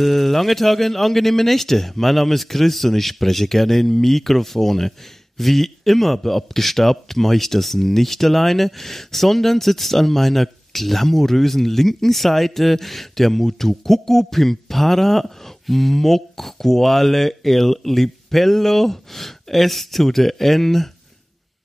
Lange Tage und angenehme Nächte. Mein Name ist Chris und ich spreche gerne in Mikrofone. Wie immer beabgestaubt mache ich das nicht alleine, sondern sitzt an meiner glamourösen linken Seite der Mutukuku Pimpara Mokwale El Lipello S to the N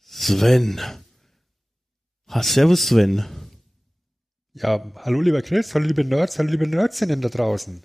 Sven. Ha, servus Sven. Ja, hallo lieber Chris, hallo liebe Nerds, hallo liebe Nerdsinnen da draußen.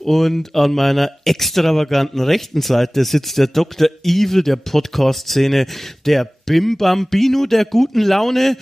Und an meiner extravaganten rechten Seite sitzt der Dr. Evil der Podcast-Szene, der Bim Bambino der guten Laune,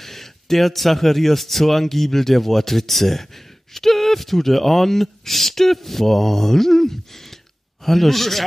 der Zacharias Zorngiebel der Wortwitze. Steff, tu dir an, Stefan. Hallo, St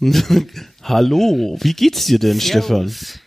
Hallo, wie geht's dir denn, Stefan? Servus.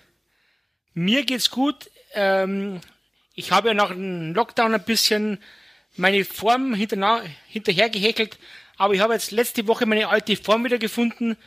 Mir geht's gut. Ähm, ich habe ja nach dem Lockdown ein bisschen meine Form hinterna- hinterher gehäkelt, aber ich habe jetzt letzte Woche meine alte Form wieder gefunden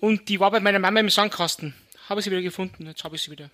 und die war bei meiner Mama im Sandkasten. Habe sie wieder gefunden, jetzt habe ich sie wieder.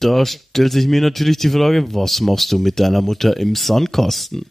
Da stellt sich mir natürlich die Frage, was machst du mit deiner Mutter im Sandkasten?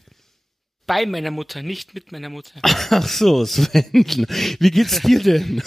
Bei meiner Mutter, nicht mit meiner Mutter. Ach so, Sven, wie geht's dir denn?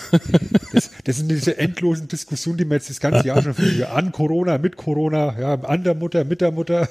Das, das sind diese endlosen Diskussionen, die wir jetzt das ganze Jahr schon führen. An Corona, mit Corona, ja, an der Mutter, mit der Mutter,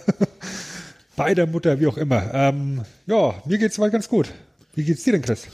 bei der Mutter, wie auch immer. Ähm, ja, mir geht's mal ganz gut. Wie geht's dir denn, Chris?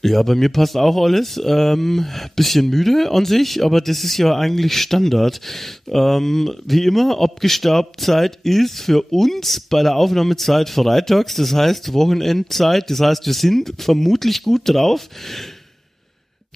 Ja, bei mir passt auch alles. Ähm, bisschen müde an sich, aber das ist ja eigentlich Standard. Ähm, wie immer, Abgestaubtzeit ist für uns bei der Aufnahmezeit freitags, das heißt Wochenendzeit, das heißt, wir sind vermutlich gut drauf.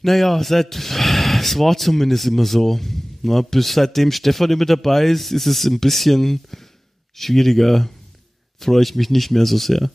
Naja, seit, es war zumindest immer so. Na, bis seitdem Stefan immer dabei ist, ist es ein bisschen schwieriger. Freue ich mich nicht mehr so sehr.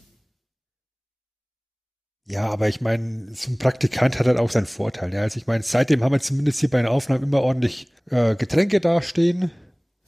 Ja, aber ich meine, so ein Praktikant hat halt auch seinen Vorteil. Ja. Also ich meine, seitdem haben wir zumindest hier bei den Aufnahmen immer ordentlich äh, Getränke dastehen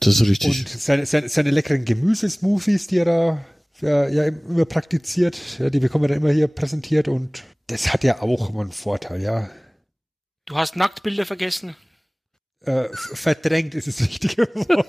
Das ist richtig. und seine, seine, seine leckeren Gemüsesmoothies, die er da äh, ja immer praktiziert, ja, die bekommen wir dann immer hier präsentiert und das hat ja auch immer einen Vorteil, ja. Du hast Nacktbilder vergessen. Äh, verdrängt ist es richtige Wort.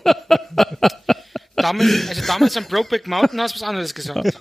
Damals, also damals am Brokeback Mountain hast du was anderes gesagt.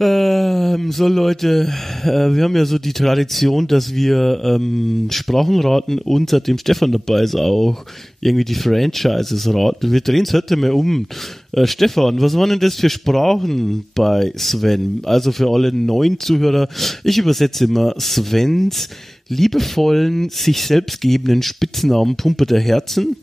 Ähm, so Leute, äh, wir haben ja so die Tradition, dass wir ähm, Sprachen raten und seitdem Stefan dabei ist auch irgendwie die Franchises raten. Wir drehen es heute mal um. Äh, Stefan, was waren denn das für Sprachen bei Sven? Also für alle neuen Zuhörer, ich übersetze immer Svens liebevollen, sich selbst gebenden Spitznamen Pumpe der Herzen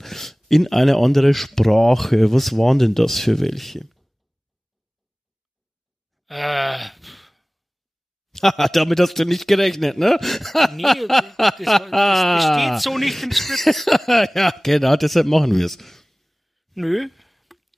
in eine andere Sprache. Was waren denn das für welche? Äh, Damit hast du nicht gerechnet, ne? nee, das, das, steht so nicht im Skript. ja, genau, deshalb machen wir es. Nö.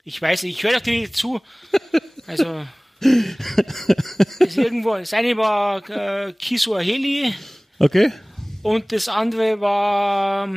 Ich weiß nicht, ich höre doch dir nicht zu. Also. ist irgendwo, das eine war äh, Kisuaheli Okay? und das andere war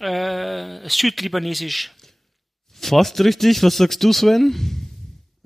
äh, Südlibanesisch. Fast richtig. Was sagst du, Sven?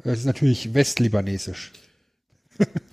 Das ist natürlich westlibanesisch.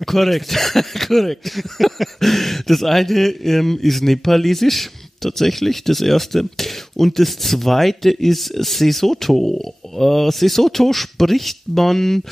Korrekt. Korrekt. Das eine ähm, ist Nepalesisch, tatsächlich, das erste. Und das zweite ist Sesotho. Äh, Sesotho spricht man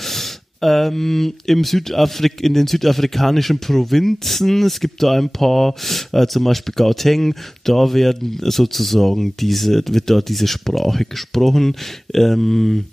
ähm, im Südafrik in den südafrikanischen Provinzen. Es gibt da ein paar, äh, zum Beispiel Gauteng, da werden sozusagen diese, wird da diese Sprache gesprochen. Ähm,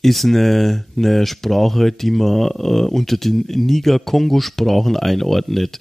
ist eine, eine Sprache, die man äh, unter den Niger-Kongo-Sprachen einordnet.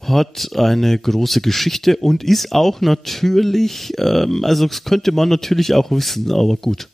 Hat eine große Geschichte und ist auch natürlich, ähm, also das könnte man natürlich auch wissen, aber gut.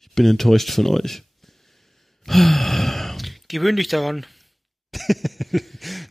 Ich bin enttäuscht von euch. Gewöhn dich daran.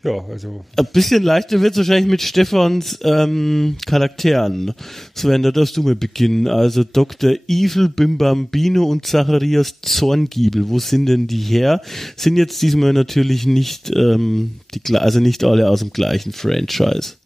Ja, also Ein bisschen leichter wird es wahrscheinlich mit Stefans ähm, Charakteren. Sven, da darfst du mal beginnen. Also Dr. Evil, Bimbambino und Zacharias Zorngiebel. Wo sind denn die her? Sind jetzt diesmal natürlich nicht, ähm, die, also nicht alle aus dem gleichen Franchise.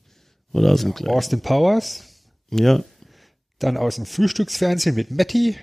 Oder aus dem Kleinen? Austin Powers. Ja. Dann aus dem Frühstücksfernsehen mit Matty.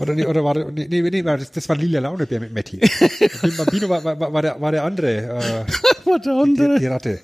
Oder, nee, oder war der, nee, nee, nee, das, das war Lila Launebär mit Matty. Bim Bambino war, war, war, der, war der andere, äh, Was der die, andere? die Ratte.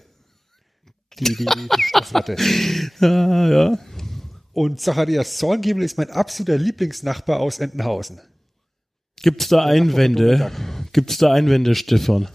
Die, die, die Stoffratte. Ja, ja. Und Zacharias Zorngiebel ist mein absoluter Lieblingsnachbar aus Entenhausen. Gibt's da Einwände? Gibt's da Einwände, Stefan?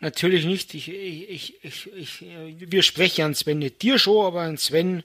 Natürlich nicht. Ich, ich, ich, ich, ich wir sprechen an Sven nicht dir schon, aber an Sven,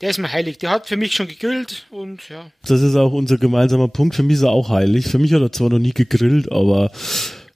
der ist mir heilig. Der hat für mich schon gegrillt und ja. Das ist auch unser gemeinsamer Punkt. Für mich ist er auch heilig. Für mich hat er zwar noch nie gegrillt, aber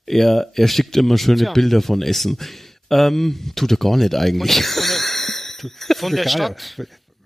er, er schickt immer schöne Tja. Bilder von Essen. Ähm, tut er gar nicht eigentlich. von der, von der. Stadt.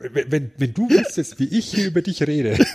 Wenn, wenn, wenn du wüsstest, wie ich hier über dich rede.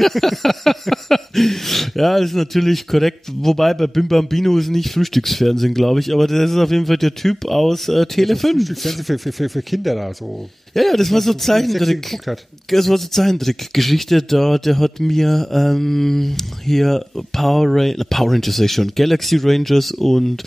Ja, ist natürlich korrekt. Wobei bei Bim Bambino ist nicht Frühstücksfernsehen, glaube ich, aber das ist auf jeden Fall der Typ aus äh, Tele 5. Fernsehen für, für, für, für Kinder da, so. Ja, ja, das war so Zeichentrick. Das war so Zeichentrick-Geschichte da, der hat mir ähm, hier Power, Ra Power Rangers sag ich schon, Galaxy Rangers und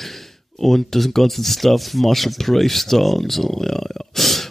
und das ganzen Stuff, Marshall Bravestar und so, ja, ja.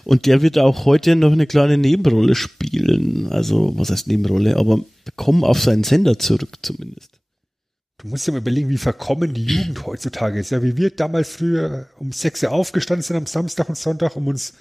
Und der wird auch heute noch eine kleine Nebenrolle spielen. Also, was heißt Nebenrolle? Aber kommen auf seinen Sender zurück zumindest. Du musst dir mal überlegen, wie verkommen die Jugend heutzutage ist. Ja, wie wir damals früher um 6 Uhr aufgestanden sind am Samstag und Sonntag, um uns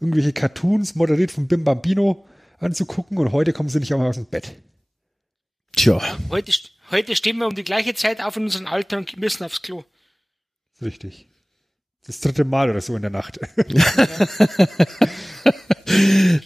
irgendwelche Cartoons moderiert von Bim Bambino anzugucken und heute kommen sie nicht einmal aus dem Bett. Tja, Heute, heute stehen wir um die gleiche Zeit auf in unserem Alter und müssen aufs Klo. Richtig. Das dritte Mal oder so in der Nacht.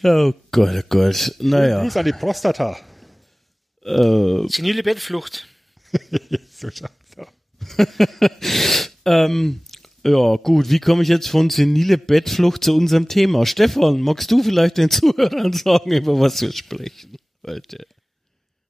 oh Gott, oh Gott. Naja, Gruß an die Prostata. äh, Senile Bettflucht. So schaut's aus. Ähm, ja, gut, wie komme ich jetzt von senile Bettflucht zu unserem Thema? Stefan, magst du vielleicht den Zuhörern sagen, über was wir sprechen heute?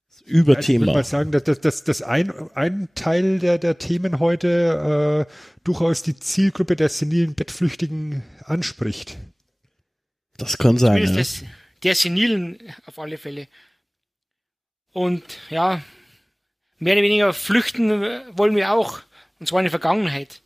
Das Ich würde mal sagen, dass, dass, dass, dass ein, ein Teil der, der Themen heute äh, durchaus die Zielgruppe der senilen Bettflüchtigen anspricht. Das kann sein. Ja. des, der Senilen auf alle Fälle. Und ja, mehr oder weniger flüchten wollen wir auch. Und zwar in die Vergangenheit.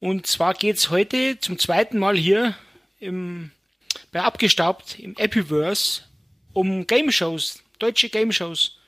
Und zwar geht's heute zum zweiten Mal hier im, bei Abgestaubt im Epiverse um Game Shows, deutsche Game Shows.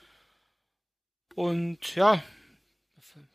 Und ja,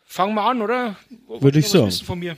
fangen wir an, oder? Würde ich sagen. Von mir.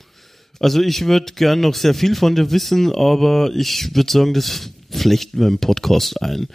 Also ich würde gern noch sehr viel von dir wissen, aber ich würde sagen, das flechten wir im Podcast ein.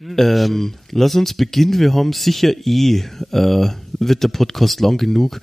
ähm, lass uns beginnen. Wir haben sicher eh, äh, wird der Podcast lang genug,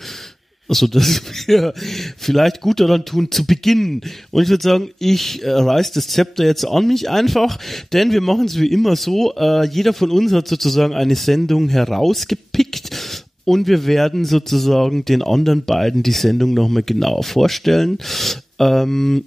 also dass wir vielleicht gut daran tun, zu beginnen. Und ich würde sagen, ich äh, reiß das Zepter jetzt an mich einfach, denn wir machen es wie immer so, äh, jeder von uns hat sozusagen eine Sendung herausgepickt und wir werden sozusagen den anderen beiden die Sendung nochmal genauer vorstellen. Ähm,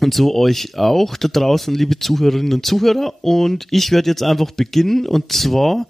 und so euch auch da draußen, liebe Zuhörerinnen und Zuhörer. Und ich werde jetzt einfach beginnen und zwar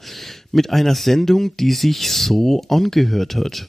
mit einer Sendung, die sich so angehört hat.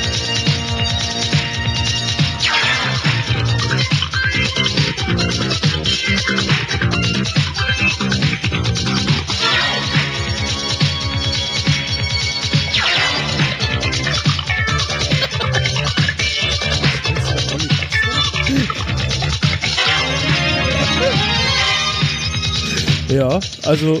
Ja, also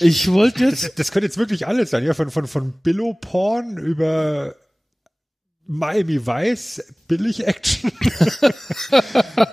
ich wollte jetzt Das, das könnte jetzt wirklich alles sein, ja, von, von, von Billo Porn über Miami Vice, Billig Action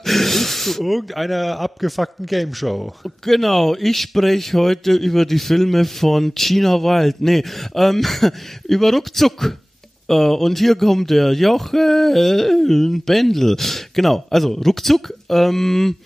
bis zu irgendeiner abgefuckten Game Show. Genau, ich spreche heute über die Filme von Gina Wild. Nee, ähm, über Ruckzuck. Äh, und hier kommt der Jochen Bendel. Genau, also Ruckzuck. Ähm,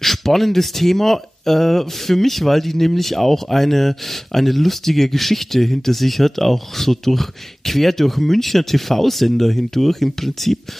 spannendes Thema äh, für mich, weil die nämlich auch eine, eine lustige Geschichte hinter sich hat, auch so durch, quer durch Münchner TV-Sender hindurch im Prinzip.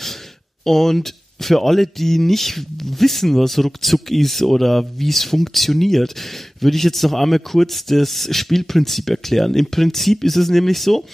Und für alle, die nicht wissen, was Ruckzuck ist oder wie es funktioniert, würde ich jetzt noch einmal kurz das Spielprinzip erklären. Im Prinzip ist es nämlich so,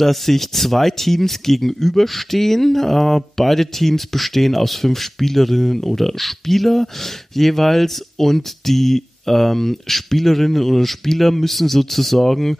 dass sich zwei Teams gegenüberstehen. Äh, beide Teams bestehen aus fünf Spielerinnen oder Spieler jeweils und die ähm, Spielerinnen oder Spieler müssen sozusagen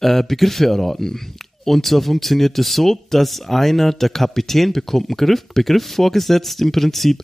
äh, Begriffe erraten. und zwar funktioniert es so, dass einer, der Kapitän, bekommt einen Begriff, Begriff vorgesetzt im Prinzip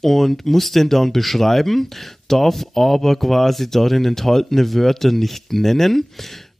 und muss den dann beschreiben, darf aber quasi darin enthaltene Wörter nicht nennen.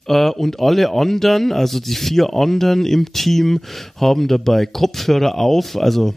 Äh, und alle anderen, also die vier anderen im Team, haben dabei Kopfhörer auf, also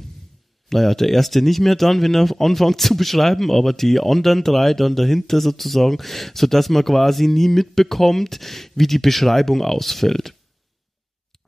naja, der erste nicht mehr dann, wenn er anfängt zu beschreiben, aber die anderen drei dann dahinter sozusagen, so dass man quasi nie mitbekommt, wie die Beschreibung ausfällt.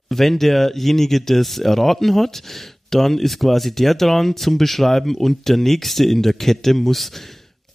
Wenn derjenige das erraten hat, dann ist quasi der dran zum Beschreiben und der nächste in der Kette muss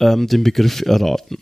ähm, den Begriff erraten.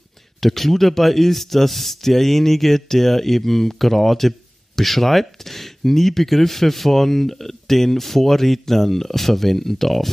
Der Clou dabei ist, dass derjenige, der eben gerade beschreibt, nie Begriffe von den Vorrednern verwenden darf.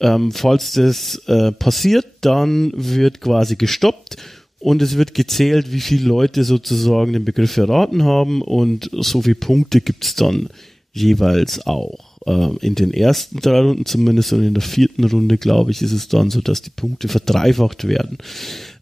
Ähm, falls das äh, passiert, dann wird quasi gestoppt und es wird gezählt, wie viele Leute sozusagen den Begriff erraten haben und so viele Punkte gibt es dann jeweils auch. Äh, in den ersten drei Runden zumindest und in der vierten Runde, glaube ich, ist es dann so, dass die Punkte verdreifacht werden.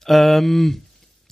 Ähm,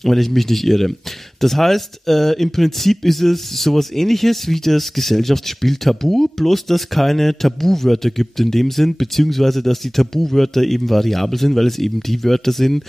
wenn ich mich nicht irre. Das heißt, äh, im Prinzip ist es sowas ähnliches wie das Gesellschaftsspiel Tabu, bloß dass keine Tabuwörter gibt in dem Sinn, beziehungsweise dass die Tabuwörter eben variabel sind, weil es eben die Wörter sind,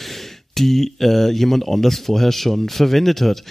die äh, jemand anders vorher schon verwendet hat.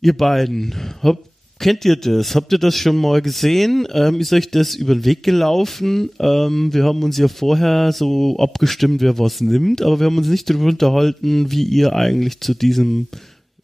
Ihr beiden, habt kennt ihr das? Habt ihr das schon mal gesehen? Ähm, ist euch das über den Weg gelaufen? Ähm, wir haben uns ja vorher so abgestimmt, wer was nimmt, aber wir haben uns nicht darüber unterhalten, wie ihr eigentlich zu diesem,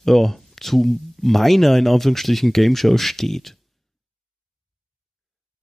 ja, zu meiner, in Anführungsstrichen, Game Show steht.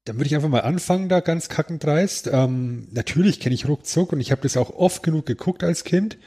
Dann würde ich einfach mal anfangen, da ganz kackendreist. Ähm, natürlich kenne ich Ruckzuck und ich habe das auch oft genug geguckt als Kind.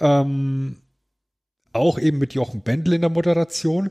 Ähm, auch eben mit Jochen Bendel in der Moderation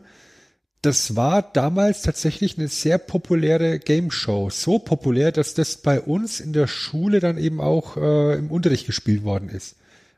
das war damals tatsächlich eine sehr populäre Game Show. So populär, dass das bei uns in der Schule dann eben auch äh, im Unterricht gespielt worden ist.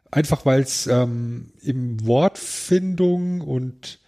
Einfach weil es ähm, eben Wortfindung und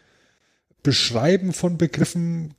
Beschreiben von Begriffen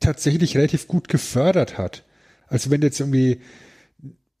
tatsächlich relativ gut gefördert hat. Also wenn du jetzt irgendwie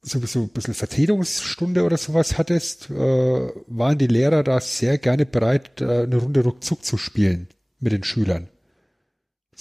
so, so ein bisschen Vertretungsstunde oder sowas hattest, äh, waren die Lehrer da sehr gerne bereit, äh, eine Runde ruckzuck zu spielen mit den Schülern.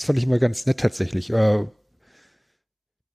Das fand ich immer ganz nett tatsächlich. Äh,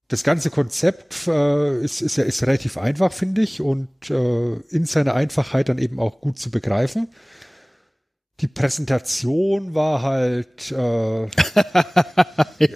das ganze Konzept äh, ist, ist, ja, ist relativ einfach, finde ich, und äh, in seiner Einfachheit dann eben auch gut zu begreifen. Die Präsentation war halt, äh,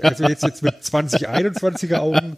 also jetzt, jetzt mit 2021er Augen,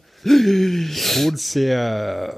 schon sehr,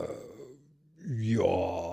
ja,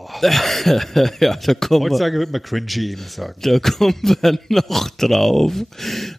ja, da kommen Heutzutage wird man cringy eben sagen. Da kommen wir noch drauf.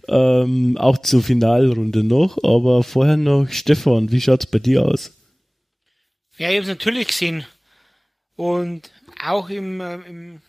Ähm, auch zur Finalrunde noch, aber vorher noch Stefan, wie schaut's bei dir aus? Ja, ich habe es natürlich gesehen. Und auch im, äh, im,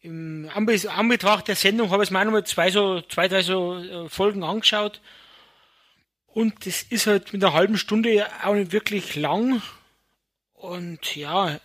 im Anbetracht der Sendung habe ich mir auch nochmal zwei, so, zwei, drei so äh, Folgen angeschaut. Und das ist halt mit einer halben Stunde auch nicht wirklich lang. Und ja,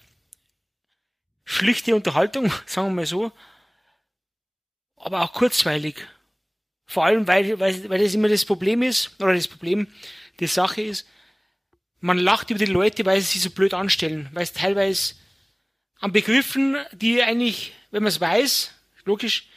schlichte Unterhaltung, sagen wir mal so, aber auch kurzweilig. Vor allem, weil, weil, weil das immer das Problem ist, oder das Problem, die Sache ist, man lacht über die Leute, weil sie sich so blöd anstellen, weil es teilweise an Begriffen, die eigentlich, wenn man es weiß, logisch,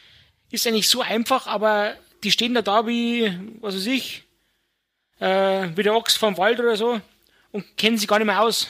ist eigentlich so einfach, aber die stehen da da wie, was weiß ich, äh, wie der Ochs vom Wald oder so und kennen sie gar nicht mehr aus.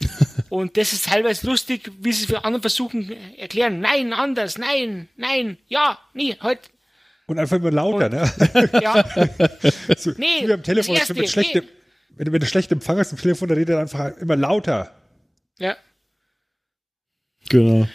Und das ist teilweise lustig, wie sie es für andere versuchen erklären. Nein, anders, nein, nein, ja, nie, halt. Und einfach immer lauter, und, ne? Ja. so, nee, wie am Telefon, erste, wenn, schlechte, nee. wenn, du, wenn du schlecht Empfang hast am Telefon, dann redet er einfach immer lauter. Ja. Genau.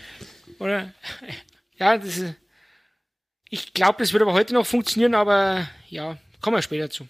Oder, ja, das ist, ich glaube, das wird aber heute noch funktionieren, aber ja, kommen wir später zu.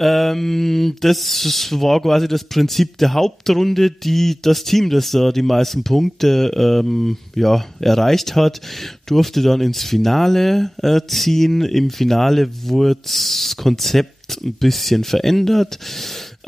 Ähm, das war quasi das Prinzip der Hauptrunde, die das Team, das da die meisten Punkte ähm, ja, erreicht hat, durfte dann ins Finale äh, ziehen. Im Finale wurde das Konzept ein bisschen verändert.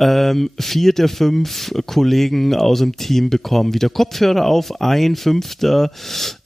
Ähm, vier der fünf Kollegen aus dem Team bekommen wieder Kopfhörer auf. Ein fünfter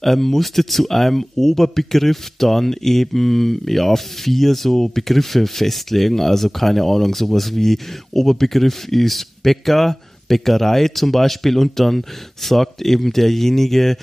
ähm, musste zu einem Oberbegriff dann eben ja vier so Begriffe festlegen. Also keine Ahnung, sowas wie Oberbegriff ist Bäcker, Bäckerei zum Beispiel und dann sagt eben derjenige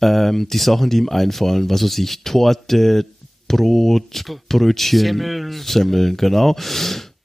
ähm, die Sachen, die ihm einfallen, was weiß ich, Torte, Brot, Brötchen, Semmeln. Semmeln, genau.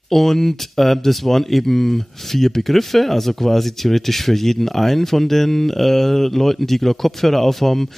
Und äh, das waren eben vier Begriffe, also quasi theoretisch für jeden einen von den äh, Leuten, die gerade Kopfhörer aufhaben.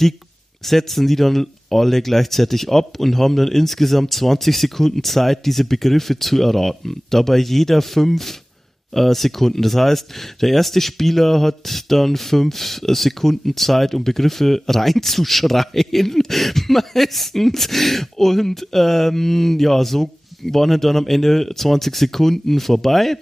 Die setzen die dann alle gleichzeitig ab und haben dann insgesamt 20 Sekunden Zeit, diese Begriffe zu erraten. Dabei jeder fünf äh, Sekunden. Das heißt, der erste Spieler hat dann fünf äh, Sekunden Zeit, um Begriffe reinzuschreien, meistens. Und ähm, ja, so waren dann am Ende 20 Sekunden vorbei.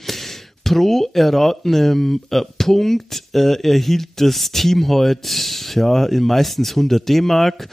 Pro erratenem äh, Punkt äh, erhielt das Team heute ja in meistens 100 D-Mark.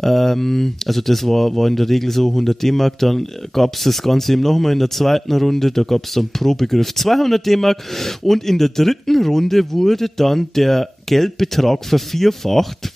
Ähm, also das war, war in der Regel so 100 D-Mark. Dann gab es das Ganze eben nochmal in der zweiten Runde. Da gab es dann pro Begriff 200 D-Mark. Und in der dritten Runde wurde dann der Geldbetrag vervierfacht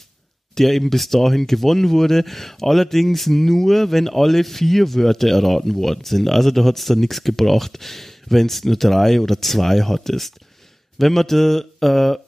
der eben bis dahin gewonnen wurde. Allerdings nur, wenn alle vier Wörter erraten worden sind. Also da hat es dann nichts gebracht, wenn es nur drei oder zwei hattest. Wenn man da, äh,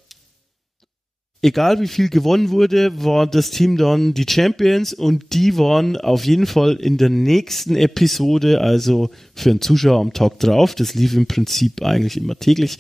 egal wie viel gewonnen wurde, war das Team dann die Champions und die waren auf jeden Fall in der nächsten Episode, also für einen Zuschauer am Tag drauf, das lief im Prinzip eigentlich immer täglich,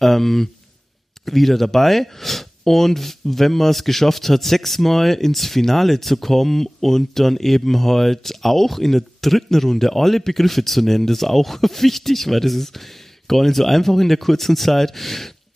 ähm, wieder dabei. Und wenn man es geschafft hat, sechsmal ins Finale zu kommen und dann eben halt auch in der dritten Runde alle Begriffe zu nennen, das ist auch wichtig, weil das ist gar nicht so einfach in der kurzen Zeit,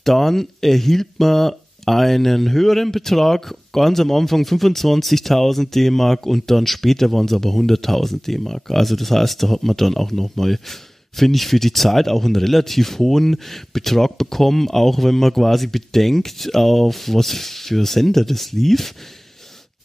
dann erhielt man einen höheren Betrag, ganz am Anfang 25.000 D-Mark und dann später waren es aber 100.000 D-Mark. Also das heißt, da hat man dann auch nochmal finde ich, für die Zeit auch einen relativ hohen Betrag bekommen, auch wenn man quasi bedenkt, auf was für Sender das lief.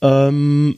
Ähm,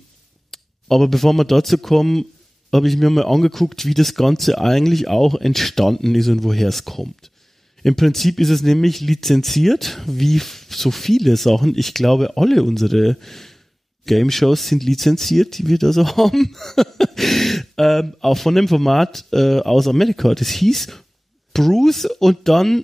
aber bevor wir dazu kommen, habe ich mir mal angeguckt, wie das Ganze eigentlich auch entstanden ist und woher es kommt. Im Prinzip ist es nämlich lizenziert, wie so viele Sachen. Ich glaube, alle unsere Game Shows sind lizenziert, die wir da so haben. ähm, auch von dem Format äh, aus Amerika. Das hieß Bruce und dann,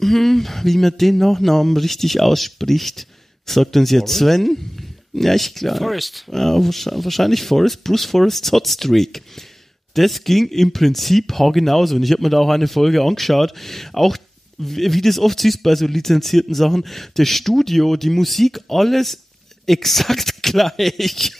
hm, wie man den Nachnamen richtig ausspricht, sagt uns jetzt Sven. Ja, ich glaube. Forrest. Ja, wahrscheinlich Forrest, Bruce Forrest Hot Streak. Das ging im Prinzip genauso. Und ich habe mir da auch eine Folge angeschaut. Auch wie das oft siehst bei so lizenzierten Sachen, das Studio, die Musik, alles exakt gleich.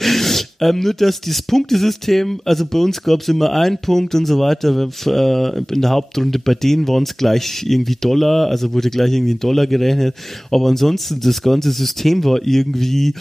ähm, nur dass dieses Punktesystem, also bei uns gab es immer einen Punkt und so weiter. Äh, in der Hauptrunde bei denen waren es gleich irgendwie Dollar, also wurde gleich irgendwie ein Dollar gerechnet. Aber ansonsten das ganze System war irgendwie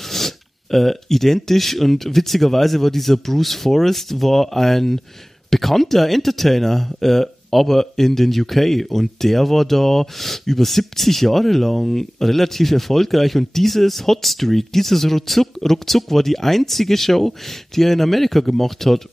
äh, identisch und witzigerweise war dieser Bruce Forrest war ein bekannter Entertainer. Äh, aber in den UK und der war da über 70 Jahre lang relativ erfolgreich und dieses Hotstreak, dieses Ruckzuck, Ruckzuck war die einzige Show, die er in Amerika gemacht hat.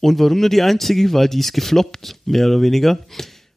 Und warum nur die einzige? Weil die ist gefloppt, mehr oder weniger.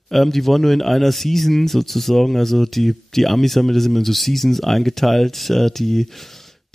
Ähm, die war nur in einer Season sozusagen, also die, die Amis haben das immer in so Seasons eingeteilt, äh, die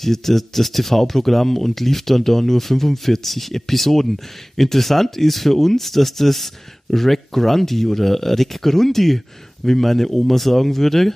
die, das, das TV-Programm und lief dann da nur 45 Episoden. Interessant ist für uns, dass das Rick Grundy oder Rick Grundy, wie meine Oma sagen würde,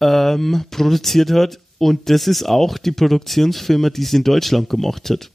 ähm, produziert hat. Und das ist auch die Produktionsfirma, die es in Deutschland gemacht hat.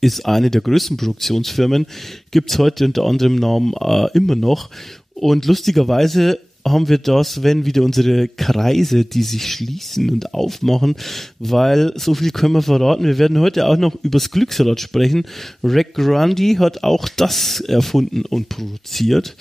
Ist eine der größten Produktionsfirmen, gibt's heute unter anderem Namen äh, immer noch. Und lustigerweise haben wir das, wenn wieder unsere Kreise, die sich schließen und aufmachen, weil so viel können wir verraten. Wir werden heute auch noch übers Glücksrad sprechen. Rick Grundy hat auch das erfunden und produziert.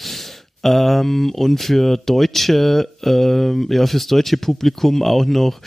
Ähm, und für deutsche, ähm, ja, fürs deutsche Publikum auch noch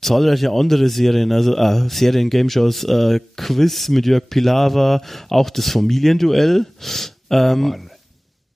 zahlreiche andere Serien, also äh, Serien, Game Shows, äh, Quiz mit Jörg Pilawa, auch das Familienduell. Ähm,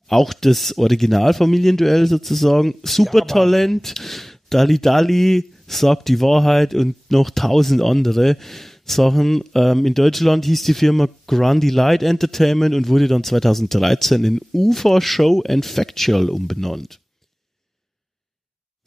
auch das Originalfamilienduell sozusagen, Supertalent, ja, Dali Dali sagt die Wahrheit und noch tausend andere Sachen. Ähm, in Deutschland hieß die Firma Grundy Light Entertainment und wurde dann 2013 in UFA Show and Factual umbenannt.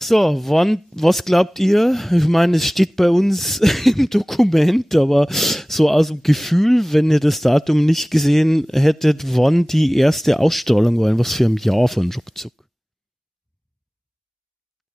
So, wann, was glaubt ihr? Ich meine, es steht bei uns im Dokument, aber so aus dem Gefühl, wenn ihr das Datum nicht gesehen hättet, wann die erste Ausstrahlung war, in was für ein Jahr von Ruckzuck?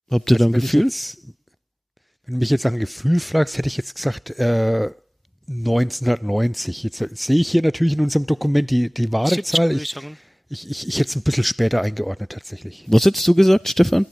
Habt ihr also, da ein Gefühl? Jetzt, wenn du mich jetzt nach einem Gefühl fragst, hätte ich jetzt gesagt, äh, 1990. Jetzt sehe ich hier natürlich in unserem Dokument die, die wahre 70, Zahl. ich ich, ich, ich hätte es ein bisschen später eingeordnet tatsächlich. Was hättest du gesagt, Stefan?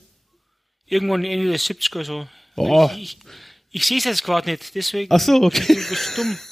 Irgendwann Ende der 70er so. Oh. Ich, ich, ich sehe es jetzt gerade nicht, deswegen. Ach so, okay. ein bisschen dumm.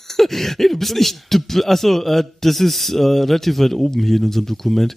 Nee, du bist nicht. Du, also, äh, das ist äh, relativ weit oben hier in unserem Dokument.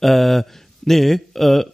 Äh, nee, äh,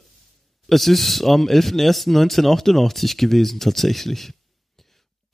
es ist am 11.01.1988 gewesen, tatsächlich.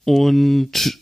Und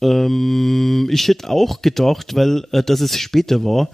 ähm, ich hätte auch gedacht, weil äh, dass es später war.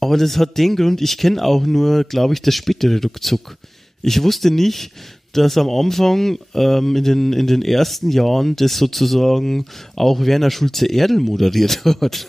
Aber das hat den Grund, ich kenne auch nur, glaube ich, das spätere Rückzug. Ich wusste nicht, dass am Anfang ähm, in, den, in den ersten Jahren das sozusagen auch Werner Schulze Erdel moderiert hat.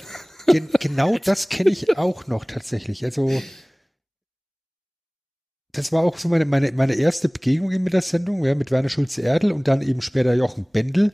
Gen genau das kenne ich auch noch tatsächlich. Also das war auch so meine, meine, meine erste Begegnung mit der Sendung, ja, mit Werner Schulze-Erdel und dann eben später Jochen Bendel,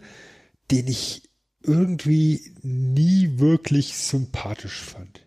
den ich irgendwie nie wirklich sympathisch fand.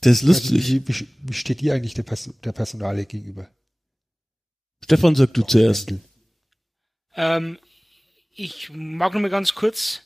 Das ist Also, lustig. wie, wie, wie steht dir eigentlich der, Pers der Personalie gegenüber? Stefan, sag du Jochen zuerst. Ähm, ich mag noch mal ganz kurz.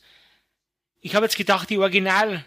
Ich habe jetzt gedacht, die Original,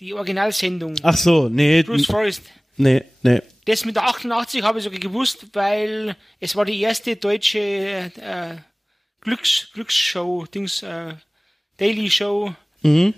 die Originalsendung. Ach so, nee, Bruce Forrest. nee, nee. Das mit der 88 habe ich sogar gewusst, weil es war die erste deutsche äh, Glücks, Glücksshow, Dings, äh, Daily Show. Mhm.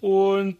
Und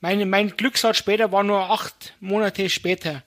meine, mein Glücksrad später war nur acht Monate später.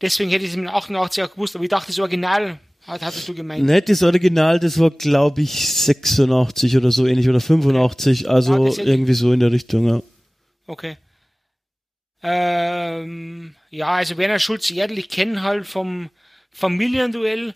Deswegen hätte ich es mit 88 auch gewusst, aber ich dachte, das Original hat, hattest du gemeint. Nee, das Original, das war, glaube ich, 86 oder so ähnlich oder 85, Ja, also hätte- irgendwie so in der Richtung, ja. Okay. Ähm, ja, also Werner Schulz Erdl, ich kenne halt vom Familienduell.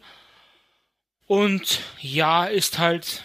Und ja, ist halt,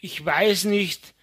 ich weiß nicht.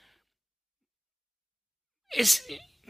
Es,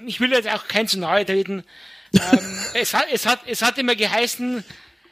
ich will jetzt auch kein zu nahe treten. Ähm, es, hat, es, hat, es hat immer geheißen,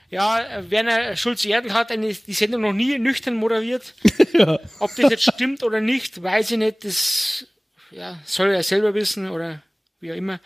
ja, Werner Schulz Erdl hat eine, die Sendung noch nie nüchtern moderiert. ja. Ob das jetzt stimmt oder nicht, weiß ich nicht. Das ja, soll er selber wissen oder wie auch immer.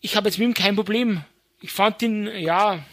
Ich habe jetzt mit ihm kein Problem. Ich fand ihn, ja,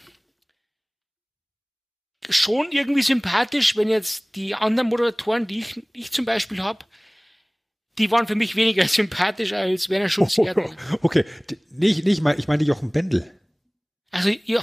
schon irgendwie sympathisch, wenn jetzt die anderen Moderatoren, die ich, ich zum Beispiel habe, die waren für mich weniger sympathisch als Werner Schulz. Erdl. Okay, nee, ich, nee, ich meine Jochen Bendel. Also, ja,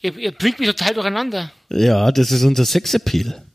ihr, ihr bringt mich total durcheinander. Ja, das ist unser Sexappeal.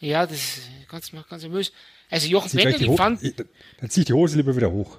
Ja, das ist ganz, ganz nervös. Also, Jochen Bendel, ich fand, Dann zieh ich die Hose lieber wieder hoch.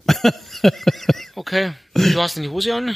okay, du hast denn die Hose an?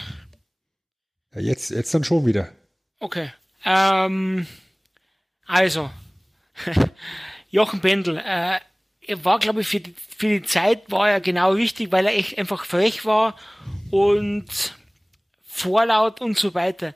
Ja, jetzt, jetzt dann schon wieder. Okay. Ähm, also, Jochen Bendel, äh, er war, glaube ich, für die, für die Zeit war er genau richtig, weil er echt einfach frech war und vorlaut und so weiter.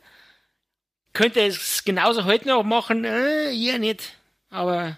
Könnte es genauso heute noch machen? Äh, eher nicht. Aber,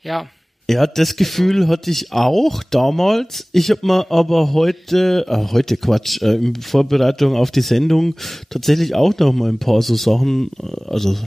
ja. Ja, das Gefühl hatte ich auch damals. Ich habe mir aber heute, äh, heute Quatsch, äh, in Vorbereitung auf die Sendung tatsächlich auch noch mal ein paar so Sachen, äh, also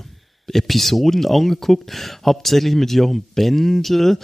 Episoden angeguckt, hauptsächlich mit Jochen Bendel.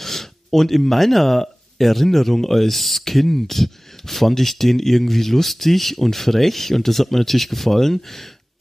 Und in meiner Erinnerung als Kind fand ich den irgendwie lustig und frech und das hat mir natürlich gefallen.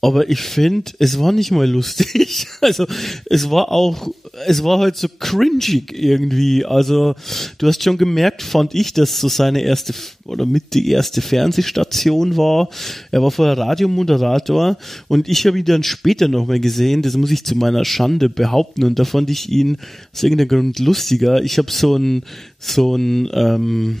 Aber ich finde, es war nicht mal lustig. Also es war auch, es war halt so cringig irgendwie. Also du hast schon gemerkt, fand ich, dass so seine erste oder mit die erste Fernsehstation war. Er war vorher Radiomoderator und ich habe ihn dann später nochmal gesehen. Das muss ich zu meiner Schande behaupten und da fand ich ihn aus irgendeinem Grund lustiger. Ich habe so ein so ein ähm,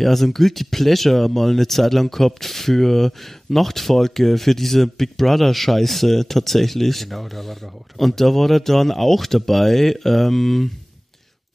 ja, so ein Guilty Pleasure mal eine Zeit lang gehabt für Nachtfalke, für diese Big Brother Scheiße tatsächlich. Genau, da war er auch dabei. Und da war er dann auch dabei. Ähm,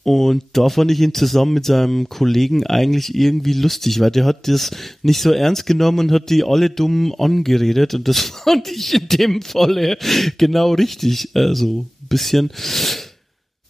und da fand ich ihn zusammen mit seinem Kollegen eigentlich irgendwie lustig, weil der hat das nicht so ernst genommen und hat die alle dumm angeredet. Und das fand ich in dem Falle genau richtig. Also ein bisschen.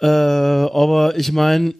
Äh, aber ich meine,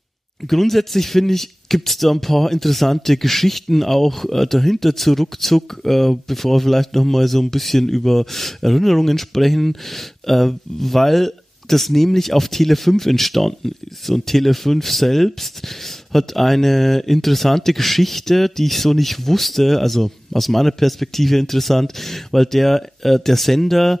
grundsätzlich finde ich, gibt es da ein paar interessante Geschichten auch äh, dahinter zu ruckzuck, äh, bevor wir vielleicht nochmal so ein bisschen über Erinnerungen sprechen, äh, weil das nämlich auf Tele 5 entstanden ist. Und Tele 5 selbst hat eine interessante Geschichte, die ich so nicht wusste, also aus meiner Perspektive interessant, weil der, äh, der Sender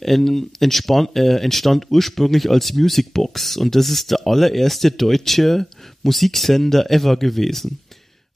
en, entspann, äh, entstand ursprünglich als Musicbox und das ist der allererste deutsche Musiksender ever gewesen.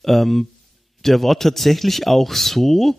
Ähm, der war tatsächlich auch so,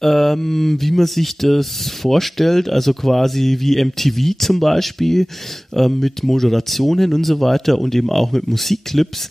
ähm, wie man sich das vorstellt, also quasi wie MTV zum Beispiel, ähm, mit Moderationen und so weiter und eben auch mit Musikclips.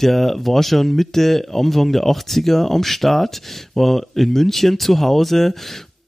Der war schon Mitte, Anfang der 80er am Start, war in München zu Hause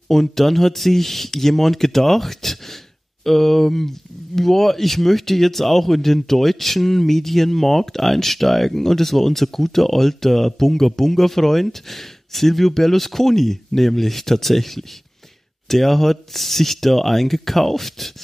und dann hat sich jemand gedacht, ähm, ja, ich möchte jetzt auch in den deutschen Medienmarkt einsteigen und es war unser guter alter Bunga Bunga Freund Silvio Berlusconi, nämlich tatsächlich. Der hat sich da eingekauft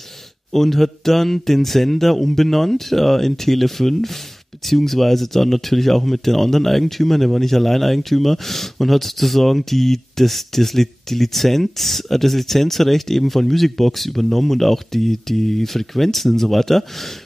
und hat dann den Sender umbenannt äh, in Tele 5 beziehungsweise dann natürlich auch mit den anderen Eigentümern, der war nicht Alleineigentümer und hat sozusagen die, das, das, die Lizenz, äh, das Lizenzrecht eben von Musicbox übernommen und auch die, die Frequenzen und so weiter.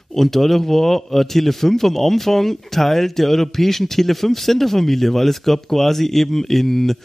Und dadurch war äh, Tele 5 am Anfang Teil der europäischen Tele 5 Senderfamilie, weil es gab quasi eben in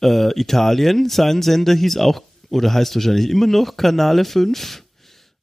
äh, Italien, sein Sender hieß auch, oder heißt wahrscheinlich immer noch Kanale 5.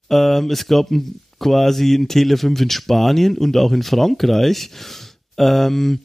Ähm, es gab ein quasi ein Tele 5 in Spanien und auch in Frankreich. Ähm,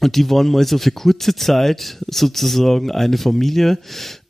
und die waren mal so für kurze Zeit sozusagen eine Familie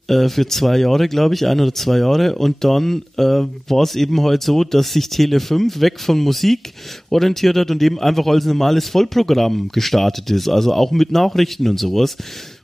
äh, für zwei Jahre, glaube ich, ein oder zwei Jahre. Und dann äh, war es eben halt so, dass sich Tele 5 weg von Musik orientiert hat und eben einfach als normales Vollprogramm gestartet ist. Also auch mit Nachrichten und sowas.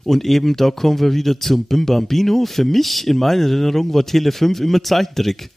Und eben da kommen wir wieder zum Bim Bambino. Für mich, in meiner Erinnerung, war Tele 5 immer Zeichentrick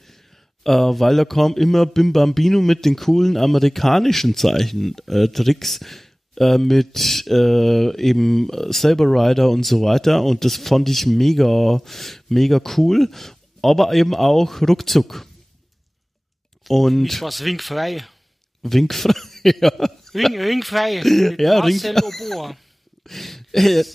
äh, weil da kam immer Bim Bambino mit den coolen amerikanischen Zeichentricks äh, mit äh, eben Saber Rider und so weiter und das fand ich mega, mega cool, aber eben auch ruckzuck. Und ich war winkfrei. Winkfrei, ja. Wink, winkfrei. ja, Marcel Oboa.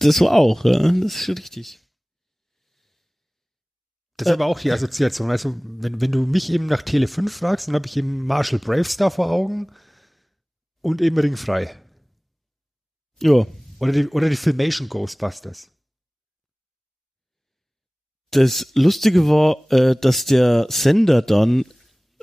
Das war auch, ja, das ist richtig. Das ist aber auch die Assoziation. Also, wenn, wenn du mich eben nach Tele 5 fragst, dann habe ich eben Marshall Bravestar vor Augen und eben Ringfrei. Ja. Oder die, oder die Filmation Ghostbusters. Das Lustige war, äh, dass der Sender dann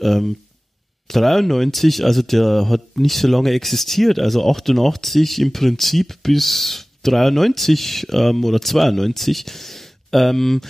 ähm, 93, also der hat nicht so lange existiert, also 88 im Prinzip bis 93 ähm, oder 92, ähm,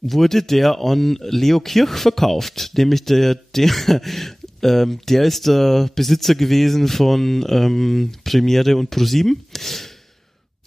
wurde der an Leo Kirch verkauft, nämlich der, der, ähm, der ist der Besitzer gewesen von ähm, Premiere und Pro7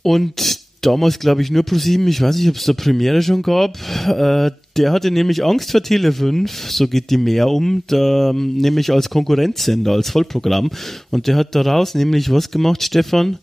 und damals glaube ich nur Pro7, ich weiß nicht, ob es da Premiere schon gab, äh, der hatte nämlich Angst vor Tele 5, so geht die mehr um, da, nämlich als Konkurrenzsender, als Vollprogramm. Und der hat daraus nämlich was gemacht, Stefan?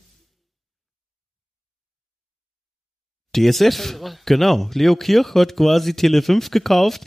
DSF, genau. Leo Kirch hat quasi Tele 5 gekauft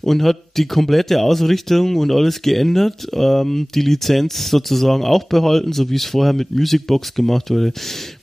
und hat die komplette Ausrichtung und alles geändert. Ähm, die Lizenz sozusagen auch behalten, so wie es vorher mit Musicbox gemacht wurde.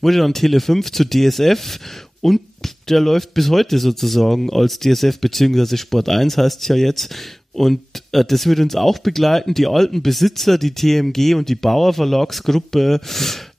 Wurde dann Tele 5 zu DSF und der läuft bis heute sozusagen als DSF beziehungsweise Sport 1 heißt es ja jetzt. Und äh, das wird uns auch begleiten. Die alten Besitzer, die TMG und die Bauer Verlagsgruppe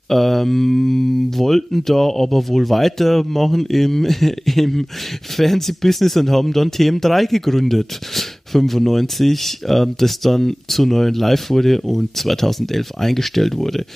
ähm, wollten da aber wohl weitermachen im, im Fernsehbusiness und haben dann TM3 gegründet, 95, ähm, das dann zu neuen Live wurde und 2011 eingestellt wurde.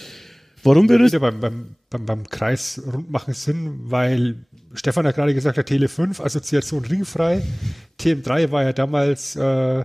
Warum wir das? Beim, beim, beim, beim Kreis rund machen Sinn, weil Stefan hat gerade gesagt, der Tele 5, Assoziation ringfrei. TM3 war ja damals äh,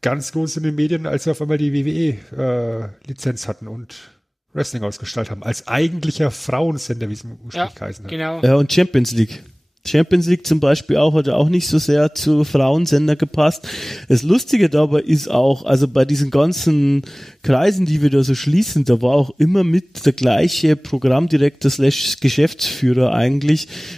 ganz groß in den Medien, als wir auf einmal die WWE-Lizenz äh, hatten und Wrestling ausgestrahlt haben, als eigentlicher Frauensender, wie es ursprünglich ja, heißen hat. Genau. Ja, und Champions League. Champions League zum Beispiel auch hat auch nicht so sehr zu Frauensender gepasst. Das Lustige dabei ist auch, also bei diesen ganzen Kreisen, die wir da so schließen, da war auch immer mit der gleiche Programmdirektor slash Geschäftsführer eigentlich.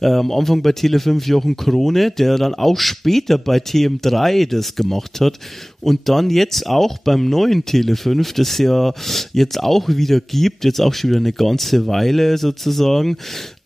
Äh, am Anfang bei Tele5 Jochen Krone, der dann auch später bei TM3 das gemacht hat und dann jetzt auch beim neuen Tele5, das ja jetzt auch wieder gibt, jetzt auch schon wieder eine ganze Weile sozusagen,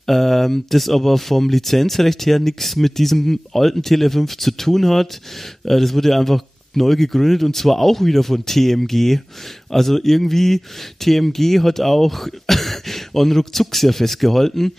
ähm, das aber vom Lizenzrecht her nichts mit diesem alten Tele5 zu tun hat. Äh, das wurde einfach neu gegründet und zwar auch wieder von TMG. Also irgendwie TMG hat auch an ruckzuck sehr festgehalten,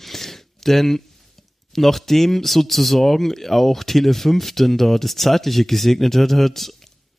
denn nachdem sozusagen auch Tele 5 dann da das Zeitliche gesegnet hat, hat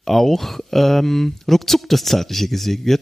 auch ähm, ruckzuck das Zeitliche gesegnet.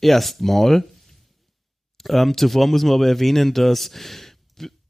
Erstmal. Ähm, zuvor muss man aber erwähnen, dass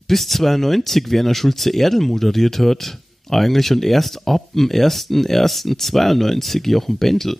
bis 92 Werner Schulze Erdel moderiert hat, eigentlich und erst ab dem 1.1.92 Jochen Bendel.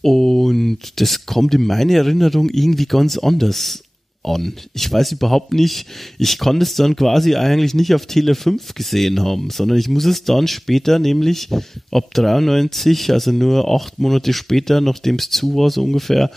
Und das kommt in meiner Erinnerung irgendwie ganz anders an. Ich weiß überhaupt nicht, ich konnte es dann quasi eigentlich nicht auf Tele 5 gesehen haben, sondern ich muss es dann später, nämlich ab 93, also nur acht Monate später, nachdem es zu war, so ungefähr,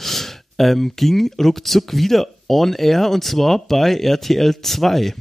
ähm, ging ruckzuck wieder on air und zwar bei RTL 2.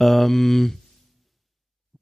Ähm,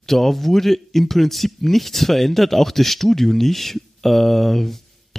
da wurde im Prinzip nichts verändert, auch das Studio nicht, äh,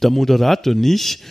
der Moderator nicht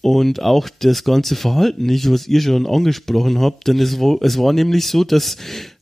und auch das ganze Verhalten nicht, was ihr schon angesprochen habt, denn es war, es war nämlich so, dass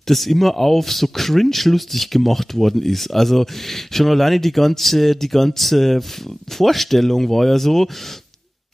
das immer auf so cringe lustig gemacht worden ist. Also schon alleine die ganze, die ganze Vorstellung war ja so,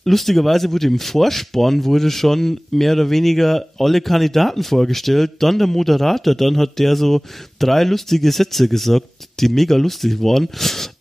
lustigerweise wurde im Vorspann wurde schon mehr oder weniger alle Kandidaten vorgestellt, dann der Moderator, dann hat der so drei lustige Sätze gesagt, die mega lustig waren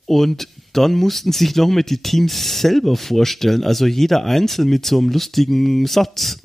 und dann mussten sich noch mit die Teams selber vorstellen, also jeder einzeln mit so einem lustigen Satz.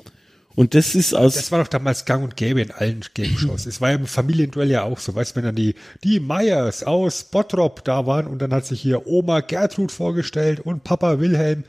Und das ist aus. Das war doch damals gang und gäbe in allen Game-Shows. es war ja im Familienduell ja auch so. Weißt du, wenn dann die, die Meyers aus Bottrop da waren und dann hat sich hier Oma Gertrud vorgestellt und Papa Wilhelm.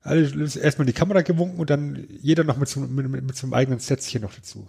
Alle erstmal die Kamera gewunken und dann jeder noch mit so, mit, mit, mit so einem eigenen Sätzchen noch dazu.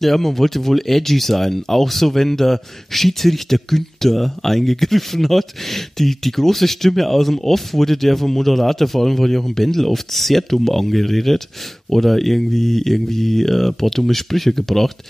Ja, man wollte wohl edgy sein. Auch so, wenn der Schiedsrichter Günther eingegriffen hat. Die, die große Stimme aus dem Off wurde der vom Moderator, vor allem von Jochen Bendel, oft sehr dumm angeredet oder irgendwie, irgendwie äh, paar dumme Sprüche gebracht.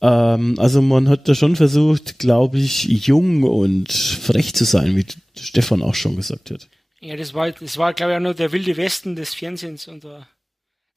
Ähm, also man hat da schon versucht, glaube ich, jung und frech zu sein, wie Stefan auch schon gesagt hat. Ja, das war, das war glaube ich, auch nur der wilde Westen des Fernsehens und da,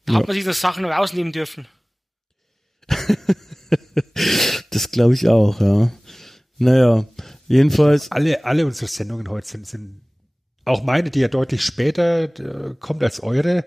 da ja. hat man sich das Sachen noch ausnehmen dürfen. das glaube ich auch, ja. Naja, jedenfalls. Alle, alle unsere Sendungen heute sind, sind auch meine, die ja deutlich später äh, kommt als eure,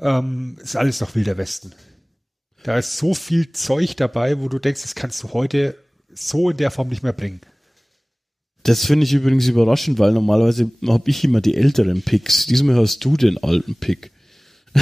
ähm, ist alles noch Wilder Westen. Da ist so viel Zeug dabei, wo du denkst, das kannst du heute so in der Form nicht mehr bringen. Das finde ich übrigens überraschend, weil normalerweise habe ich immer die älteren Picks. Diesmal hast du den alten Pick.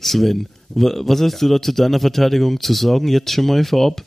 Sven, was hast ja. du da zu deiner Verteidigung zu sagen, jetzt schon mal vorab?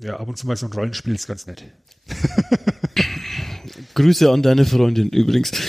Ja, ab und zu mal so ein Rollenspiel ist ganz nett. Grüße an deine Freundin übrigens.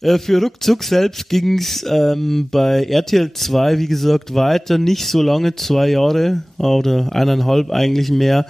Äh, für Ruckzuck selbst ging es ähm, bei RTL 2, wie gesagt, weiter, nicht so lange, zwei Jahre oder eineinhalb eigentlich mehr.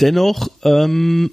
Dennoch, ähm,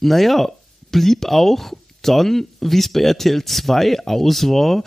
naja, blieb auch dann, wie es bei RTL 2 aus war,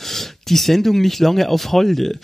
die Sendung nicht lange auf Halde.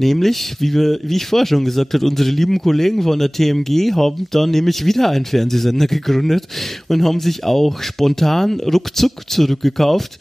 Nämlich, wie, wir, wie ich vorher schon gesagt habe, unsere lieben Kollegen von der TMG haben dann nämlich wieder einen Fernsehsender gegründet und haben sich auch spontan ruckzuck zurückgekauft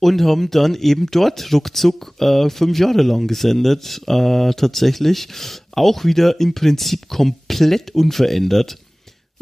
und haben dann eben dort ruckzuck äh, fünf Jahre lang gesendet, äh, tatsächlich. Auch wieder im Prinzip komplett unverändert.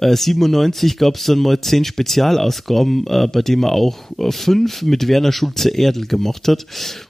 97 gab es dann mal zehn Spezialausgaben, äh, bei denen er auch äh, fünf mit Werner Schulze Erdel gemacht hat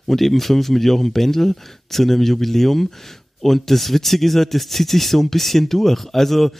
und eben fünf mit Jochen Bendel zu einem Jubiläum. Und das Witzige ist halt, das zieht sich so ein bisschen durch. Also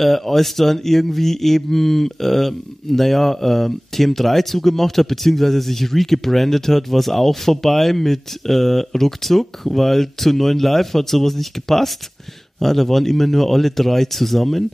äh, als dann irgendwie eben, äh, naja, äh, TM3 zugemacht hat, beziehungsweise sich regebrandet hat, war es auch vorbei mit äh, Ruckzuck, weil zu neuen Live hat sowas nicht gepasst. Ja, da waren immer nur alle drei zusammen.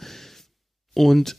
Und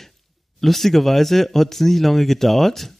lustigerweise hat es nicht lange gedauert,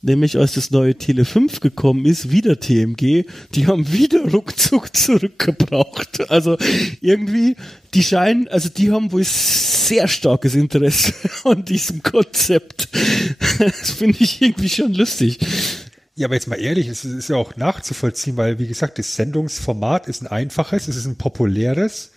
nämlich als das neue Tele 5 gekommen ist, wieder TMG, die haben wieder ruckzuck zurückgebraucht. Also irgendwie, die scheinen, also die haben wohl sehr starkes Interesse an diesem Konzept. Das finde ich irgendwie schon lustig. Ja, aber jetzt mal ehrlich, es ist ja auch nachzuvollziehen, weil, wie gesagt, das Sendungsformat ist ein einfaches, es ist ein populäres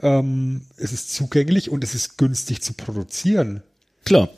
ähm, es ist zugänglich und es ist günstig zu produzieren. Klar.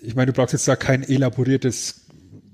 Ich meine, du brauchst jetzt da kein elaboriertes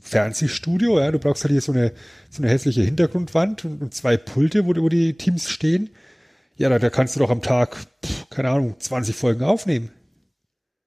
Fernsehstudio, ja, du brauchst halt hier so eine, so eine hässliche Hintergrundwand und, und zwei Pulte, wo, wo die Teams stehen. Ja, da, da kannst du doch am Tag, pff, keine Ahnung, 20 Folgen aufnehmen.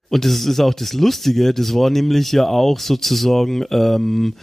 Und das ist auch das Lustige, das war nämlich ja auch sozusagen, ähm,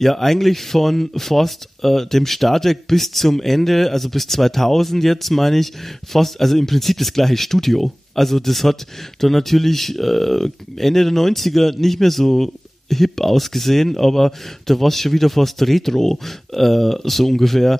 ja eigentlich von fast äh, dem Startwerk bis zum Ende, also bis 2000 jetzt meine ich, fast, also im Prinzip das gleiche Studio. Also das hat dann natürlich äh, Ende der 90er nicht mehr so hip ausgesehen, aber da war es schon wieder fast retro, äh, so ungefähr.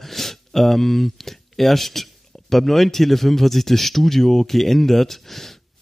Ähm, erst beim neuen Tele5 hat sich das Studio geändert.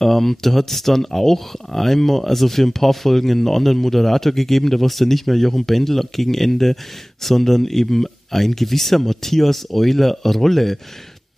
Ähm, da hat es dann auch einmal, also für ein paar Folgen einen anderen Moderator gegeben, da war es dann nicht mehr Jochen Bendel gegen Ende, sondern eben ein gewisser Matthias Euler Rolle,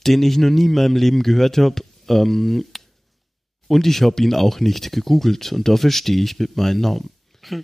den ich noch nie in meinem Leben gehört habe. Ähm, und ich habe ihn auch nicht gegoogelt und dafür stehe ich mit meinem Namen.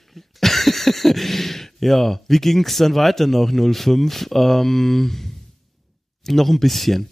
ja, wie ging es dann weiter nach 05? Ähm, noch ein bisschen.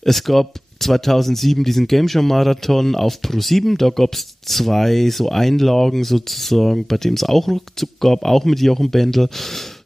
Es gab 2007 diesen Game Show Marathon auf Pro 7. Da gab es zwei so Einlagen sozusagen, bei dem es auch Rückzug gab, auch mit Jochen Bendel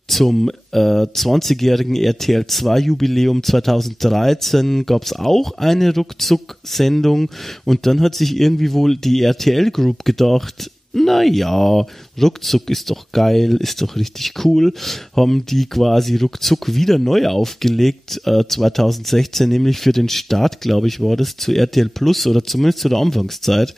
zum äh, 20-jährigen RTL 2 Jubiläum 2013 gab es auch eine Ruckzuck-Sendung und dann hat sich irgendwie wohl die RTL Group gedacht, naja, ruckzuck ist doch geil, ist doch richtig cool, haben die quasi ruckzuck wieder neu aufgelegt, äh, 2016, nämlich für den Start, glaube ich, war das zu RTL Plus oder zumindest zu der Anfangszeit.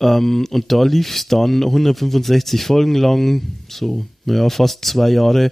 Ähm, und da lief es dann 165 Folgen lang, so, naja, fast zwei Jahre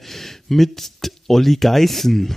mit Olli Geißen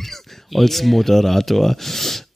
als Yeah. Moderator.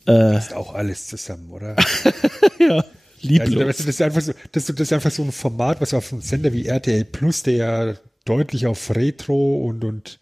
Äh, Ist auch alles zusammen, oder? ja, Ja, also, lieblos. das, ist einfach so, das, das ist einfach so ein Format, was auf einem Sender wie RTL Plus, der ja deutlich auf Retro und, und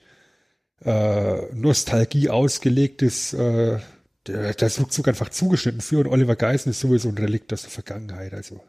äh, Nostalgie ausgelegt ist, äh, der, das Rückzug einfach zugeschnitten für und Oliver Geisen ist sowieso ein Relikt aus der Vergangenheit. Also,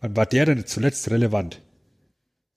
wann war der denn zuletzt relevant?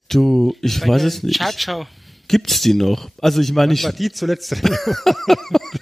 Du, ich Bei weiß es nicht. Chartschau. Gibt's die noch? Also ich meine, ich, war die zuletzt relevant?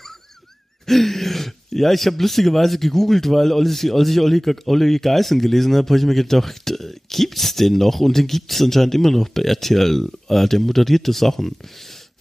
ja, ich habe lustigerweise gegoogelt, weil als ich, Olli, Olli Geißen gelesen habe, habe ich mir gedacht, gibt's den noch? Und den gibt's anscheinend immer noch bei RTL. Äh, der moderierte Sachen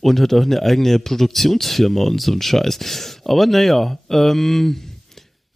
und hat auch eine eigene Produktionsfirma und so ein Scheiß. Aber naja, ähm,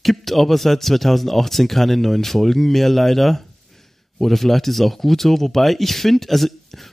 gibt aber seit 2018 keine neuen Folgen mehr leider. Oder vielleicht ist es auch gut so. Wobei ich finde, also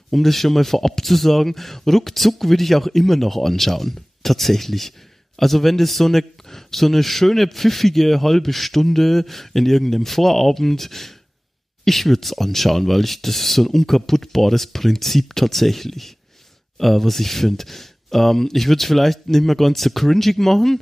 um das schon mal vorab zu sagen, ruckzuck würde ich auch immer noch anschauen. Tatsächlich. Also wenn das so eine, so eine schöne, pfiffige halbe Stunde in irgendeinem Vorabend, ich würde es anschauen, weil ich, das ist so ein unkaputtbares Prinzip tatsächlich, äh, was ich finde. Ähm, ich würde es vielleicht nicht mehr ganz so cringig machen,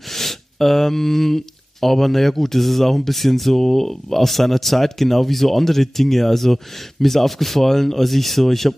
ähm, aber naja gut, das ist auch ein bisschen so aus seiner Zeit, genau wie so andere Dinge. Also mir ist aufgefallen, als ich so, ich habe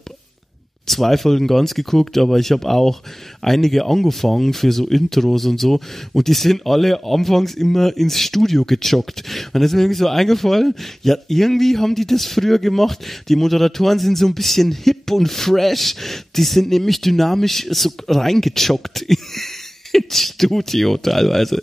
zwei Folgen ganz geguckt, aber ich habe auch einige angefangen für so Intros und so und die sind alle anfangs immer ins Studio gejoggt. Und da ist mir irgendwie so eingefallen, ja, irgendwie haben die das früher gemacht. Die Moderatoren sind so ein bisschen hip und fresh, die sind nämlich dynamisch so reingejoggt ins Studio teilweise.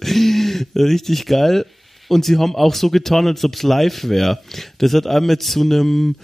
Richtig geil. Und sie haben auch so getan, als ob es live wäre. Das hat einmal zu einem,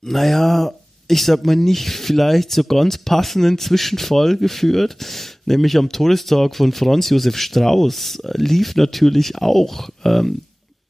naja, ich sag mal nicht vielleicht so ganz passenden Zwischenfall geführt. Nämlich am Todestag von Franz Josef Strauß äh, lief natürlich auch ähm,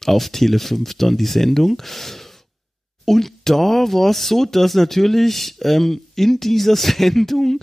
auf Tele 5 dann die Sendung. Und da war es so, dass natürlich ähm, in dieser Sendung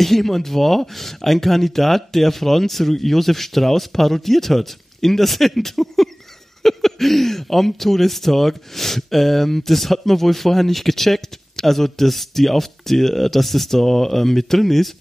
jemand war, ein Kandidat, der Franz Josef Strauß parodiert hat. In der Sendung. Am Todestag. Ähm, das hat man wohl vorher nicht gecheckt. Also, dass, die auf, die, dass das da äh, mit drin ist.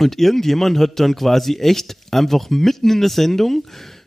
Und irgendjemand hat dann quasi echt einfach mitten in der Sendung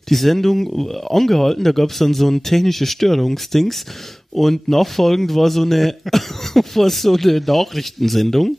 die Sendung äh, angehalten. Da gab es dann so ein technisches Störungsdings. Und nachfolgend war so eine, war so eine Nachrichtensendung.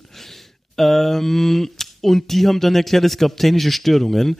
Ähm, und die haben dann erklärt, es gab technische Störungen.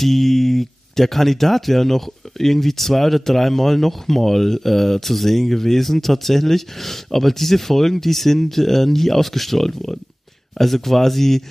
Die, der Kandidat wäre noch irgendwie zwei oder dreimal nochmal äh, zu sehen gewesen, tatsächlich. Aber diese Folgen, die sind äh, nie ausgestrahlt worden. Also quasi,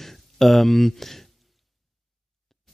ähm,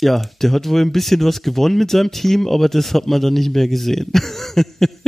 ja, der hat wohl ein bisschen was gewonnen mit seinem Team, aber das hat man dann nicht mehr gesehen.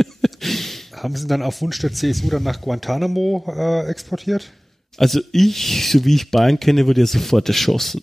Haben sie dann auf Wunsch der CSU dann nach Guantanamo äh, exportiert? Also ich, so wie ich Bayern kenne, wurde ja sofort erschossen.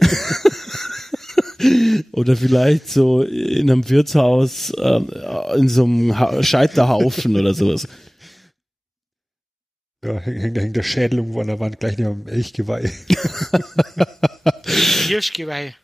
Oder vielleicht so in einem Wirtshaus, ähm, in so einem ha Scheiterhaufen oder sowas. Ja, hängt, hängt der Schädel irgendwo an der Wand, gleich neben dem Elchgeweih. Hirschgeweih.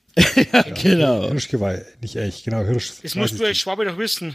ja, genau. Hirschgeweih, nicht Elch, genau, Hirsch. Das musst du als Schwabe doch wissen.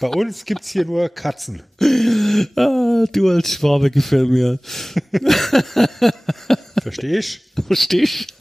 Bei uns gibt es hier nur Katzen. Ah, du als Schwabe gefällt mir. Verstehst? Verstehst?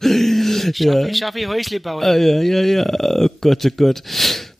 Schaffe, schaffe Häusle bauen. Ah, ja, ja, ja. Oh Gott, oh Gott.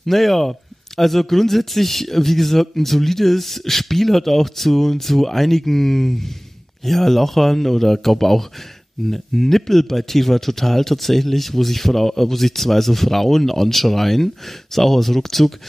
Naja, also grundsätzlich, wie gesagt, ein solides Spiel hat auch zu, zu einigen ja, Lochern oder glaube auch ein Nippel bei TV Total tatsächlich, wo sich, Frau, äh, wo sich zwei so Frauen anschreien. Ist auch aus Ruckzuck.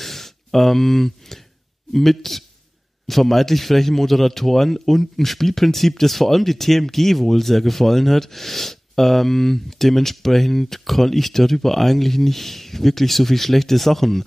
Ähm, mit vermeintlich frechen Moderatoren und ein Spielprinzip, das vor allem die TMG wohl sehr gefallen hat. Ähm, dementsprechend kann ich darüber eigentlich nicht wirklich so viel schlechte Sachen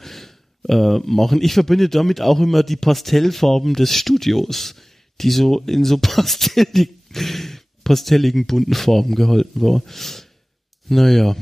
äh, machen. Ich verbinde damit auch immer die Pastellfarben des Studios, die so in so pastellig, pastelligen bunten Farben gehalten war. Naja.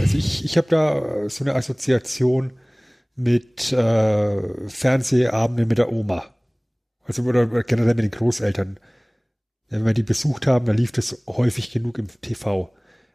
Also ich, ich habe da so eine Assoziation mit äh, Fernsehabenden mit der Oma. Also oder, oder generell mit den Großeltern. Wenn wir die besucht haben, dann lief das häufig genug im TV.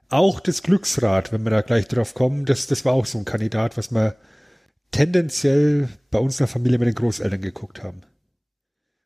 Auch das Glücksrad, wenn wir da gleich drauf kommen, das, das war auch so ein Kandidat, was wir tendenziell bei uns in der Familie mit den Großeltern geguckt haben.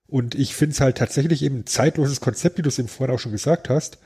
Und ich finde es halt tatsächlich eben ein zeitloses Konzept, wie du es eben vorhin auch schon gesagt hast.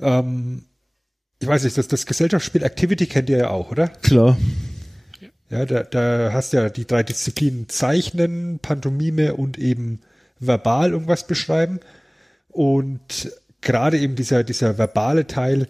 Ähm, ich weiß nicht, das, das Gesellschaftsspiel Activity kennt ihr ja auch, oder? Klar. Ja, da, da hast du ja die drei Disziplinen Zeichnen, Pantomime und eben verbal irgendwas beschreiben. Und gerade eben dieser, dieser verbale Teil,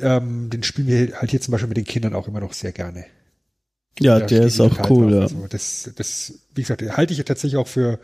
ähm, den spielen wir halt hier zum Beispiel mit den Kindern auch immer noch sehr gerne. Ja, Da der ist auch total cool, drauf. ja. Also das, das, wie gesagt, halte ich ja tatsächlich auch für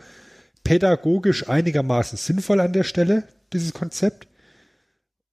pädagogisch einigermaßen sinnvoll an der Stelle, dieses Konzept.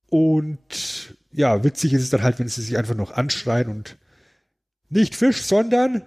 Und ja, witzig ist es dann halt, wenn sie sich einfach noch anschreien und nicht Fisch, sondern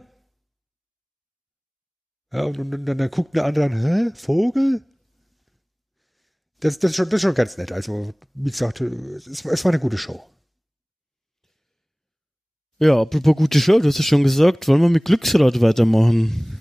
ja, und, und, dann, dann guckt eine andere an, hä, Vogel? Das, das, ist schon, das ist schon ganz nett. Also, wie gesagt, es, war- es war eine gute Show. Ja, apropos gute Show, du hast ja schon gesagt, wollen wir mit Glücksrad weitermachen?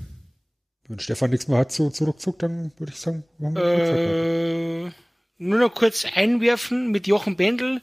Wenn Stefan nichts mehr hat zu, zu Ruckzuck, dann würde ich sagen, machen wir Glücksrad weiter. Äh, nur noch kurz einwerfen mit Jochen Bendel.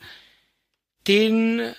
Den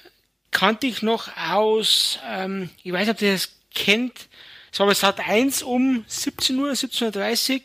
kannte ich noch aus, ähm, ich weiß nicht, ob ihr das kennt, es war bei Sat 1 um 17 Uhr, 17.30 Uhr.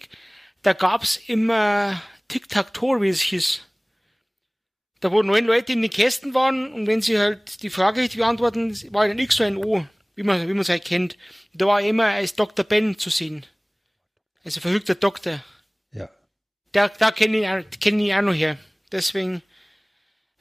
Da gab's immer Tic-Tac-Toe, wie es hieß. Da wo neun Leute in den Kästen waren und wenn sie halt die Frage richtig beantworten, war ein X oder ein O, wie man wie man es halt kennt. Da war er immer als Dr. Ben zu sehen. Also verrückter Doktor. Ja. Da, da kenne ich, auch- kenn ich auch noch her. Deswegen,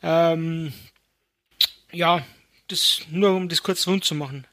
ähm, ja, das nur um das kurz rund zu machen.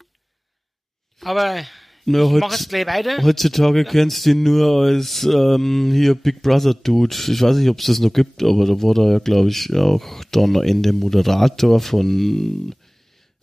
Aber Na, heutz, jetzt gleich weiter. heutzutage kennst du ihn nur als ähm, hier Big Brother Dude. Ich weiß nicht, ob es das noch gibt, aber da war er ja, glaube ich, auch dann am Ende Moderator von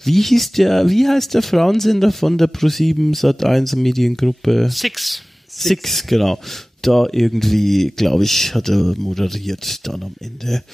wie hieß der, wie heißt der Frauensender von der Pro7 Sat1 Mediengruppe? Six. Six, genau. Da irgendwie, glaube ich, hat er moderiert dann am Ende.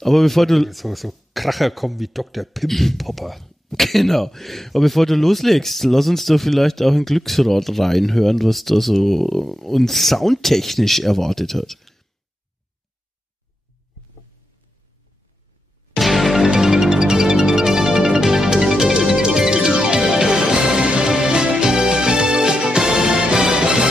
Aber bevor du, So, so Kracher kommen wie Dr. Pimpelpopper. Genau, aber bevor du loslegst, lass uns da vielleicht auch in Glücksrad reinhören, was da so uns soundtechnisch erwartet hat.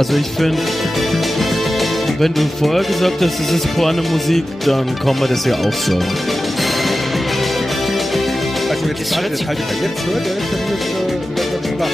Also ich finde, wenn du vorher gesagt hast, es ist Pornomusik, dann kann man das ja auch sagen. Also jetzt Das hört halt jetzt hört, ist dann jetzt, äh, wird dann schon lachen.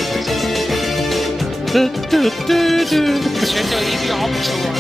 Das hört ja ewig abgeschlagen an.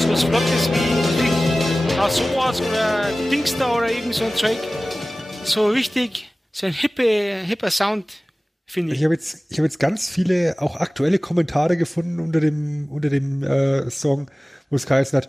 So was Flottes wie, ja, sowas oder Dingster oder irgend so ein Zeug. So richtig, so ein hippe, hipper Sound, finde Ich ich. habe jetzt, ich habe jetzt ganz viele auch aktuelle Kommentare gefunden unter dem, unter dem äh, Song, wo es geheißen hat,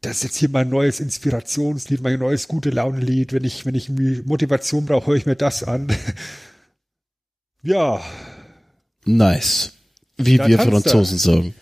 das ist jetzt hier mein neues Inspirationslied, mein neues gute Laune-Lied. Wenn ich, wenn ich Motivation brauche, höre ich mir das an. ja. Nice. Wie Da wir tanzt er. Franzosen sagen.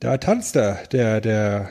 Da tanzt er, der, der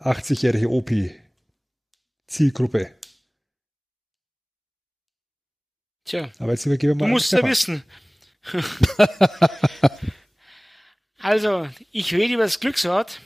80-jährige Opi. Zielgruppe. Tja, Aber jetzt übergeben wir du mal. musst an ja wissen. also, ich rede über das Glücksrad.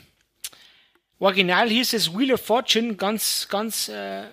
Original hieß es Wheel of Fortune, ganz, ganz äh,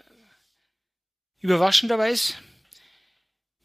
überraschenderweise.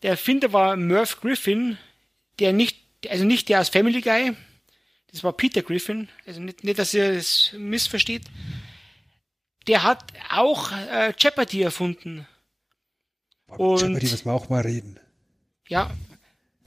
Der Erfinder war Merv Griffin, der nicht, also nicht der aus Family Guy, das war Peter Griffin, also nicht, nicht dass ihr es missversteht. Der hat auch äh, Jeopardy erfunden. Und- Jeopardy müssen wir auch mal reden. Ja,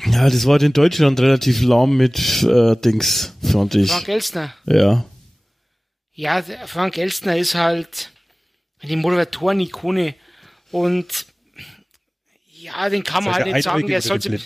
Ja, das war in Deutschland relativ lahm mit äh, Dings, fand ich. Frank Elstner. Ja. Ja, Frank Elstner ist halt die Moderatoren-Ikone und ja, den kann man halt nicht sagen, der sollte.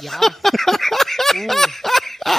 Ja. Oh,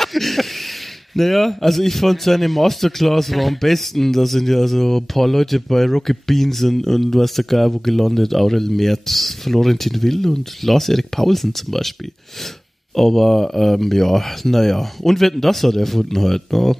Naja, also ich fand seine Masterclass war am besten. Da sind ja so ein paar Leute bei Rocket Beans und, und du hast da gar wo gelandet, Aurel Merz, Florentin Will und Lars-Erik Paulsen zum Beispiel. Aber ähm, ja, naja. Und wetten, das hat er erfunden halt. Ne?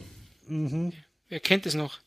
wer kennt es noch?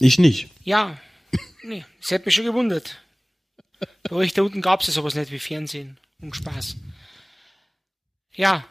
Ich nicht. Ja. Nee, das hätte mich schon gewundert. Bei euch da unten gab es ja sowas nicht wie Fernsehen. Um Spaß. Ja,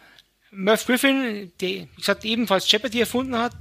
Merv Griffin, der, wie gesagt, ebenfalls Jeopardy erfunden hat.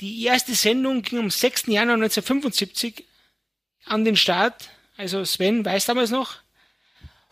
Die erste Sendung ging am 6. Januar 1975 an den Start. Also Sven weiß damals noch.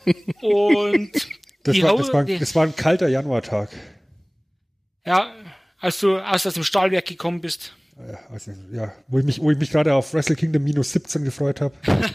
Und Das war, das, war, das war ein kalter Januartag. ja, als du aus, aus dem Stahlwerk gekommen bist. Ja, also, ja, wo ich mich, wo ich mich gerade auf Wrestle Kingdom minus 17 gefreut habe.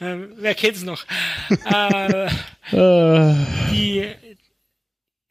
Ähm, wer kennt's noch? äh, Äh, Die,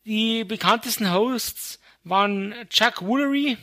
die bekanntesten Hosts waren Chuck Woolery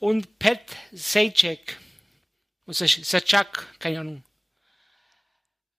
und Pat Sajak. Sajak, keine Ahnung,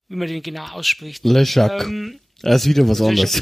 wie man den genau ausspricht. Leschak. Ähm, das ist wieder was anderes.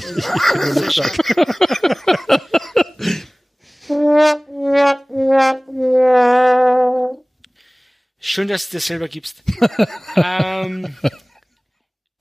Schön, dass du das selber gibst. ähm,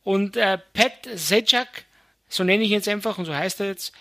und äh, Pat Sajak, so nenne ich ihn jetzt einfach und so heißt er jetzt,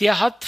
der hat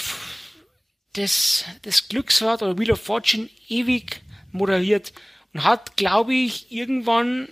das, das Glücksrad oder Wheel of Fortune ewig moderiert und hat, glaube ich, irgendwann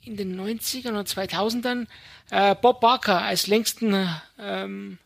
in den 90ern oder 2000ern äh, Bob Barker als längsten ähm,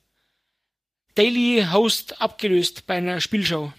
Daily Host abgelöst bei einer Spielshow.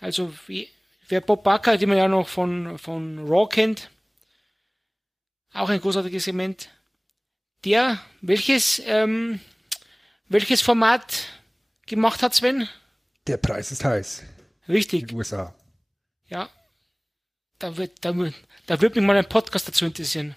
Also wie, wer Bob Barker, den man ja noch von, von Raw kennt, auch ein großartiges Segment. Der, welches, ähm, welches Format gemacht hat, Sven? Der Preis ist heiß in Richtig, den USA. ja. Da wird, da, wird- da wird mich mal ein Podcast dazu interessieren.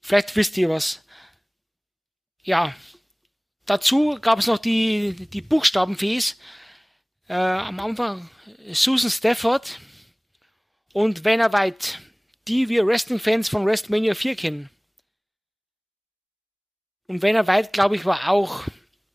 Vielleicht wisst ihr was. Ja. Dazu gab es noch die, die Buchstabenfees. Äh, am Anfang Susan Stafford und Vanna White, die wir Wrestling-Fans von WrestleMania 4 kennen. Und Vanna White, glaube ich, war auch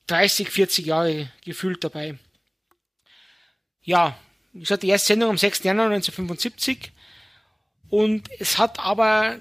30, 40 Jahre gefühlt dabei. Ja, wie gesagt, die erste Sendung am 6. Januar 1975. Und es hat aber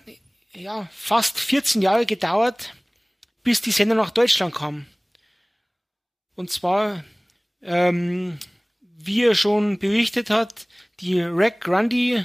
ja, fast 14 Jahre gedauert, bis die Sendung nach Deutschland kam. Und zwar, ähm, wie er schon berichtet hat, die Rack Grundy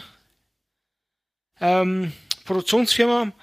ähm, Produktionsfirma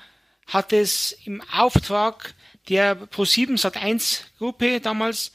hat es im Auftrag der Pro7 Sat1 Gruppe damals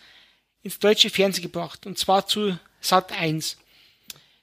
ins deutsche Fernsehen gebracht. Und zwar zu Sat1.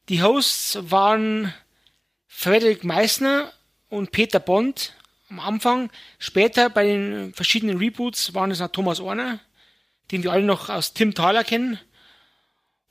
Die Hosts waren Frederik Meissner und Peter Bond am Anfang. Später bei den verschiedenen Reboots waren es noch Thomas Orner, den wir alle noch aus Tim Thaler kennen.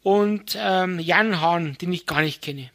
Und ähm, Jan Hahn, den ich gar nicht kenne.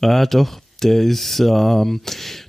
Ah, doch. Der ist, ähm,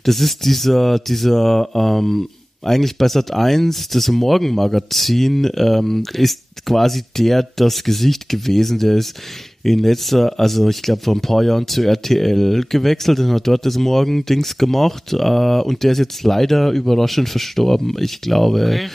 das ist dieser, dieser, ähm, eigentlich bei Sat 1, das Morgenmagazin, ähm, ist quasi der das Gesicht gewesen. Der ist in letzter, also ich glaube vor ein paar Jahren zu RTL gewechselt und hat dort das Morgendings gemacht. Äh, und der ist jetzt leider überraschend verstorben. Ich glaube Okay.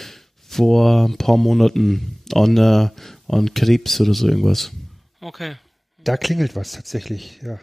vor ein paar Monaten an, äh, an Krebs oder so irgendwas. Okay. Da klingelt was tatsächlich, ja.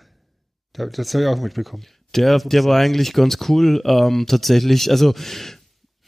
Da, das habe ich auch mitbekommen. Der, der war eigentlich ganz cool, ähm, tatsächlich. Also,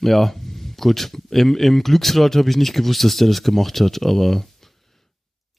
ja, gut. Im, im Glücksrad habe ich nicht gewusst, dass der das gemacht hat, aber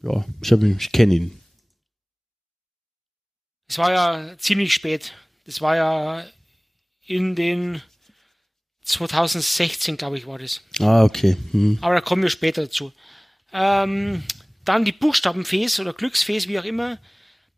ja, ich, hab ich kenne ihn. Es war ja ziemlich spät. Das war ja in den 2016, glaube ich, war das. Ah, okay. Hm. Aber da kommen wir später dazu. Ähm, dann die Buchstabenfees oder Glücksfees, wie auch immer.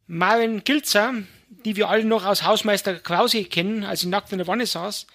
Maren Gilzer, die wir alle noch aus Hausmeister Krause kennen, als sie nackt in der Wanne saß.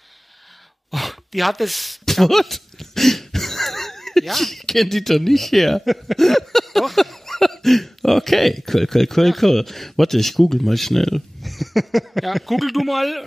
Oh, Die hat es, What? ja, Ich kenne die doch nicht her. doch, Okay, cool, cool, cool, cool. Warte, ich google mal schnell. ja, google du mal.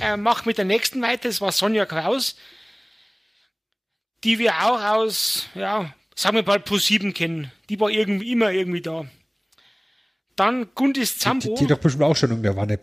Äh, mach mit der nächsten weiter, das war Sonja Kraus, die wir auch aus, ja, sagen wir mal Pro7 kennen. Die war irgendwie immer irgendwie da. Dann Gundis Die, Zambo. die doch bestimmt auch schon in der Wanne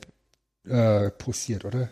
äh, posiert, oder?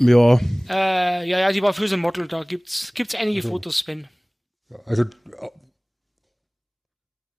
Ja, Äh, ja, ja, die war für so ein Model, da gibt's, gibt's einige Fotos, Sven. Also, äh,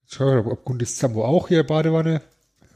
schau mal, ob Gundis Zambo auch hier Badewanne.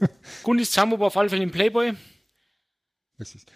Gundis Zambo war auf alle Fälle im Playboy. Das ist,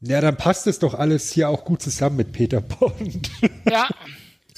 ja, dann passt es doch alles hier auch gut zusammen mit Peter Bond. Ja.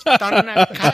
Dann äh,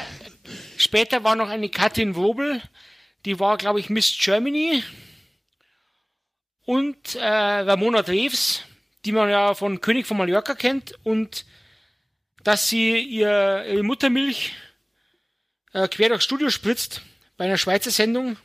später war noch eine Katrin Wobel, die war, glaube ich, Miss Germany. Und äh, Ramona Dreves, die man ja von König von Mallorca kennt. Und dass sie ihr, ihre Muttermilch äh, quer durchs Studio spritzt bei einer Schweizer Sendung.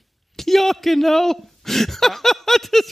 ja, genau.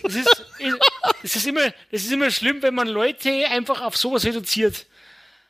Das ist, das ist, immer, das ist immer schlimm, wenn man Leute einfach auf sowas reduziert.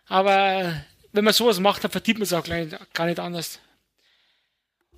Aber wenn man sowas macht, dann verdient man es auch gar nicht, gar nicht anders.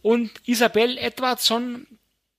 Und Isabel Edwardson,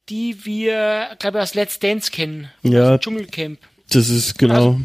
die wir, glaube ich, aus Let's Dance kennen. Ja. Aus dem Dschungelcamp. Das ist genau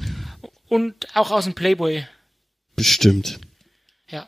Und auch aus dem Playboy. bestimmt. Ja.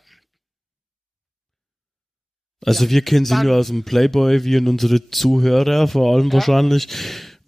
Also wir kennen sie Dann- nur aus dem Playboy, wir und unsere Zuhörer vor allem wahrscheinlich.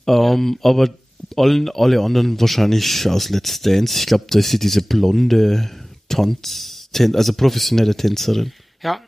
Ähm, aber allen, alle anderen wahrscheinlich aus Let's Dance. Ich glaube, da ist sie diese blonde Tanz, Tän also professionelle Tänzerin. Ja.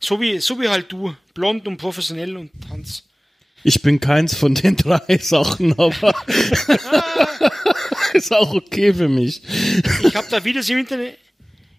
So wie, so wie halt du. Blond und professionell und Tanz. Ich bin keins von den drei Sachen, aber ist auch okay für mich. Ich habe da Videos im Internet,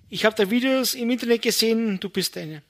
ich habe da Videos im Internet gesehen, du bist eine.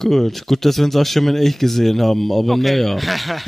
Gut, gut, dass wir uns auch schon mal in echt gesehen haben, aber Okay. naja.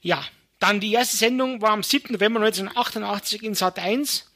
Ja, dann die erste Sendung war am 7. November 1988 in Sat 1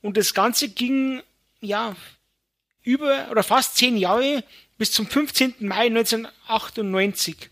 und das Ganze ging ja über oder fast zehn Jahre bis zum 15. Mai 1998.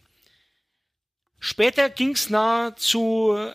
Später ging es nach zu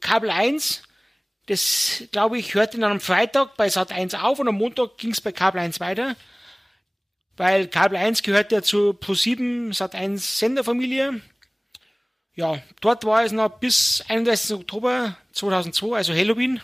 Kabel 1. Das, glaube ich, hörte dann am Freitag bei Sat 1 auf und am Montag ging es bei Kabel 1 weiter. Weil Kabel 1 gehört ja zur Pro7 Sat 1 Senderfamilie. Ja, dort war es noch bis 31. Oktober 2002, also Halloween,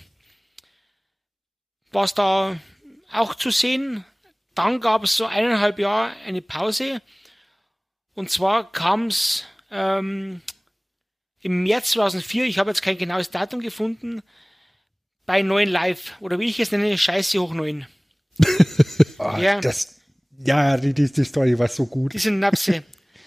war es da auch zu sehen. Dann gab es so eineinhalb Jahre eine Pause. Und zwar kam es ähm, im März 2004, ich habe jetzt kein genaues Datum gefunden, bei 9 Live, oder wie ich es nenne, Scheiße hoch 9. Ah, Ja. Das, ja, die, die, die Story war so gut. Die sind Napse.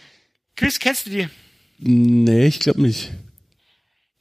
Chris, kennst du die? Nee, ich glaube nicht.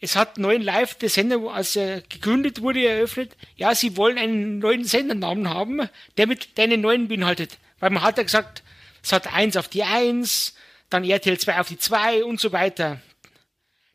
Es hat neuen Live, der Sender, wo- als er gegründet wurde, eröffnet. Ja, sie wollen einen neuen Sendernamen haben, der mit deinen neuen beinhaltet. Weil man hat ja gesagt, es hat 1 auf die 1, dann RTL 2 auf die 2 und so weiter.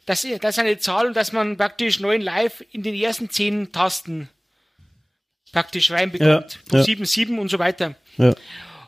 Das, das ist eine Zahl und dass man praktisch neuen Live in den ersten 10 Tasten praktisch reinbekommt. Ja, ja. 7, 7 und so weiter. Ja.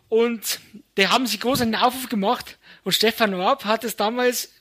Und da haben sie groß einen Aufruf gemacht und Stefan Raab hat es damals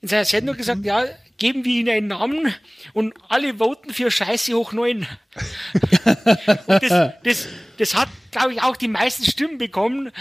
in seiner Sendung gesagt, ja, geben wir ihnen einen Namen und alle voten für Scheiße hoch 9. und das, das, das hat, glaube ich, auch die meisten Stimmen bekommen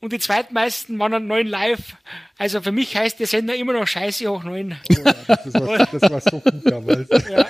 und die zweitmeisten waren dann 9 live. Also für mich heißt der Sender immer noch Scheiße hoch 9. Das war, das war so gut damals. Ja,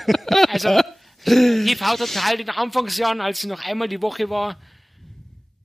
also TV Total in den Anfangsjahren, als sie noch einmal die Woche war,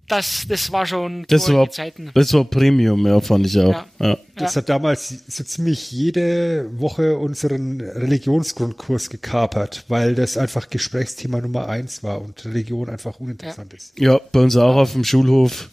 das, das war schon Das war, Zeiten. das war Premium, ja, fand ich auch. Ja. Ja. Das hat damals so ziemlich jede Woche unseren Religionsgrundkurs gekapert, weil das einfach Gesprächsthema Nummer eins war und Religion einfach uninteressant ist. Ja, bei uns auch auf dem Schulhof.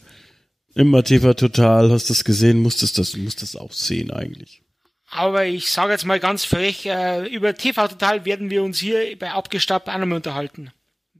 Immer TV Total, hast du das gesehen, musstest das, musst das auch sehen eigentlich. Aber ich sage jetzt mal ganz frech, äh, über TV Total werden wir uns hier bei Abgestappt auch nochmal unterhalten.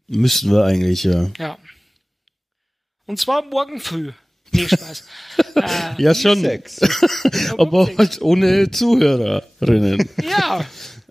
Müssten wir eigentlich, ja. Ja. Und zwar morgen früh. Nee, Spaß. äh, Ja, schon. Sechs. Aber halt ohne Zuhörerinnen. ja,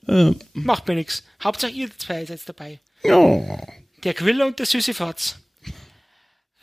Ähm, macht mir nix. Hauptsache ihr zwei seid dabei. ja. Der Quiller und der süße Fatz.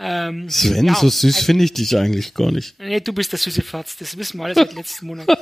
Ähm, Sven, ja, so süß also- finde ich dich eigentlich gar nicht. Nee, du bist der süße Fatz. Das wissen wir alle seit letzten Monat.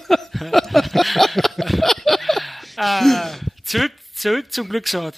äh, zurück, zurück zum Glücksrad.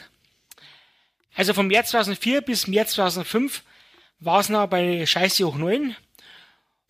Also vom März 2004 bis März 2005 war es noch bei Scheiße hoch 9.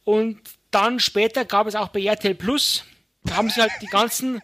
Und dann später gab es auch bei RTL Plus, da haben sie halt die ganzen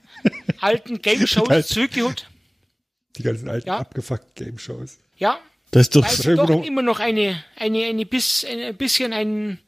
alten Game-Shows zurückgeholt. Die ganzen alten Ja. abgefuckten Game-Shows. Ja, Das ist doch, weil sie doch noch- immer noch eine, eine, eine, bis, ein bisschen ein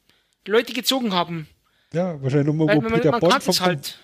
Leute gezogen haben. Ja, wahrscheinlich nochmal, wo man, Peter Bond, vom, halt.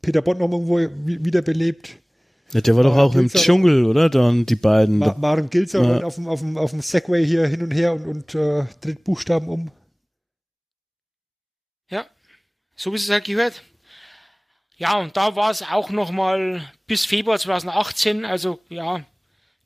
Peter Bond noch irgendwo wi- wiederbelebt. Ja, der war doch auch im gibt's auch- Dschungel, oder? Dann die beiden. Ma Maren Gilzer Ja. auf dem, auf, dem, auf dem Segway hier hin und her und, und äh, dreht Buchstaben um. Ja, so wie es halt gehört. Ja, und da war es auch noch mal bis Februar 2018, also ja,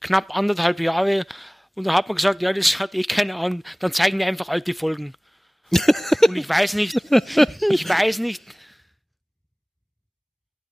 knapp anderthalb Jahre. Und da hat man gesagt, ja, das hat eh keiner an, dann zeigen wir einfach alte Folgen. und ich weiß nicht, ich weiß nicht,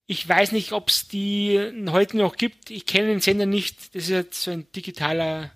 ich weiß nicht, ob es die heute noch gibt. Ich kenne den Sender nicht. Das ist jetzt so ein digitaler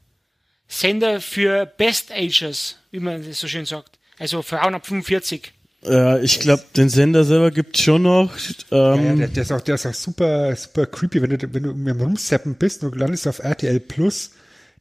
Sender für Best Agers, wie man das so schön sagt. Also Frauen ab 45. Ja, ich glaube, den Sender selber gibt's schon noch. Ja, ja, Ähm, der, der, ist auch, der ist auch super, super creepy, wenn du, wenn du im Rumseppen bist und du landest auf RTL Plus,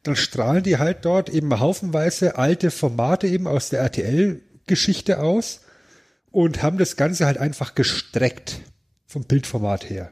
dann strahlen die halt dort eben haufenweise alte Formate eben aus der RTL-Geschichte aus und haben das Ganze halt einfach gestreckt vom Bildformat her.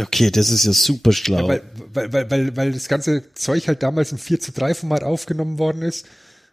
okay, das ist ja super schlau. Weil, weil, weil, weil, weil das ganze Zeug halt damals im 4 zu 3 Format aufgenommen worden ist.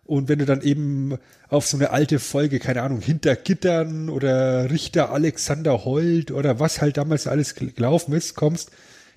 Und wenn du dann eben auf so eine alte Folge, keine Ahnung, hinter Gittern oder Richter Alexander Holt oder was halt damals alles gel- gelaufen ist, kommst,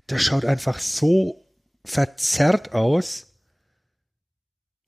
das schaut einfach so verzerrt aus.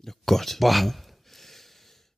oh Gott. Boah.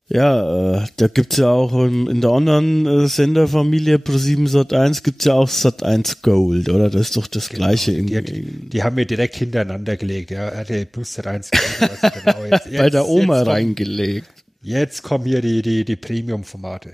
Ja, äh, da gibt's ja auch ähm, in der anderen äh, Senderfamilie Pro7 Sat1 gibt's ja auch Sat1 Gold, oder? Das ist doch das gleiche Die, irgendwie. die haben wir direkt hintereinander gelegt, ja. RTL Plus hat eins. genau, jetzt, Bei der Oma jetzt kommen- reingelegt. Jetzt kommen hier die, die, die Premium-Formate.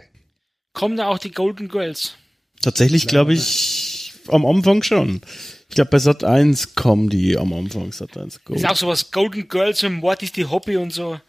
Kommen da auch die Golden Girls. Tatsächlich glaube ich am Anfang schon. Ich glaube bei Sat1 kommen die am Anfang Sat1 Gold. Ist auch sowas Golden Girls und Mord ist die Hobby und so.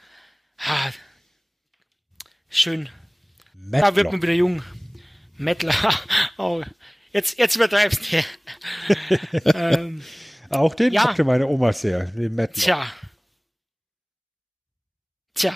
Ah, schön. Da wird man wieder jung. Mettler. Oh, jetzt, jetzt übertreibst du. ähm, Auch den Ja. mochte meine Oma sehr, den Mettler. tja. Tja.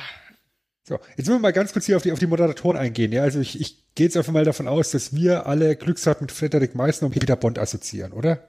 So, jetzt müssen wir mal ganz kurz hier auf die, auf die Moderatoren eingehen. Ja, also ich, ich gehe jetzt einfach mal davon aus, dass wir alle Glücksrad mit Frederik Meissner und Peter Bond assoziieren, oder?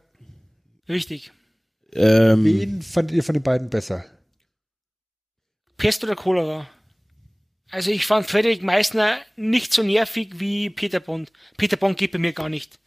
Richtig. ähm, Wen fandet ihr von den beiden besser? Pest oder Cholera? Also ich fand Frederik Meissner nicht so nervig wie Peter Bond. Peter Bond geht bei mir gar nicht.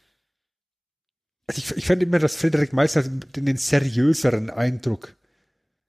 Also ich, ich fand immer, dass Frederik Meissner den, den seriöseren Eindruck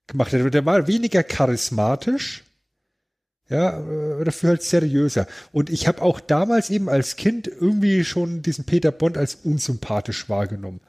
gemacht hat. Der war weniger charismatisch, ja, dafür halt seriöser. Und ich habe auch damals eben als Kind irgendwie schon diesen Peter Bond als unsympathisch wahrgenommen.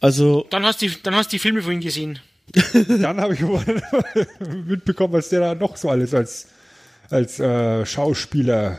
also Dann hast du die, dann hast du die Filme von ihm gesehen. Dann habe ich mitbekommen, was der da noch so alles als, als äh, Schauspieler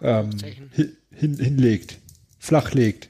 ähm, hin, hin, hinlegt, flachlegt.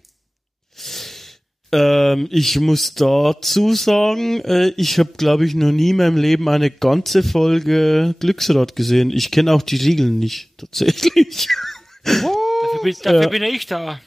ähm, ich muss dazu sagen, äh, ich habe glaube ich noch nie in meinem Leben eine ganze Folge Glücksrad gesehen. Ich kenne auch die Regeln nicht tatsächlich. Dafür bin, dafür Ja. bin ja ich da.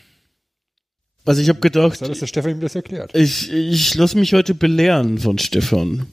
Also ich habe gedacht, So hat das der Stefan ihm das erklärt. ich ich lasse mich heute belehren von Stefan.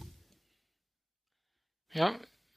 Ja.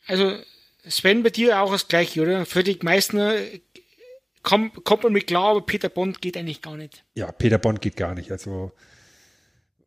Also Sven, bei dir auch das gleiche, oder? Frederik Meissner komm, kommt man mit klar, aber Peter Bond geht eigentlich gar nicht. Ja, Peter Bond geht gar nicht. Also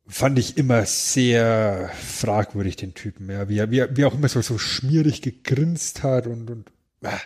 fand ich immer sehr fragwürdig, den Typen. Ja, wie er, wie er, wie er auch immer so, so schmierig gegrinst hat und, und ah.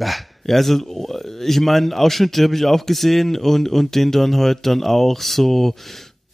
Ah. Ja, also ich meine, Ausschnitte habe ich auch gesehen und, und den dann halt dann auch so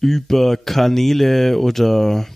über Kanäle oder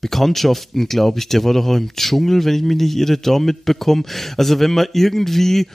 Bekanntschaften, glaube ich. Der war doch auch im Dschungel, wenn ich mich nicht irre, da mitbekommen. Also wenn man irgendwie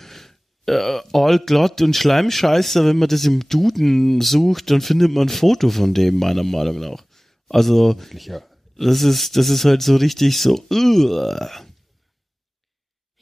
äh, allglatt und Schleimscheißer, wenn man das im Duden sucht, dann findet man ein Foto von dem, meiner Meinung nach. Also, das ist, das ist halt so richtig so, uh.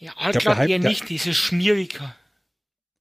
Ja, Hype- eher der- nicht, dieses Schmieriger.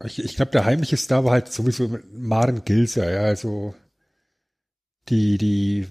Ich, ich glaube, der heimliche Star war halt sowieso Maren Gilser, ja, also die, die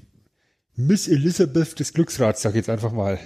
Miss Elizabeth des Glücksrats, sag ich jetzt einfach mal.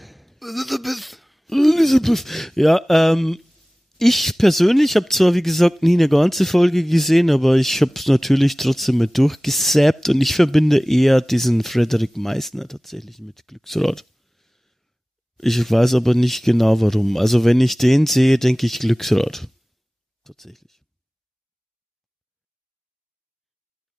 Elizabeth. Ja, ähm, ich persönlich habe zwar, wie gesagt, nie eine ganze Folge gesehen, aber ich habe es natürlich trotzdem mit durchgesappt und ich verbinde eher diesen Frederik Meissner tatsächlich mit Glücksrad. Ich weiß aber nicht genau warum. Also wenn ich den sehe, denke ich Glücksrad. Tatsächlich.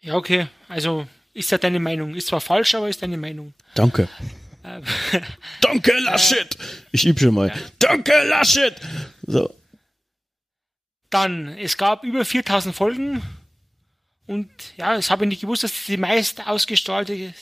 Ja, okay. Also ist ja deine Meinung. Ist zwar falsch, aber ist deine Meinung. Danke. Ähm, Danke, Laschet! Ich übe schon mal. Danke, Laschet! So. Dann, es gab über 4000 Folgen und ja, das habe ich nicht gewusst, dass das die meist ausgestrahlte,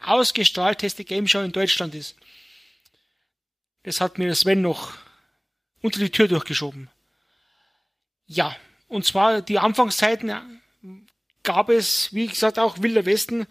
ausgestrahlteste Game Show in Deutschland ist. Das hat mir Sven noch unter die Tür durchgeschoben. Ja, und zwar die Anfangszeiten gab es, wie gesagt, auch Wilder Westen.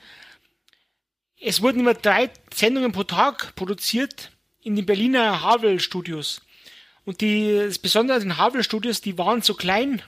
Es wurden immer drei Sendungen pro Tag produziert in den Berliner Havel Studios. Und die, das Besondere an den Havel Studios, die waren so klein.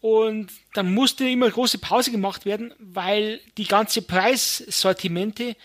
Und dann musste immer große Pause gemacht werden, weil die ganze Preissortimente,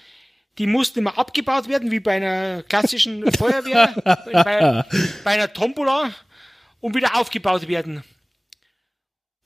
die mussten immer abgebaut werden, wie bei einer klassischen Feuerwehr, bei, bei einer Tombola, und wieder aufgebaut werden.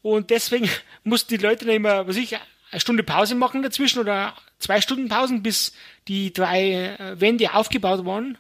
Und deswegen mussten die Leute dann immer, was ich, eine Stunde Pause machen dazwischen oder zwei Stunden Pausen, bis die drei äh, Wände aufgebaut waren.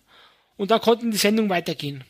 Und dann konnten die Sendung weitergehen.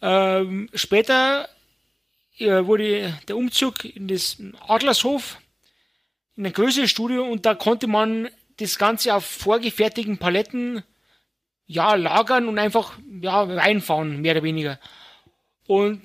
Ähm, später äh, wurde der Umzug in das Adlershof, in ein größeres Studio und da konnte man das Ganze auf vorgefertigten Paletten ja, lagern und einfach ja, reinfahren, mehr oder weniger. Und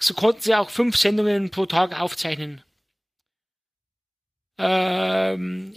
so konnten sie auch fünf Sendungen pro Tag aufzeichnen. Ähm,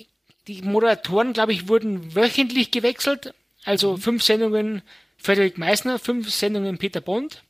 die Moderatoren, glaube ich, wurden wöchentlich gewechselt. Also fünf Sendungen Frederik Meissner, fünf Sendungen Peter Bond.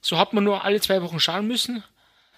So hat man nur alle zwei Wochen schauen müssen.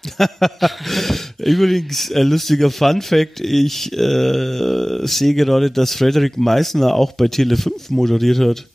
Übrigens, ein lustiger Fun Fact, ich äh, sehe gerade, dass Frederik Meissner auch bei Tele 5 moderiert hat.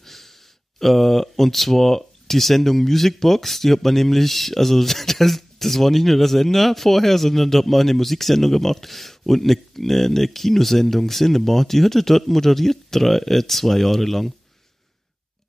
Äh, und zwar die Sendung Music Box, die hat man nämlich, also das, das war nicht nur der Sender vorher, sondern da hat man eine Musiksendung gemacht und eine, eine, eine Kinosendung Cinema. Die hat er dort moderiert drei, äh, zwei Jahre lang.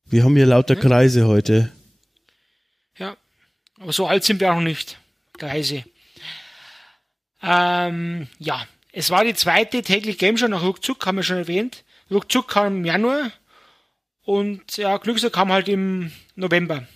Wir haben hier lauter Kreise heute. Ja, aber so alt sind wir auch nicht. Kreise. Ähm, ja, es war die zweite tägliche Game Show nach Ruckzuck, haben wir schon erwähnt. Ruckzuck kam im Januar und ja, Glücksrad kam halt im November.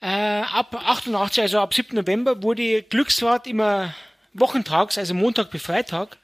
Äh, ab 88, also ab 7. November, wurde Glücksrad immer wochentags, also Montag bis Freitag,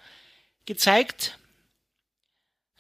gezeigt.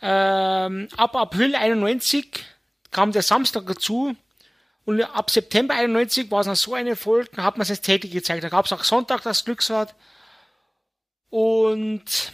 Ähm, ab April 91 kam der Samstag dazu und ab September 91 war es noch so eine Folge, da hat man es jetzt täglich gezeigt. Da gab es auch Sonntag das Glücksrad. Und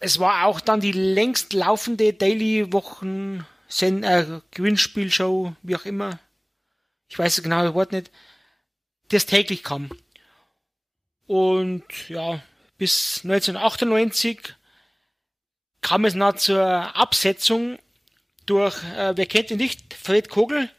es war auch dann die längst laufende Daily Wochen äh, Gewinnspielshow, wie auch immer. Ich weiß das genaue Wort nicht. Das täglich kam. Und ja, bis 1998 kam es noch zur Absetzung durch, äh, wer kennt ihn nicht, Fred Kogel,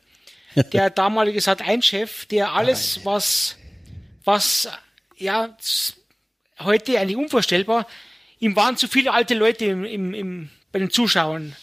der damalige Sat1-Chef, der alles, was, was, ja, heute eigentlich unvorstellbar, ihm waren zu viele alte Leute im, im, im, bei den Zuschauern.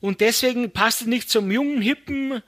Und deswegen passt es nicht zum jungen, hippen,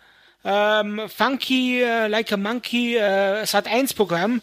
ähm, funky, äh, like a monkey, äh, Sat1-Programm,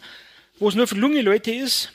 wo es nur für junge Leute ist.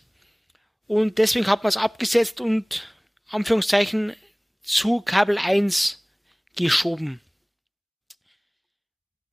Und deswegen hat man es abgesetzt und, Anführungszeichen, zu Kabel 1 geschoben.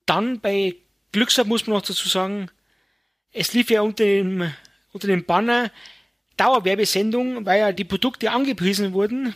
Dann bei Glücksrad muss man noch dazu sagen, es lief ja unter dem, unter dem Banner Dauerwerbesendung, weil ja die Produkte angepriesen wurden.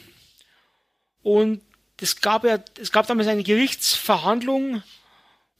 Und es gab ja, es gab damals eine Gerichtsverhandlung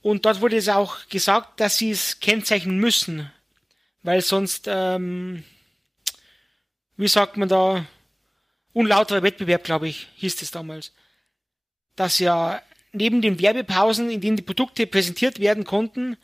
und dort wurde es auch gesagt, dass sie es kennzeichnen müssen, weil sonst, ähm, wie sagt man da, unlauterer Wettbewerb, glaube ich, hieß es damals. Dass ja neben den Werbepausen, in denen die Produkte präsentiert werden konnten,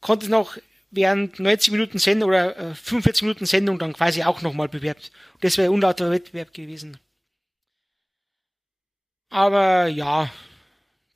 konnte es noch während 90 Minuten Sendung oder 45 äh, Minuten Sendung dann quasi auch nochmal bewerbt. Das wäre unlauterer Wettbewerb gewesen. Aber ja,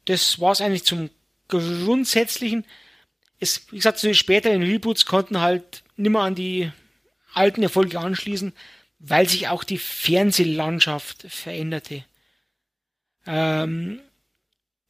das war es eigentlich zum Grundsätzlichen. Es, wie gesagt, so später in Reboots konnten halt nimmer an die alten Erfolge anschließen, weil sich auch die Fernsehlandschaft veränderte. Ähm,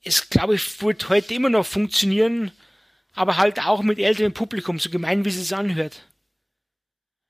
es, glaube ich, wird heute immer noch funktionieren, aber halt auch mit älterem Publikum, so gemein wie es sich anhört.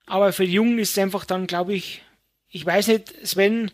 Aber für die Jungen ist es einfach dann, glaube ich, ich weiß nicht, Sven,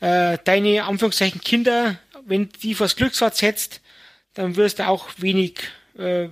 äh, deine Anführungszeichen Kinder, wenn die vors Glücksrad setzt, dann wirst du auch wenig äh,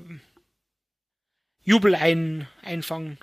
Jubel ein, einfangen.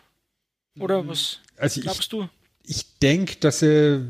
Oder mhm. was also glaubst ich, du? Ich denke, dass sie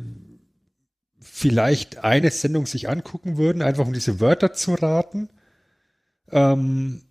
vielleicht eine Sendung sich angucken würden, einfach um diese Wörter zu raten. Ähm,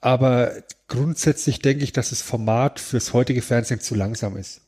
aber grundsätzlich denke ich, dass das Format fürs heutige Fernsehen zu langsam ist.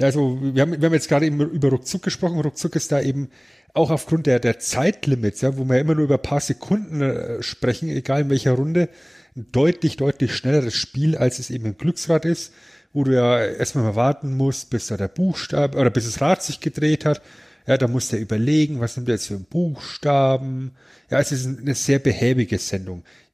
Also wir haben, wir haben jetzt gerade eben über Ruckzuck gesprochen. Ruckzuck ist da eben auch aufgrund der, der Zeitlimits, ja, wo wir immer nur über ein paar Sekunden äh, sprechen, egal in welcher Runde, ein deutlich, deutlich schnelleres Spiel, als es eben ein Glücksrad ist, wo du ja erstmal mal warten musst, bis da der Buchstabe oder bis das Rad sich gedreht hat. Ja, da musst du überlegen, was nimmt er jetzt für einen Buchstaben. Ja, es ist eine sehr behäbige Sendung.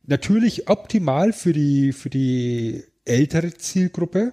Natürlich optimal für die, für die ältere Zielgruppe,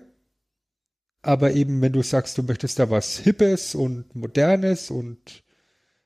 aber eben, wenn du sagst, du möchtest da was Hippes und Modernes und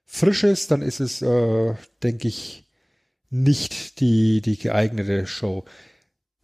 Frisches, dann ist es, äh, denke ich, nicht die, die geeignete Show.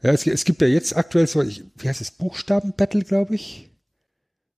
Ja, es, es gibt ja jetzt aktuell so, ich, wie heißt es, Buchstaben-Battle, glaube ich,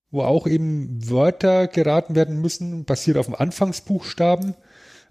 wo auch eben Wörter geraten werden müssen, basiert auf dem Anfangsbuchstaben,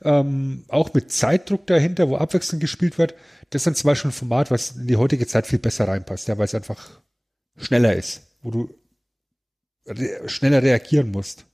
ähm, auch mit Zeitdruck dahinter, wo abwechselnd gespielt wird. Das ist dann zum Beispiel ein Format, was in die heutige Zeit viel besser reinpasst, ja, weil es einfach schneller ist, wo du re schneller reagieren musst,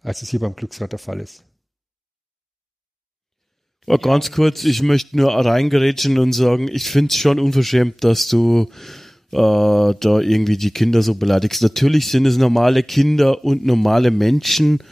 als es hier beim Glücksrad der Fall ist. Oh, ganz kurz, ich möchte nur reingerätschen und sagen, ich finde es schon unverschämt, dass du äh, da irgendwie die Kinder so beleidigst. Natürlich sind es normale Kinder und normale Menschen.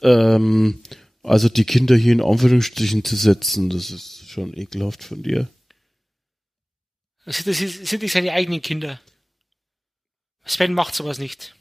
Ähm, also die Kinder hier in Anführungsstrichen zu setzen, das ist schon ekelhaft von dir. Also das sind nicht seine eigenen Kinder. Sven macht sowas nicht.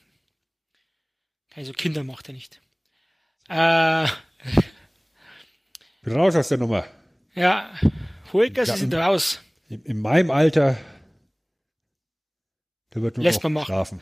Also Kinder macht er nicht. Äh, raus aus der Nummer. Ja, Holger, Sie sind raus. In, in, meinem Alter, da wird nur lässt noch man schlafen.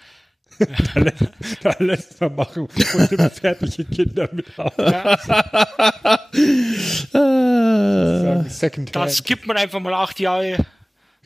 da, lässt, da, lässt, man machen und nimmt fertige Kinder mit raus. Ja. das gibt man einfach mal acht Jahre.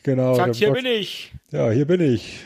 Genau. Sagt, hier Gott, bin ich. Ja, hier bin ich.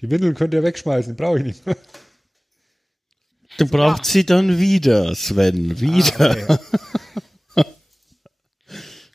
Die Windeln könnt ihr wegschmeißen, brauche ich nicht. Du brauchst ja. sie dann wieder, Sven, wieder. Ah,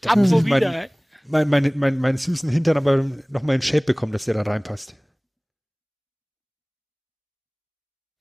okay. Apropos wieder. Mein, mein, mein, mein, süßen Hintern aber nochmal in Shape bekommen, dass der da reinpasst.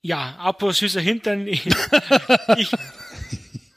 Ja, apropos süßer Hintern. ich,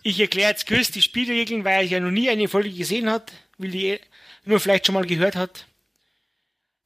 ich erkläre jetzt Chris die Spielregeln, weil er ja noch nie eine Folge gesehen hat, will die nur vielleicht schon mal gehört hat.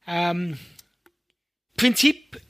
Ähm, Prinzip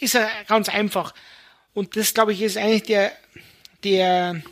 ist ja ganz einfach. Und das, glaube ich, ist eigentlich der, der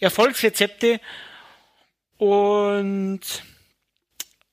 Erfolgsrezepte. Und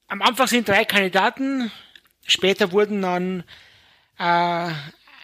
am Anfang sind drei Kandidaten. Später wurden dann äh,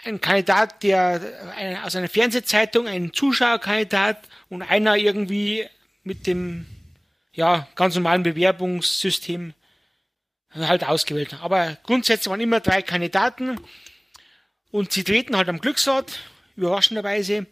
ein Kandidat, der eine, aus einer Fernsehzeitung, ein Zuschauerkandidat und einer irgendwie mit dem ja, ganz normalen Bewerbungssystem halt ausgewählt. Aber grundsätzlich waren immer drei Kandidaten und sie treten halt am Glücksrad, überraschenderweise.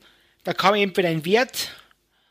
Da kam entweder ein Wert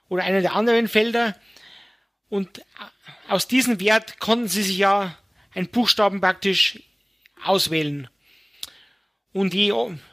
oder einer der anderen Felder und aus diesem Wert konnten sie sich ja einen Buchstaben praktisch auswählen. Und je,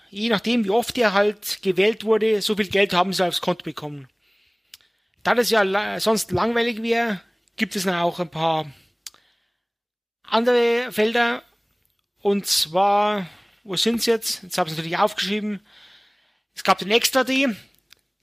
je nachdem, wie oft er halt gewählt wurde, so viel Geld haben sie aufs Konto bekommen. Da das ja sonst langweilig wäre, gibt es dann auch ein paar andere Felder. Und zwar, wo sind sie jetzt? Jetzt habe ich es natürlich aufgeschrieben. Es gab den Extra-D.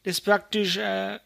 Das ist praktisch, äh,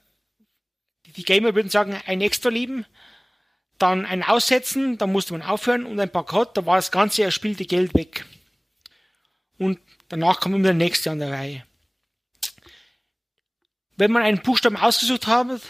die Gamer würden sagen, ein Extra lieben. Dann ein Aussetzen, da musste man aufhören und ein Bankrott, da war das ganze erspielte Geld weg. Und danach kommt immer der nächste an der Reihe. Wenn man einen Buchstaben ausgesucht hat,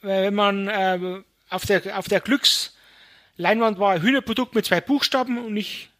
wenn man äh, auf der, auf der Glücksleinwand war ein Hühnerprodukt mit zwei Buchstaben und ich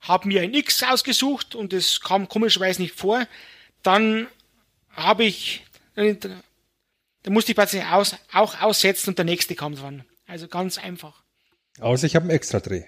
habe mir ein X ausgesucht und es kam komischerweise nicht vor, dann habe ich, dann musste ich plötzlich aus, auch aussetzen und der nächste kam dran. Also ganz einfach. Außer ich habe einen Extra-Dreh.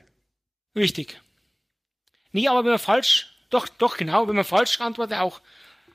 Richtig. Nee, aber wenn man falsch, doch, doch genau, wenn man falsch antwortet auch.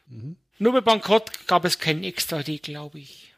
Mhm. Nur bei Bankrott gab es keinen Extra-Dreh, glaube ich.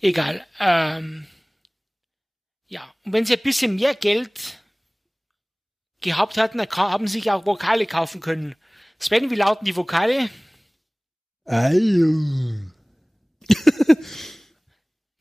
Egal. Ähm, ja, und wenn Sie ein bisschen mehr Geld gehabt hatten, dann haben Sie sich auch Vokale kaufen können. Sven, wie lauten die Vokale? Ayo.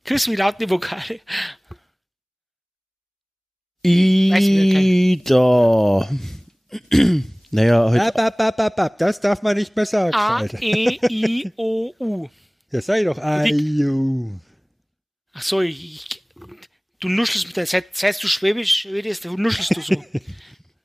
Chris, wie lauten die Vokale? Ida. naja, heute. Ab, ab, ab, ab, Das darf man nicht mehr sagen. A, E, I, O, U. Ja, sag ich doch. Ayo. Ach so, ich, du nuschelst mit der, seit, seit du Schwäbisch redest, du nuschelst du so.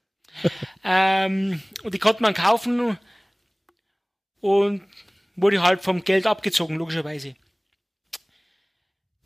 ähm, und die konnte man kaufen und wurde halt vom Geld abgezogen, logischerweise.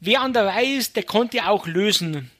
Wer an der Reihe ist, der konnte auch lösen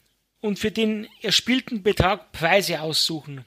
und für den erspielten Betrag Preise aussuchen.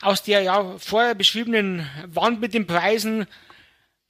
Aus der ja vorher beschriebenen Wand mit den Preisen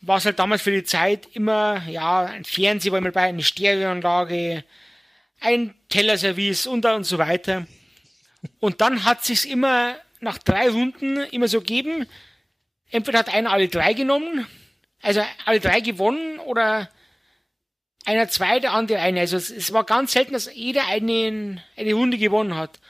war es halt damals für die Zeit immer, ja, ein Fernseher war immer dabei, eine Stereoanlage, ein Tellerservice und, und so weiter. Und dann hat sich's immer nach drei Runden immer so gegeben, entweder hat einer alle drei genommen, also alle drei gewonnen, oder einer zwei, der andere eine. Also es, es war ganz selten, dass jeder eine, eine Runde gewonnen hat.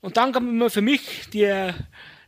Und dann kam immer für mich der,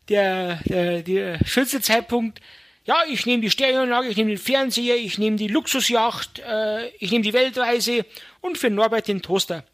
der, der, der schönste Zeitpunkt, ja, ich nehme die Stereoanlage, ich nehme den Fernseher, ich nehme die Luxusjacht, äh, ich nehme die Weltreise und für Norbert den Toaster.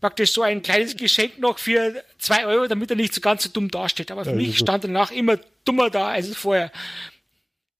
Praktisch so ein kleines Geschenk noch für zwei Euro, damit er nicht so ganz so dumm dasteht. Aber für ja, mich stand danach immer dummer da als vorher.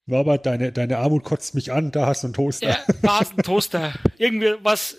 Norbert, deine, deine Armut kotzt mich an, da hast du einen Toaster. Ja, da hast du einen Toaster. Irgendwie was,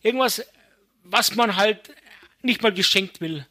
irgendwas, was man halt nicht mal geschenkt will.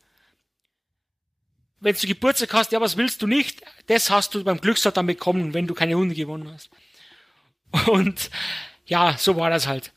Wenn du Geburtstag hast, ja, was willst du nicht? Das hast du beim Glücksrad dann bekommen, wenn du keine Hunde gewonnen hast. Und ja, so war das halt.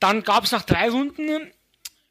Dann gab es nach drei Runden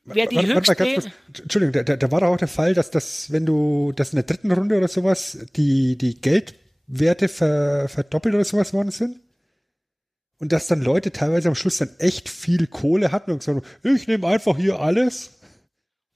Wer die warte, höchste. Warte Entschuldigung, da, da, war doch auch der Fall, dass das, wenn du, dass in der dritten Runde oder sowas die, die Geldwerte ver, verdoppelt oder sowas worden sind? Und dass dann Leute teilweise am Schluss dann echt viel Kohle hatten und gesagt haben, ich nehme einfach hier alles.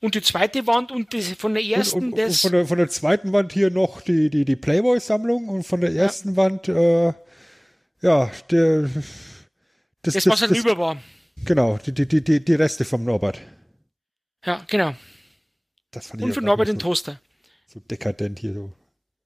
Und die zweite Wand und die, von der ersten und, und, das. Und von, der, von der zweiten Wand hier noch die, die, die Playboy-Sammlung und von der ersten ja. Wand, äh, ja, der. Das, das, das was dann das, über war. Genau, die, die, die, die Reste vom Norbert. Ja, genau. Das fand Und für Norbert den Toaster. So dekadent hier so.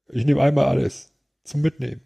Ich nehme einmal alles zum Mitnehmen.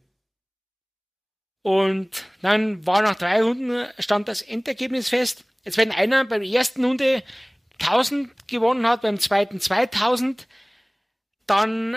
Und dann war nach drei Runden stand das Endergebnis fest. Jetzt wenn einer beim ersten Runde 1000 gewonnen hat, beim zweiten 2000, dann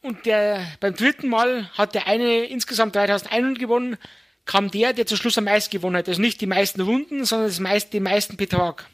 und der beim dritten Mal hat der eine insgesamt 3100 gewonnen, kam der, der zum Schluss am meisten gewonnen hat. Also nicht die meisten Runden, sondern das meiste, den meisten Betrag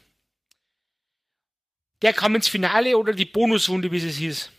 der kam ins Finale oder die Bonusrunde, wie es hieß.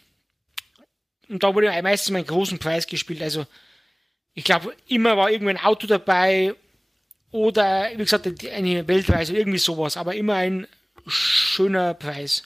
Und da wurde meistens meinen großen Preis gespielt. Also, ich glaube, immer war irgendwie ein Auto dabei oder, wie gesagt, eine Weltreise, irgendwie sowas, aber immer ein schöner Preis.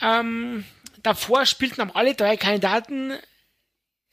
Ähm, davor spielten am alle drei Kandidaten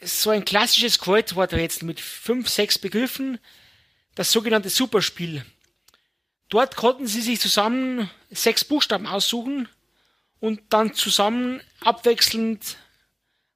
so ein klassisches Kreuzworträtsel mit fünf, sechs Begriffen, das sogenannte Superspiel. Dort konnten sie sich zusammen sechs Buchstaben aussuchen und dann zusammen abwechselnd,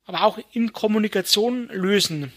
aber auch in Kommunikation lösen.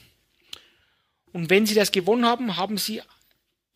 Und wenn sie das gewonnen haben, haben sie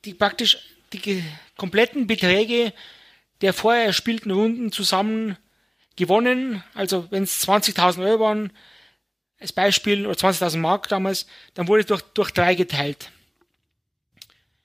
die praktisch die kompletten Beträge der vorher erspielten Runden zusammen gewonnen. Also wenn es 20.000 Euro waren, als Beispiel, oder 20.000 Mark damals, dann wurde es durch, durch drei geteilt.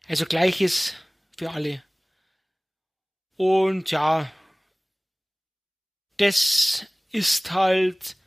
Also gleiches für alle. Und ja, das ist halt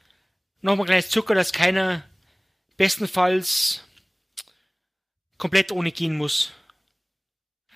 nochmal kleines Zucker, dass keiner bestenfalls komplett ohne gehen muss.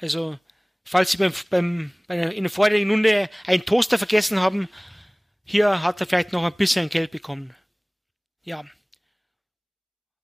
Also, falls Sie beim, beim, bei einer, in der vorherigen Runde einen Toaster vergessen haben, Hier hat er vielleicht noch ein bisschen Geld bekommen. Ja.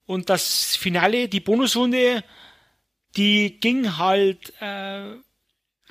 Und das Finale, die Bonusrunde, die ging halt äh,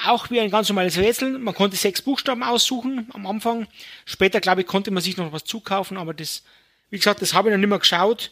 auch wie ein ganz normales Rätsel. Man konnte sechs Buchstaben aussuchen am Anfang. Später, glaube ich, konnte man sich noch was zukaufen, aber das, wie gesagt, das habe ich noch nicht mehr geschaut.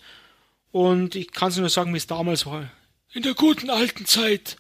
Und ich kann es nur sagen, wie es damals war. In der guten alten Zeit.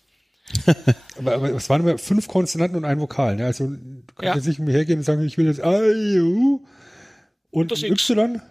aber, aber es waren immer fünf Konsonanten und ein Vokal. Ne? Also du kannst Ja. jetzt nicht mir hergehen und sagen, ich will jetzt A, U und Das. Y.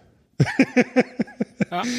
Ja.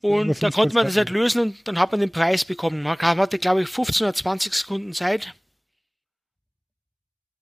Und da fünf konnte man das halt lösen und dann hat man den Preis bekommen. Man hatte, glaube ich, 15 oder 20 Sekunden Zeit.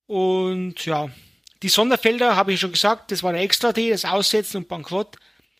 Und ja, die Sonderfelder habe ich schon gesagt, das war der Extra-D, das Aussetzen und Bankrott.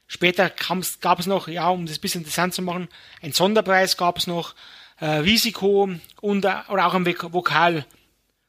Später gab es noch, ja, um das ein bisschen interessant zu machen, ein Sonderpreis gab es noch, äh, Risiko und äh, oder auch ein Vok- Vokal,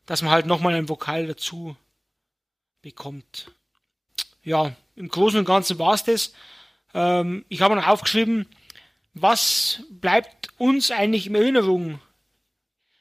dass man halt nochmal ein Vokal dazu bekommt. Ja, im Großen und Ganzen war's das. Ähm, ich habe noch aufgeschrieben, was bleibt uns eigentlich in Erinnerung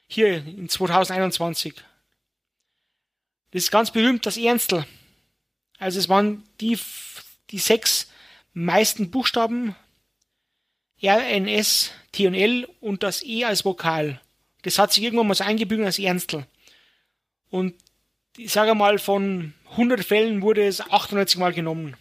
hier in 2021? Das ist ganz berühmt, das Ernstl. Also es waren die, die sechs meisten Buchstaben R, N, S, T und L und das E als Vokal. Das hat sich irgendwann mal so eingebügelt als Ernstl. Und ich sage mal, von 100 Fällen wurde es 98 Mal genommen.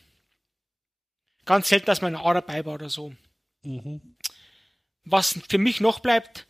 Ganz selten, dass mal ein A dabei war oder so. Was für mich noch bleibt,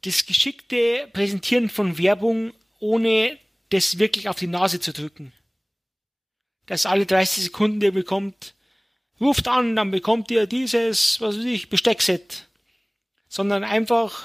das geschickte Präsentieren von Werbung, ohne das wirklich auf die Nase zu drücken. Dass alle 30 Sekunden ihr bekommt, ruft an, dann bekommt ihr dieses, was weiß ich, Besteckset. Sondern einfach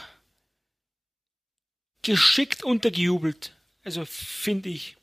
geschickt untergejubelt. Also finde ich.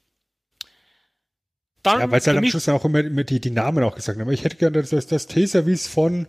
Dann Ja, weil es halt am Schluss auch immer, immer die, die Namen auch gesagt haben. Aber ich hätte gerne das, das T-Service von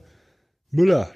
Müller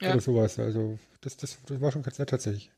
Ja. oder sowas. Also das, das, das war schon ganz nett tatsächlich.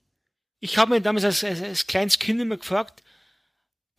Ich habe mir damals als, als, als kleines Kind immer gefragt,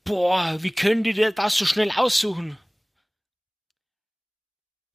boah, wie können die das so schnell aussuchen?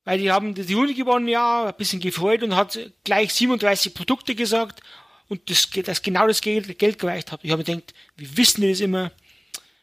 Weil die haben die Runde gewonnen, ja, ein bisschen gefreut und hat gleich 37 Produkte gesagt und das, das genau das Geld, Geld gereicht hat. Ich habe mir gedacht, wie wissen die das immer?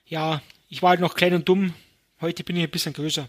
Ja, ich war halt noch klein und dumm. Heute bin ich ein bisschen größer.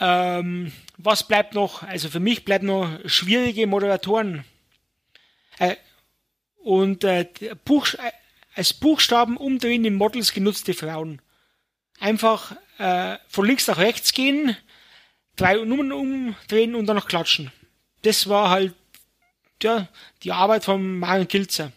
Ähm, was bleibt noch? Also für mich bleibt noch schwierige Moderatoren. Äh, und äh, Buch, äh, als Buchstaben umdrehen in Models genutzte Frauen. Einfach äh, von links nach rechts gehen, drei Nummern umdrehen und dann noch klatschen. Das war halt ja, die Arbeit von Marion Kilzer.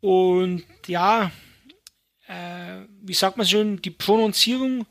Und ja, äh, wie sagt man schön, die Pronunzierung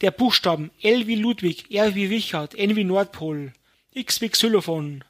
der Buchstaben L wie Ludwig, R wie Richard, N wie Nordpol, X wie Xylophon,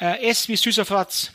äh, S wie süßer Fratz.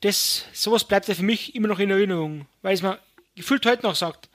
Das, sowas bleibt ja für mich immer noch in Erinnerung, weil es mir gefühlt heute noch sagt.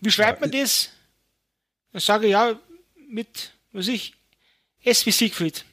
Wie schreibt man das? Dann sage ich ja mit, was ich, S wie Siegfried.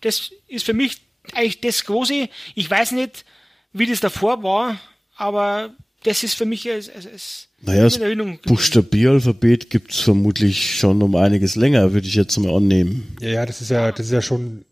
Das ist für mich eigentlich das Große. Ich weiß nicht, wie das davor war, aber das ist für mich es, es, es Naja, das in Erinnerung geblieben. Buchstabieralphabet gibt's vermutlich schon um einiges länger, würde ich jetzt mal annehmen. Ja, ja, das ist ja, das ist ja schon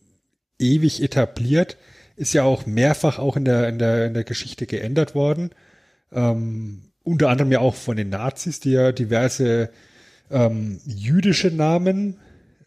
ewig etabliert. Ist ja auch mehrfach auch in der, in der, in der Geschichte geändert worden. Ähm, unter anderem ja auch von den Nazis, die ja diverse ähm, jüdische Namen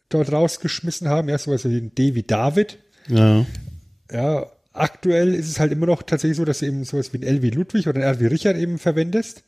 dort rausgeschmissen haben. Ja, sowas wie ein D wie David. Ja. Ja, aktuell ist es halt immer noch tatsächlich so, dass du eben sowas wie ein L wie Ludwig oder ein R wie Richard eben verwendest.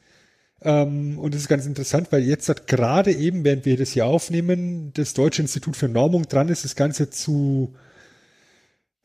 Ähm, und das ist ganz interessant, weil jetzt hat gerade eben, während wir das hier aufnehmen, das Deutsche Institut für Normung dran ist, das Ganze zu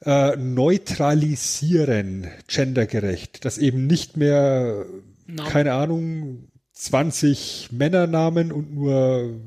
äh, neutralisieren, gendergerecht. Dass eben nicht mehr, Namen. keine Ahnung, 20 Männernamen und nur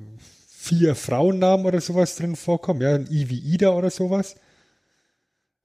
vier Frauennamen oder sowas drin vorkommen. Ja, ein I wie Ida oder sowas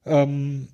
ähm,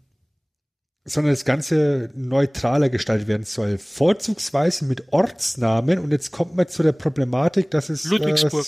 sondern das Ganze neutraler gestaltet werden soll. Vorzugsweise mit Ortsnamen und jetzt kommt man zu der Problematik, dass es äh, so,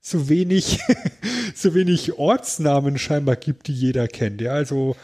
so wenig so wenig Ortsnamen scheinbar gibt, die jeder kennt. Ja, also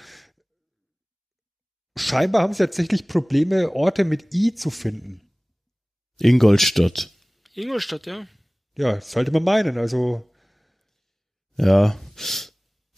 scheinbar haben sie tatsächlich Probleme, Orte mit I zu finden. Ingolstadt. Ingolstadt, ja. Ja, das sollte man meinen. Also Ja.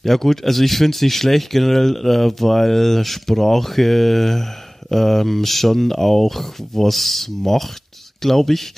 Ja gut, also ich finde es nicht schlecht generell, äh, weil Sprache ähm, schon auch was macht, glaube ich.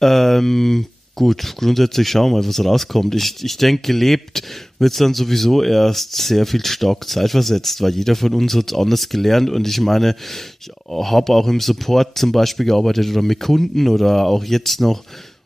Ähm, gut, grundsätzlich schauen wir mal, was rauskommt. Ich, ich denke, gelebt wird dann sowieso erst sehr viel stark zeitversetzt, weil jeder von uns hat anders gelernt und ich meine, ich habe auch im Support zum Beispiel gearbeitet oder mit Kunden oder auch jetzt noch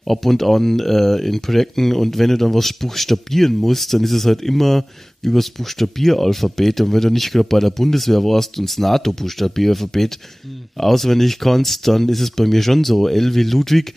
ab und an äh, in Projekten und wenn du dann was buchstabieren musst, dann ist es halt immer übers Buchstabieralphabet und wenn du nicht gerade bei der Bundeswehr warst und das NATO-Buchstabieralphabet mhm. auswendig kannst, dann ist es bei mir schon so, L wie Ludwig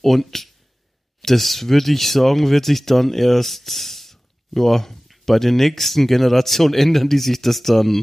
und das würde ich sagen, wird sich dann erst ja, bei den nächsten Generationen ändern, die sich das dann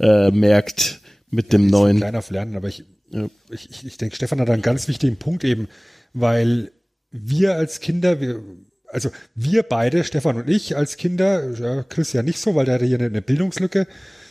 äh, merkt mit dem neuen. Kleiner auf Lernen, aber ich, ja. ich, ich denke, Stefan hat einen ganz wichtigen Punkt eben, weil wir als Kinder, wir, also wir beide, Stefan und ich als Kinder, ja, Chris ja nicht so, weil der hatte hier eine, Bildungslücke.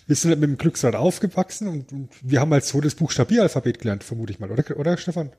Wir sind halt mit dem Glücksrad aufgewachsen und, und wir haben halt so das Buchstabieralphabet gelernt, vermute ich mal, oder, oder Stefan?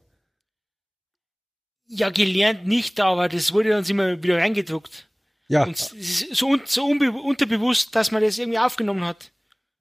Ja, gelernt nicht, aber das wurde uns immer wieder reingedruckt. Ja. Und so, un, so unterbewusst, dass man das irgendwie aufgenommen hat.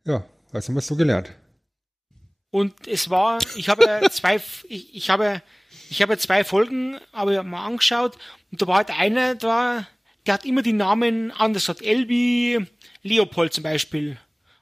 Ja, also haben wir es so gelernt. Und es war, ich habe zwei, ich, ich habe ich habe zwei Folgen aber mal angeschaut und da war halt einer da, der hat immer die Namen anders gesagt. Elbi Leopold zum Beispiel.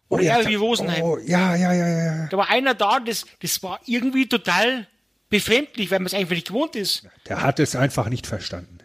Oder oh, ja, Elbi Rosenheim. Oh, ja, ja, ja, ja. Da war einer da, das, das war irgendwie total befremdlich, weil man es einfach nicht gewohnt ist. Der hat es einfach nicht verstanden.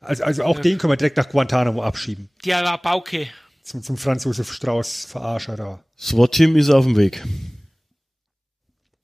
Also, also auch ja. den können wir direkt nach Guantanamo abschieben. Der war Bauke. Zum, zum Franz Josef Strauß Verarscher da. SWAT-Team ist auf dem Weg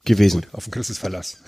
gewesen. Gut, auf den Christus Verlass.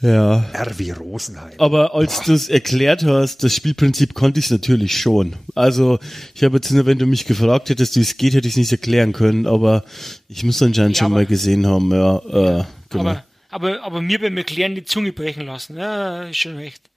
ja. RW Rosenheim. Aber als du es erklärt hast, das Spielprinzip konnte ich natürlich schon. Also ich habe jetzt nur, wenn du mich gefragt hättest, wie es geht, hätte ich es nicht erklären können, aber ich muss anscheinend ja, schon mal gesehen haben. Ja, äh, genau. aber, aber, aber mir beim Erklären die Zunge brechen lassen, ja, ist schon recht.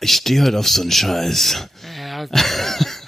Ich stehe halt auf so einen Scheiß. Ja,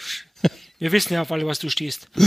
wir wissen ja auf alle, was du stehst.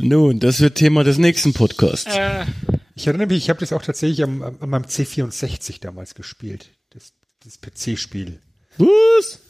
Nun, das wird Thema des nächsten Podcasts. Äh, ich erinnere mich, ich habe das auch tatsächlich am, am meinem C64 damals gespielt. Das, das PC-Spiel. Was?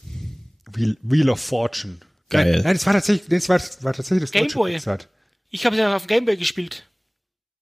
Wheel, Wheel of Fortune. Geil. Nein, nein, das war tatsächlich, das war, war tatsächlich das deutsche Gameboy. Pixart. Ich habe es ja auf Gameboy gespielt.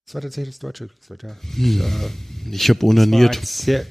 Das war tatsächlich das deutsche Pixart, ja. Hm. Ich habe onaniert. Sehr,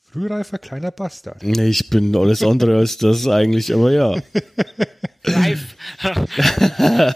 frühreifer kleiner Bastard. Nee, ich bin alles andere als das eigentlich, aber ja. Reif.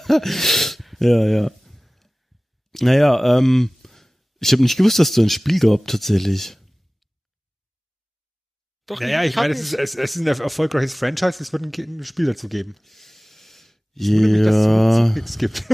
ja, ja. Naja, ähm, ich habe nicht gewusst, dass du ein Spiel gehabt tatsächlich. Doch, naja, ich, ich meine, es ist, es, es ist ein erfolgreiches Franchise, es wird ein, ein Spiel dazu geben. Ja. Mich, dass es nichts gibt.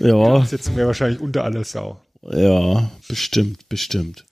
ja. Das ist jetzt mir wahrscheinlich unter aller Sau. Ja, bestimmt, bestimmt.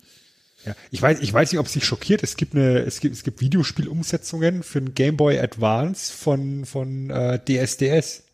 Ja, ich weiß, ich weiß nicht, ob es sich schockiert. Es gibt eine, es gibt, es gibt Videospielumsetzungen für ein Game Boy Advance von von äh, DSDS.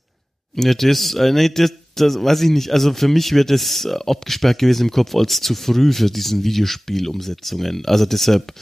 Ja, das, äh, nee, das, das weiß ich nicht. Also für mich wird es äh, abgesperrt gewesen im Kopf als zu früh für diesen Videospielumsetzungen. Also deshalb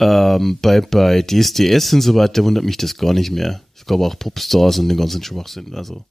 ähm, bei bei DSDS und so weiter wundert mich das gar nicht mehr. Es gab auch Popstars und den ganzen Schwachsinn. Also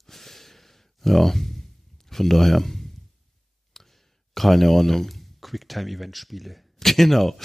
ja, von daher keine Ahnung. Quicktime-Event-Spiele. Genau.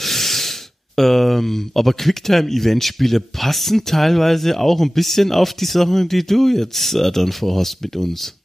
Ähm, aber Quicktime-Event-Spiele passen teilweise auch ein bisschen auf die Sachen, die du jetzt äh, dann vorhast mit uns,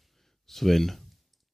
Sven.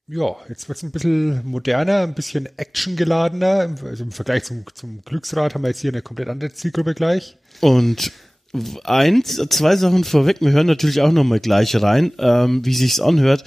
Ja, jetzt wird es ein bisschen moderner, ein bisschen actiongeladener. Also im Vergleich zum, zum Glücksrad haben wir jetzt hier eine komplett andere Zielgruppe gleich. Und eins, zwei Sachen vorweg. Wir hören natürlich auch nochmal gleich rein, ähm, wie sich's anhört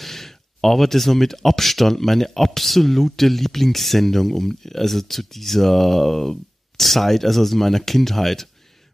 aber das war mit Abstand meine absolute Lieblingssendung um, also zu dieser Zeit, also aus meiner Kindheit.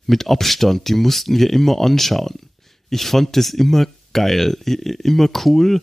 Mit Abstand, die mussten wir immer anschauen. Ich fand das immer geil, immer cool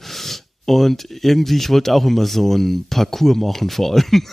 und irgendwie, ich wollte auch immer so ein Parcours machen vor allem.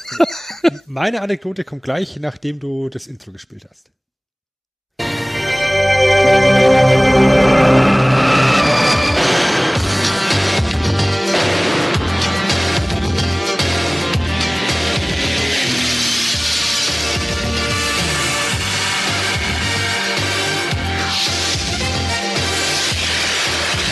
Meine Anekdote kommt gleich, nachdem du das Intro gespielt hast.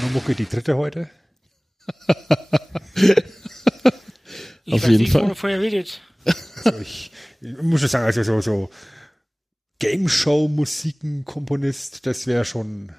Pornomucke die dritte heute? Ich Auf weiß jeden nicht, Fall. wovon ihr redet. Also ich, ich muss schon sagen, also so, so Game Show Musiken Komponist, das wäre schon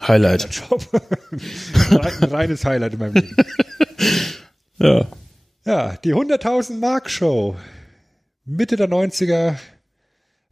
Highlight. ein Job. ein reines Highlight in meinem Leben. Ja. Ja, die 100.000 Mark Show. Mitte der 90er.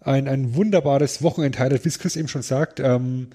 Ein, ein wunderbares Wochenend-Highlight, wie es Chris eben schon sagt. Ähm,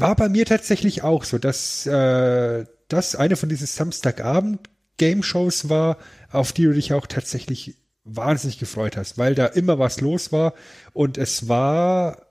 war bei mir tatsächlich auch so, dass äh, das eine von diesen Samstagabend-Game-Shows war, auf die du dich auch tatsächlich wahnsinnig gefreut hast, weil da immer was los war und es war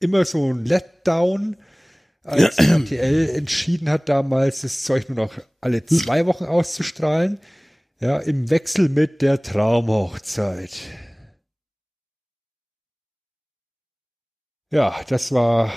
immer so ein Letdown, als RTL entschieden hat, damals das Zeug nur noch alle zwei Wochen auszustrahlen. Ja, im Wechsel mit der Traumhochzeit. Ja, das war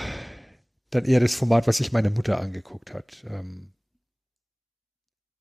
dann eher das Format, was sich meine Mutter angeguckt hat. Ähm,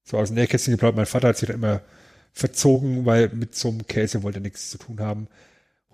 so aus dem Nähkästchen geplaudert. Mein Vater hat sich da immer verzogen, weil mit so einem Käse wollte er nichts zu tun haben.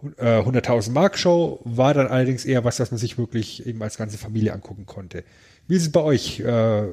Hun- äh, 100.000 Mark Show war dann allerdings eher was, was man sich wirklich eben als ganze Familie angucken konnte. Wie ist es bei euch? Äh,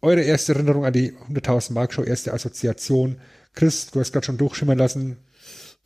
eure erste Erinnerung an die 100.000 Mark Show, erste Assoziation? Chris, du hast gerade schon durchschimmern lassen.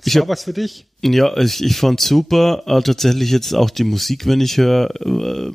Ich war hab- was für dich? Ja, ich, ich fand super. Äh, tatsächlich jetzt auch die Musik, wenn ich höre, äh,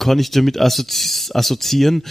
kann ich damit assozi assoziieren.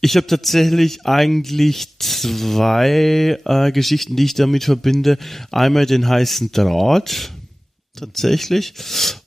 Ich habe tatsächlich eigentlich zwei äh, Geschichten, die ich damit verbinde. Einmal den heißen Draht, tatsächlich.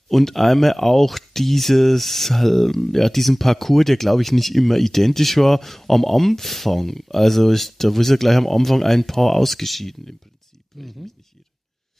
Und einmal auch dieses, äh, ja, diesen Parcours, der glaube ich nicht immer identisch war, am Anfang. Also ich, da ist ja gleich am Anfang ein Paar ausgeschieden im Prinzip. irre.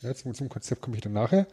Ja, zum, zum Konzept komme ich dann nachher.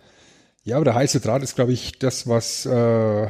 Ja, aber der heiße Draht ist, glaube ich, das, was äh,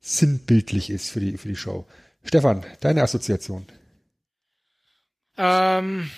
sinnbildlich ist für die, für die Show. Stefan, deine Assoziation. Ähm,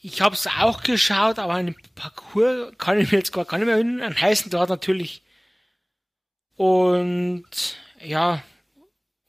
ich habe es auch geschaut, aber den Parcours kann ich mir jetzt gar, nicht mehr erinnern. An heißen Draht natürlich. Und ja,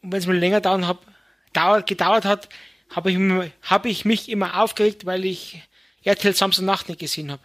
und wenn es mal länger dauern hab, dauert, gedauert hat, habe ich, mir- hab ich mich immer aufgeregt, weil ich RTL Samstagnacht nicht gesehen habe.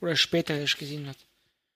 Oder später erst gesehen hat.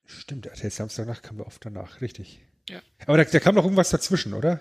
Stimmt, RTL Samstagnacht kam da oft danach, richtig. Ja. Aber da, da kam noch irgendwas dazwischen, oder?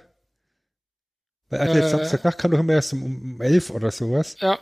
Weil RTL Äh. Samstagnacht kam doch immer erst um, um 11 oder sowas. Ja,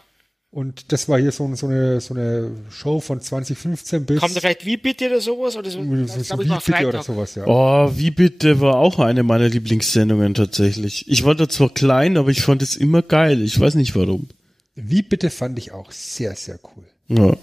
Und das war hier so, so, eine, so eine Show von 2015 bis kommt da vielleicht wie bitte oder sowas? Oder so? so, so wie bitte oder sowas, ja. Oh, wie bitte war auch eine meiner Lieblingssendungen tatsächlich. Ich war da zwar klein, aber ich fand es immer geil. Ich weiß nicht warum. Wie bitte fand ich auch sehr, sehr cool. Ja.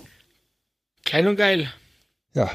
Klein und geil. Ja,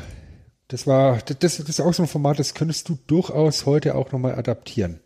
das war, das, das ist auch so ein Format, das könntest du durchaus heute auch nochmal adaptieren.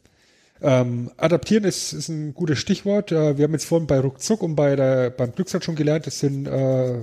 Ähm, adaptieren ist, ist ein gutes Stichwort. Äh, wir haben jetzt vorhin bei Ruckzuck und bei der, beim Glücksrad schon gelernt, das sind äh,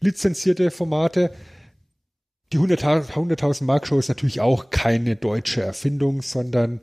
lizenzierte Formate. Die 100.000 100.000 Mark Show ist natürlich auch keine deutsche Erfindung, sondern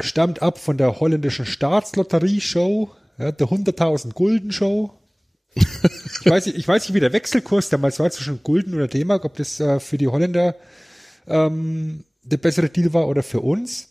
stammt ab von der holländischen Staatslotterie-Show, ja, der 100.000 Gulden Show. Ich weiß, nicht, ich weiß nicht, wie der Wechselkurs damals war zwischen Gulden oder D-Mark, ob das äh, für die Holländer ähm, der bessere Deal war oder für uns.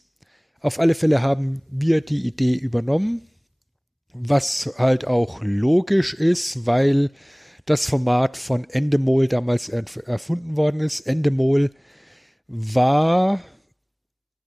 Auf alle Fälle haben wir die Idee übernommen, was halt auch logisch ist, weil das Format von Endemol damals erf- erfunden worden ist. Endemol war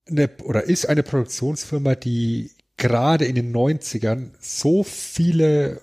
eine, oder ist eine Produktionsfirma, die gerade in den 90ern so viele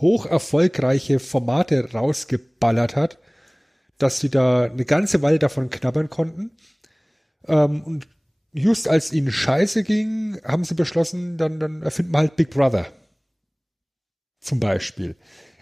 hoch erfolgreiche Formate rausgeballert hat, dass sie da eine ganze Weile davon knabbern konnten. Ähm, und just als ihnen scheiße ging, haben sie beschlossen, dann, dann erfinden wir halt Big Brother. Zum Beispiel.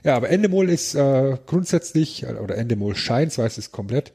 Ja, aber Endemol ist äh, grundsätzlich, oder Endemol scheint, so heißt es komplett,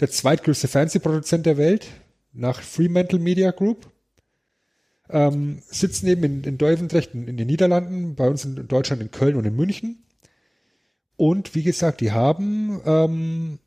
der zweitgrößte Fernsehproduzent der Welt nach Fremantle Media Group. Ähm, sitzen eben in, in Duivendrecht in, in den Niederlanden, bei uns in Deutschland in Köln und in München. Und wie gesagt, die haben ähm,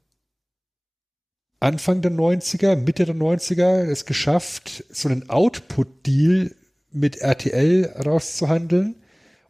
Anfang der 90er, Mitte der 90er es geschafft, so einen Output-Deal mit RTL rauszuhandeln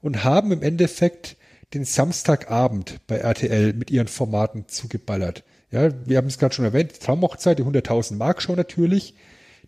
und haben im Endeffekt den Samstagabend bei RTL mit ihren Formaten zugeballert. Ja, wir haben es gerade schon erwähnt, die Traumhochzeit, die 100.000 Mark Show natürlich,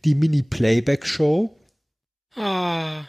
die Mini-Playback-Show, Ah,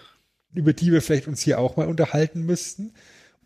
über die wir vielleicht uns hier auch mal unterhalten müssten.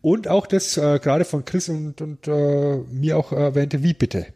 Und auch das äh, gerade von Chris und, und äh, mir auch erwähnte Wie bitte.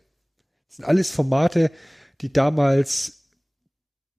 Das sind alles Formate, die damals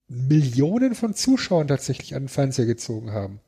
Millionen von Zuschauern tatsächlich an den Fernseher gezogen haben.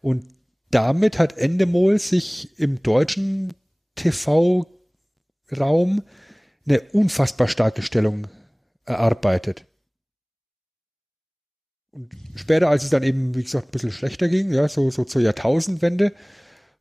Und damit hat Endemol sich im deutschen TV-Raum eine unfassbar starke Stellung erarbeitet. Und später, als es dann eben, wie gesagt, ein bisschen schlechter ging, ja, so, so zur Jahrtausendwende,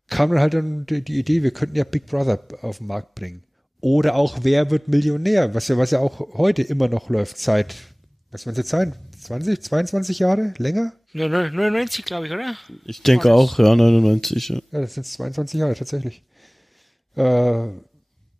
kam dann halt dann die, die Idee, wir könnten ja Big Brother auf den Markt bringen. Oder auch Wer wird Millionär, was ja, was ja auch heute immer noch läuft, seit, was werden es jetzt sein? 20, 22 Jahre? Länger? 99, glaube ich, oder? Ich denke auch, ja, 99. Ja. Ja, das sind 22 Jahre, tatsächlich. Äh,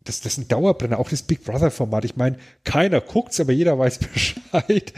das, das ist ein Dauerbrenner, auch das Big Brother-Format. Ich meine, keiner guckt's, aber jeder weiß Bescheid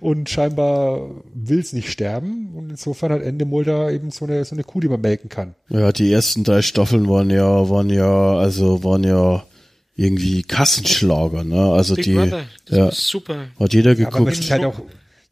und scheinbar will's nicht sterben. Und insofern hat Endemol da eben so eine, so eine Kuh, die man melken kann. ja, die ersten drei Staffeln waren ja, waren ja, also waren ja irgendwie Kassenschlager, ne? Also Big die, Brother, das ja, ist super. hat jeder Ja, aber geguckt. es ist halt auch,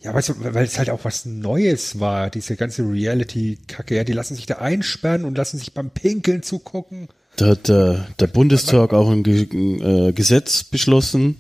ja, weißt du, weil es halt auch was Neues war, diese ganze Reality-Kacke. Ja, die lassen sich da einsperren und lassen sich beim Pinkeln zugucken. Da hat der, der Bundestag auch ein äh, Gesetz beschlossen,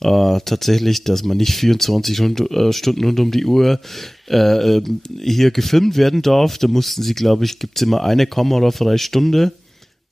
äh, tatsächlich, dass man nicht 24 rund, äh, Stunden rund um die Uhr äh, ähm, hier gefilmt werden darf. Da mussten sie, glaube ich, gibt's immer eine kamerafreie Stunde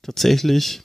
tatsächlich.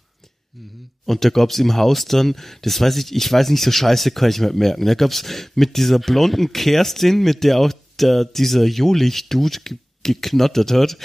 Und da gab's im Haus dann, das weiß ich, ich weiß nicht, so scheiße kann ich mir merken. Da gab's mit dieser blonden Kerstin, mit der auch der, dieser Jolich-Dude geknattert hat,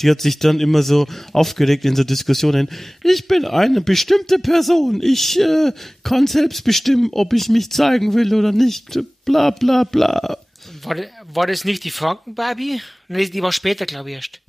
die hat sich dann immer so aufgeregt in so Diskussionen. Ich bin eine bestimmte Person. Ich äh, kann selbst bestimmen, ob ich mich zeigen will oder nicht. Bla bla bla. War, war das nicht die Franken-Barbie? Nee, die war später, glaube ich, erst.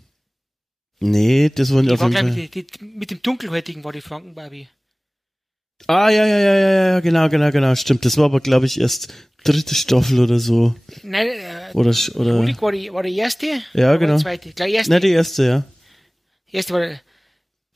Nee, das waren Die auf war, jeden Fall. die, die, mit dem Dunkelhäutigen war die Franken-Barbie. Ah, ja, ja, ja, ja, ja, genau, genau, genau, stimmt. Das war aber, glaube ich, erst dritte Staffel oder so. Nein, äh, Oder, oder, Ulik war die, war die erste. Ja, oder genau. Die zweite. Gleich erste. ne, die erste, ja. erste war,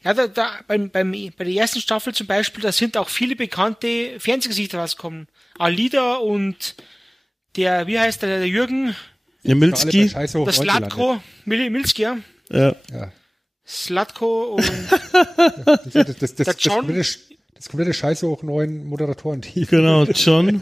ja, da, da, beim, beim, bei der ersten Staffel zum Beispiel, da sind auch viele bekannte Fernsehgesichter rausgekommen. Alida und der, wie heißt der, der Jürgen, Ja, Milski, der. Slatko, Mil Milski, ja. ja. Ja. Slatko und Das, das, das, das, Der das, John- komplette, das komplette Scheiße hoch neuen Moderatoren-Team. Genau, John.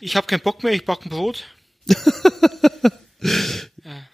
ich habe keinen Bock mehr, ich backen Brot.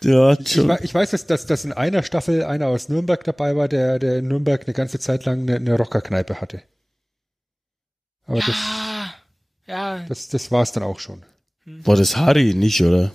Ja, Ich, John. wei- ich weiß, dass, dass, dass in einer Staffel einer aus Nürnberg dabei war, der, der in Nürnberg eine ganze Zeit lang eine, eine Rockerkneipe hatte. Aber das, Ah, ja, das, das war es dann auch schon. War das Harry nicht, oder?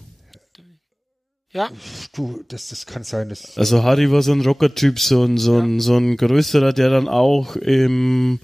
ja. Du, das, das kann sein, dass. Also Harry war so ein Rocker-Typ, so ein, so ein, so ein größerer, der dann auch im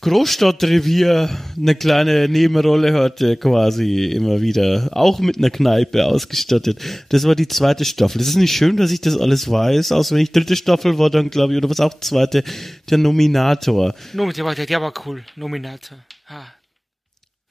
Großstadtrevier eine kleine Nebenrolle hatte, quasi immer wieder. Auch mit einer Kneipe ausgestattet. Das war die zweite Staffel. Das ist nicht schön, dass ich das alles weiß. Auswendig dritte Staffel war dann, glaube ich, oder was auch zweite, der Nominator. Nom- Der war, der, der war cool, Nominator. Ah.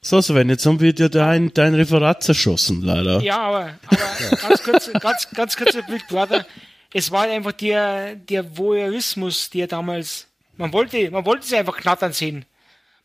So, Sven, jetzt haben wir dir dein, dein Referat zerschossen, leider. Ja, aber, aber ganz kurz, ganz, ganz kurz, Big Brother. Es war einfach der, der Voyeurismus, der damals, man wollte, man wollte sie einfach knattern sehen.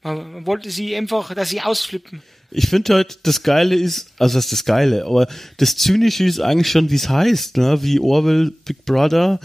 Man, man wollte sie einfach, dass sie ausflippen. Ich finde halt, das Geile ist, also das ist das Geile, aber das Zynische ist eigentlich schon, wie es heißt, ne? wie Orwell, Big Brother.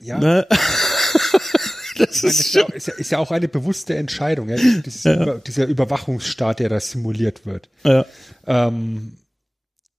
Ja. Ne? das meine, das ist ist, ja, schon, ist, ja, ist ja auch eine bewusste Entscheidung, ja? Dieses Über, dieser Überwachungsstaat, der da simuliert wird. ja. Ähm,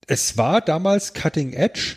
es war damals Cutting Edge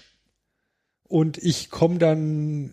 und ich komme dann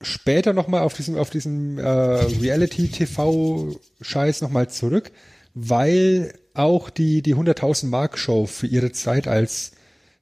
später nochmal auf diesem, auf diesem äh, Reality-TV-Scheiß nochmal zurück, weil auch die, die 100.000 Mark Show für ihre Zeit als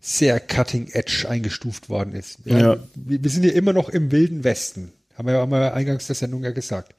sehr Cutting Edge eingestuft worden ist. Ja. Wir, wir sind ja immer noch im Wilden Westen. Haben wir ja einmal eingangs der Sendung ja gesagt.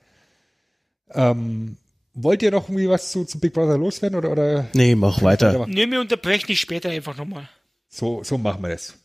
Ähm, wollt ihr noch irgendwie was zu, zu Big Brother loswerden oder, oder Nee, mach weiter. Nee, wir unterbrechen dich später einfach nochmal. so, so machen wir das.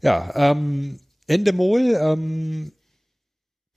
Ja, ähm, Endemol, ähm,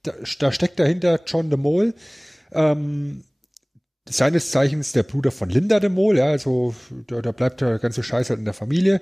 da, da steckt dahinter John de Mol, ähm, seines Zeichens der Bruder von Linda de Mol, ja, also da, da bleibt der ganze Scheiß halt in der Familie.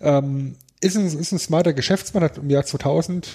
Ähm, ist, ein, ist ein smarter Geschäftsmann, hat im Jahr 2000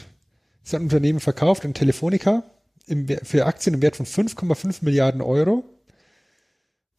sein Unternehmen verkauft an Telefonica im, für Aktien im Wert von 5,5 Milliarden Euro.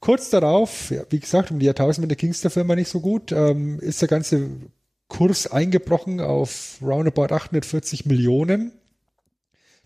Kurz darauf, ja, wie gesagt, um die Jahrtausendwende ging es der Firma nicht so gut, ähm, ist der ganze Kurs eingebrochen auf roundabout 840 Millionen.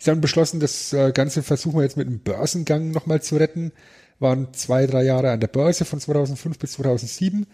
Sie haben beschlossen, das äh, Ganze versuchen wir jetzt mit einem Börsengang nochmal zu retten. Waren zwei, drei Jahre an der Börse von 2005 bis 2007.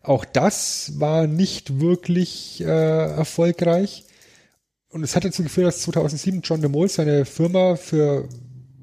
Auch das war nicht wirklich äh, erfolgreich. Und es hat dazu geführt, dass 2007 John de Mol seine Firma für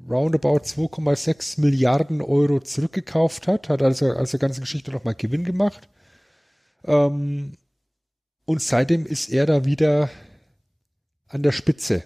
roundabout 2,6 Milliarden Euro zurückgekauft hat, hat also aus der ganzen Geschichte nochmal Gewinn gemacht. Ähm, und seitdem ist er da wieder an der Spitze.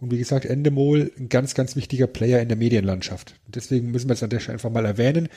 Und wie gesagt, Endemol ein ganz, ganz wichtiger Player in der Medienlandschaft. Deswegen müssen wir es an der Stelle einfach mal erwähnen.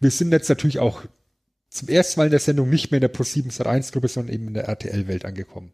Wir sind jetzt natürlich auch zum ersten Mal in der Sendung nicht mehr in der Pro7 Sat1 Gruppe, sondern eben in der RTL-Welt angekommen.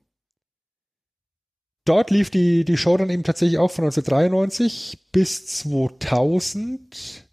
Dort lief die, die Show dann eben tatsächlich auch von 1993 bis 2000,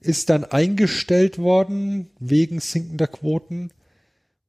ist dann eingestellt worden wegen sinkender Quoten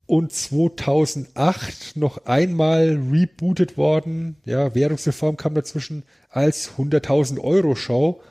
und 2008 noch einmal rebootet worden. Ja, Währungsreform kam dazwischen als 100.000 Euro Show.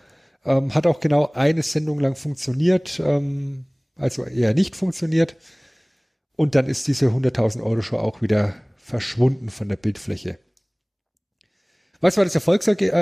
Ähm, hat auch genau eine Sendung lang funktioniert, ähm, also eher nicht funktioniert. Und dann ist diese 100.000 Euro Show auch wieder verschwunden von der Bildfläche. Was war das Erfolgsgeheimnis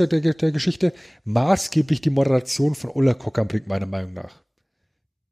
äh, äh, äh, der, der, Geschichte? Maßgeblich die Moderation von Ulla Kockambrick, meiner Meinung nach.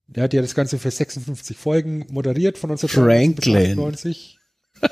Der hat ja das Ganze für 56 Folgen moderiert von 1993 bis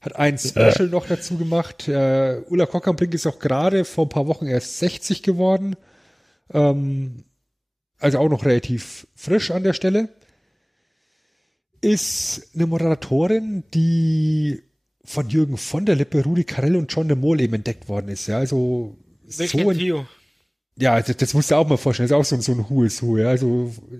Hat ein Special noch dazu gemacht. Äh, Ulla Kockambrink ist auch gerade vor ein paar Wochen erst 60 geworden. Ähm, also auch noch relativ frisch an der Stelle. Ist eine Moderatorin, die von Jürgen von der Lippe, Rudi Carell und John de Mol eben entdeckt worden ist. Ja, also Welchen so ein, Trio? Ja, das, das musst du auch mal vorstellen. Das ist auch so, so ein Who is Who. Ja, also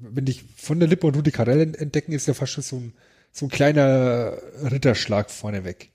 wenn dich von der Lippe und Rudi Carell entdecken, ist ja fast schon so ein, so ein kleiner Ritterschlag vorneweg.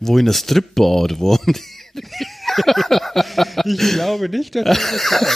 Wo in der Stripbar oder wo? ich glaube nicht, dass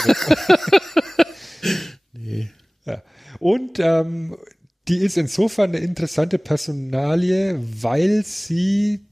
das nee. Ja. Und ähm, die ist insofern eine interessante Personalie, weil sie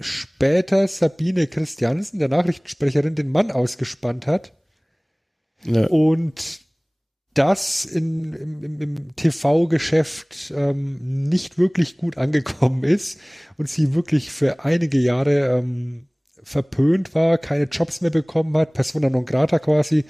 später Sabine Christiansen, der Nachrichtensprecherin, den Mann ausgespannt hat. Ja. Und das in, im, im TV-Geschäft ähm, nicht wirklich gut angekommen ist und sie wirklich für einige Jahre ähm, verpönt war, keine Jobs mehr bekommen hat, persona non grata quasi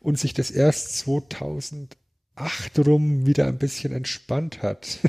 und sich das erst 2000 8 rum wieder ein bisschen entspannt hat.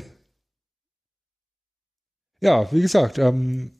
ja, wie gesagt, ähm,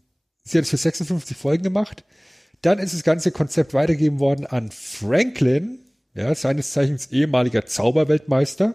sie hat es für 56 Folgen gemacht. Dann ist das ganze Konzept weitergegeben worden an Franklin, ja, seines Zeichens ehemaliger Zauberweltmeister.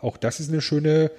Auch das ist eine schöne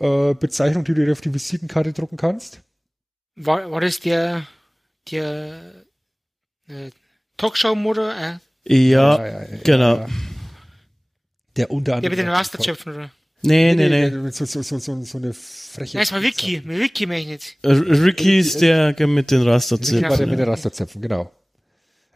äh, Bezeichnung, die du dir auf die Visitenkarte drucken kannst. War, war das der, der äh, Talkshow-Mutter? Äh? Ja, ja, ja, ja, genau. Der unter anderem. Der mit den Rasterzöpfen, oder? Nee, nee, nee. nee. So, so, so, so, so eine freche. Nein, es war Vicky. Mit Vicky meine ich nicht. Äh, Ricky ist der mit den Rasterzöpfen. Ricky war der mit den Rasterzöpfen, genau.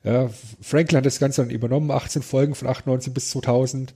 Ja, Franklin hat das Ganze dann übernommen, 18 Folgen von 98 bis 2000.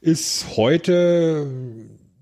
Ist heute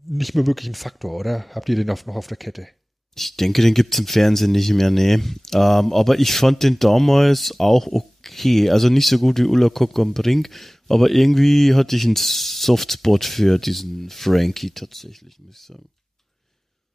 nicht mehr wirklich ein Faktor, oder? Habt ihr den noch auf der Kette? Ich denke, den gibt's im Fernsehen nicht mehr, nee. Ähm, aber ich fand den damals auch okay. Also nicht so gut wie Ulla Kock am Brink, aber irgendwie hatte ich einen Softspot für diesen Frankie tatsächlich, muss ich sagen.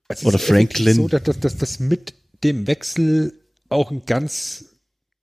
Also Oder Franklin. so, dass, dass, dass das mit dem Wechsel auch ein ganz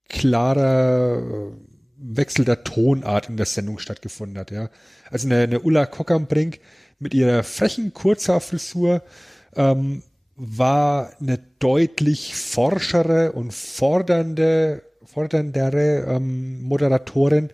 klarer Wechsel der Tonart in der Sendung stattgefunden hat, ja. Also eine, eine Ulla Kockernbrink mit ihrer frechen Kurzhaarfrisur ähm, war eine deutlich forschere und fordernde, forderndere ähm, Moderatorin,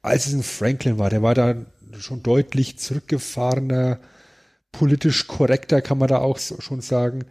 als es ein Franklin war. Der war da schon deutlich zurückgefahrener, politisch korrekter, kann man da auch so, schon sagen.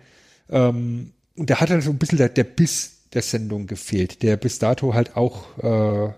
Ähm, und da hat dann so ein bisschen der, der Biss der Sendung gefehlt, der bis dato halt auch äh,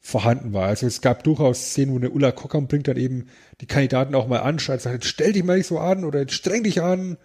vorhanden war. Also es gab durchaus Szenen, wo eine Ulla Kockam bringt dann eben die Kandidaten auch mal anschreit, sagt, jetzt stell dich mal nicht so an oder jetzt streng dich an,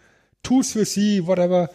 tu's für sie, whatever.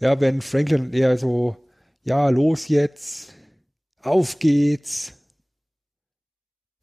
Ja, wenn Franklin eher so, ja, los jetzt, auf geht's,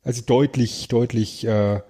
also deutlich, deutlich äh,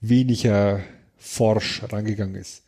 weniger forsch rangegangen ist.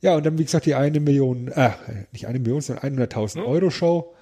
Ja, und dann, wie gesagt, die eine Million, äh, nicht eine Million, sondern 100.000 Euro Show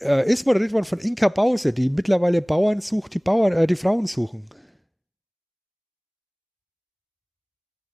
äh, ist moderiert worden von Inka Bause, die mittlerweile Bauern sucht, die Bauern, äh, die Frauen suchen.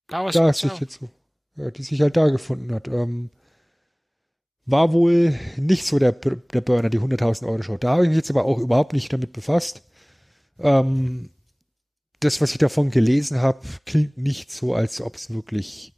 Bauer da sich jetzt so, ja, die sich halt da gefunden hat. Ähm, war wohl nicht so der, der Burner, die 100.000 Euro Show. Da habe ich mich jetzt aber auch überhaupt nicht damit befasst. Ähm, das, was ich davon gelesen habe, klingt nicht so, als ob es wirklich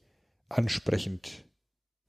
ansprechend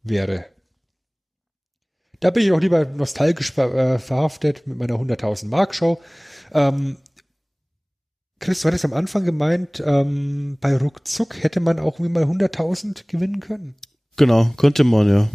wäre. Da bin ich noch lieber nostalgisch ver äh, verhaftet mit meiner 100.000 Mark Show. Ähm, Chris, du hattest am Anfang gemeint, ähm, bei Ruckzuck hätte man auch irgendwie mal 100.000 gewinnen können. Genau, konnte man, ja.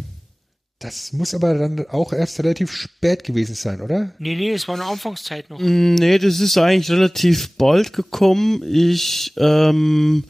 Das muss aber dann auch erst relativ spät gewesen sein, oder? Nee, nee, es war eine Anfangszeit noch. Mm, Nee, das ist eigentlich relativ bald gekommen. Ich ähm,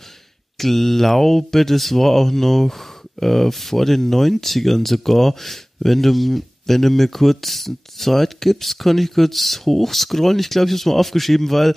glaube, das war auch noch äh, vor den 90ern sogar. Wenn du, wenn du mir kurz Zeit gibst, kann ich kurz hochscrollen. Ich glaube, ich habe es mal aufgeschrieben, weil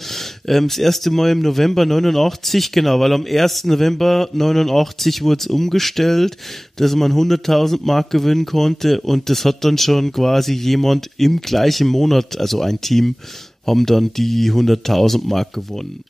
ähm, das erste Mal im November 89, genau, weil am 1. November 89 wurde es umgestellt, dass man 100.000 Mark gewinnen konnte und das hat dann schon quasi jemand im gleichen Monat, also ein Team, haben dann die 100.000 Mark gewonnen.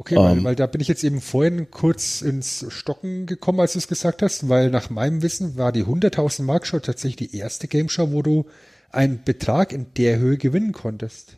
Okay, weil, Ähm. weil da bin ich jetzt eben vorhin kurz ins Stocken gekommen, als du es gesagt hast, weil nach meinem Wissen war die 100.000 Mark Show tatsächlich die erste Game Show, wo du einen Betrag in der Höhe gewinnen konntest.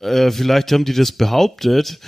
Äh, vielleicht haben die das behauptet,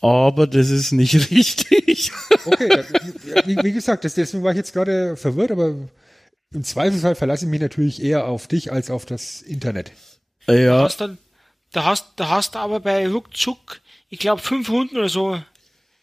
aber das ist nicht richtig. Okay, da- wie, wie gesagt, das, deswegen war ich jetzt gerade verwirrt, aber im Zweifelsfall verlasse ich mich natürlich eher auf dich als auf das Internet. Da ja, hast du, da hast, da hast du aber bei Ruckzuck, ich glaube, fünf Runden oder so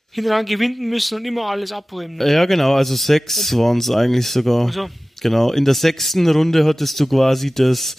hintereinander gewinnen müssen und immer alles abholen. Ne? ja genau, also sechs waren es eigentlich sogar. Also, Genau, in der sechsten Runde hattest du quasi das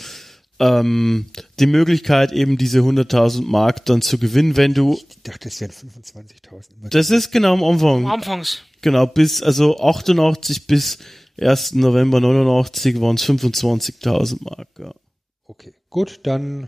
ähm, die Möglichkeit eben diese 100.000 Mark dann zu gewinnen, wenn du Ich dachte, es wären 25.000. das ist genau am Anfang. anfangs. Genau, bis, also 88 bis 1. November 89 waren es 25.000 Mark, ja. Okay, gut, dann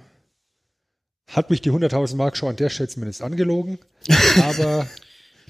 hat mich die 100.000 Mark Show an der Stelle zumindest angelogen. Aber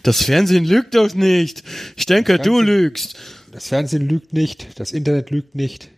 Das Fernsehen lügt doch nicht. Ich denke, du lügst. das Fernsehen lügt nicht, das Internet lügt nicht.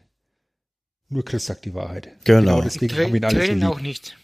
Nur Chris sagt die Wahrheit. Genau. deswegen Trä haben wir ihn alle so Tränen lieb. auch nicht.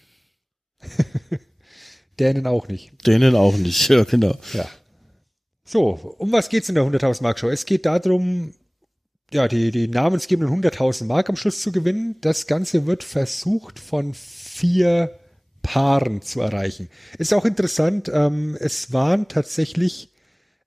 Dänen auch nicht. Denen auch nicht, ja, genau. Ja. So, um was geht's in der 100.000 Mark Show? Es geht darum, ja, die, die namensgebenden 100.000 Mark am Schluss zu gewinnen. Das Ganze wird versucht von vier Paaren zu erreichen. Ist auch interessant, ähm, es waren tatsächlich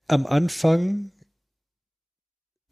am Anfang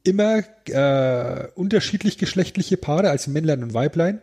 immer äh, unterschiedlich geschlechtliche Paare, also Männlein und Weiblein.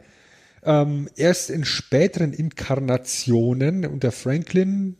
Ähm, erst in späteren Inkarnationen unter Franklin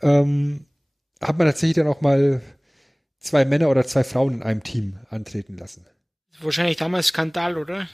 ähm, hat man tatsächlich dann auch mal zwei Männer oder zwei Frauen in einem Team antreten lassen. Wahrscheinlich damals Skandal, oder?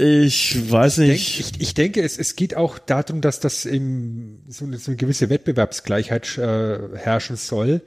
Ich weiß Denk, nicht. ich, ich denke, es, es geht auch darum, dass das eben so eine, so eine gewisse Wettbewerbsgleichheit äh, herrschen soll,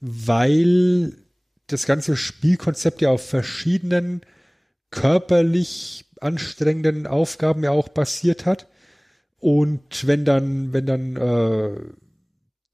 weil das ganze Spielkonzept ja auf verschiedenen körperlich anstrengenden Aufgaben ja auch basiert hat. Und wenn dann, wenn dann äh,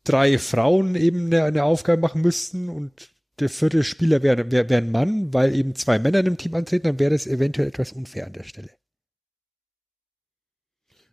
drei Frauen eben eine, eine Aufgabe machen müssten und der vierte Spieler wäre wär, wär ein Mann, weil eben zwei Männer in einem Team antreten, dann wäre das eventuell etwas unfair an der Stelle.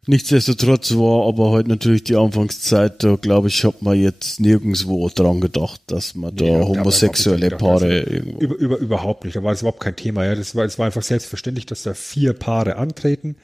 Nichtsdestotrotz war aber halt natürlich die Anfangszeit, da glaube ich, hat man jetzt nirgendwo dran gedacht, dass man da da homosexuelle gedacht, Paare also, irgendwo. Über, über, überhaupt nicht. Da war es überhaupt kein Thema. Ja, das war, es war einfach selbstverständlich, dass da vier Paare antreten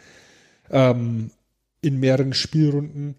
ähm, in mehreren Spielrunden.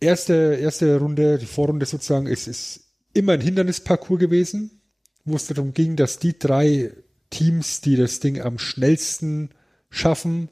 Erste, erste Runde, die Vorrunde sozusagen, ist, ist immer ein Hindernisparcours gewesen, wo es darum ging, dass die drei Teams, die das Ding am schnellsten schaffen,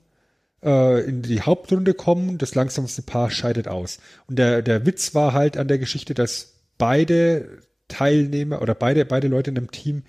äh, in die Hauptrunde kommen. Das langsamste Paar scheidet aus. Und der, der Witz war halt an der Geschichte, dass beide Teilnehmer oder beide, beide Leute in einem Team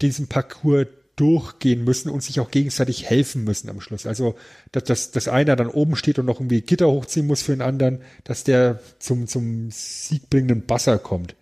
diesen Parcours durchgehen müssen und sich auch gegenseitig helfen müssen am Schluss. Also, dass, dass, dass einer dann oben steht und noch irgendwie Gitter hochziehen muss für den anderen, dass der zum, zum siegbringenden Basser kommt.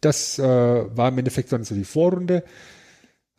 Das äh, war im Endeffekt dann so die Vorrunde.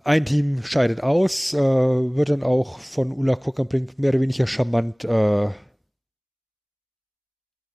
Ein Team scheidet aus, äh, wird dann auch von Ulla Kockerbrink mehr oder weniger charmant äh,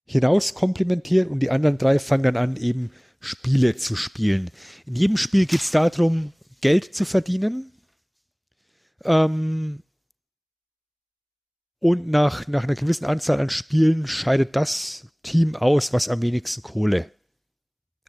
hinaus komplimentiert und die anderen drei fangen dann an, eben Spiele zu spielen. In jedem Spiel geht es darum, Geld zu verdienen. Ähm, und nach, nach einer gewissen Anzahl an Spielen scheidet das Team aus, was am wenigsten Kohle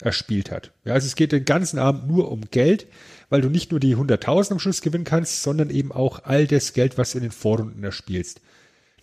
erspielt hat. Ja, also es geht den ganzen Abend nur um Geld, weil du nicht nur die 100.000 am Schluss gewinnen kannst, sondern eben auch all das Geld, was du in den Vorrunden erspielst.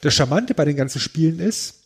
Das Charmante bei den ganzen Spielen ist,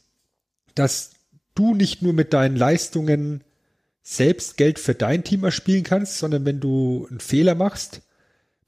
dass du nicht nur mit deinen Leistungen selbst Geld für dein Team erspielen kannst, sondern wenn du einen Fehler machst,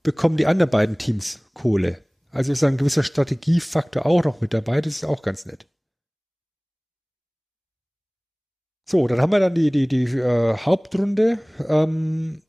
bekommen die anderen beiden Teams Kohle. Also ist ein gewisser Strategiefaktor auch noch mit dabei, das ist auch ganz nett. So, dann haben wir dann die, die, die äh, Hauptrunde, ähm,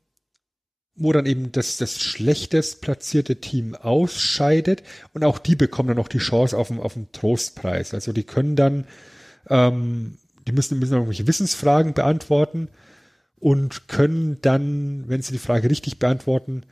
wo dann eben das, das schlechtest platzierte Team ausscheidet und auch die bekommen dann noch die Chance auf den, auf Trostpreis. Also die können dann, ähm, die müssen, müssen irgendwelche Wissensfragen beantworten und können dann, wenn sie die Frage richtig beantworten,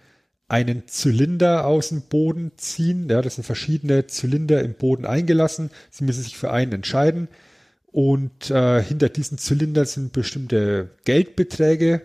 einen Zylinder aus dem Boden ziehen. Ja, das sind verschiedene Zylinder im Boden eingelassen. Sie müssen sich für einen entscheiden. Und äh, hinter diesen Zylindern sind bestimmte Geldbeträge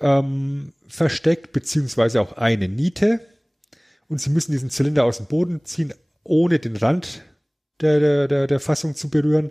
ähm, versteckt, beziehungsweise auch eine Niete. Und sie müssen diesen Zylinder aus dem Boden ziehen, ohne den Rand der, der, der, Fassung zu berühren.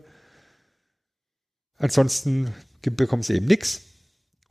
Ansonsten bekommen sie eben nichts.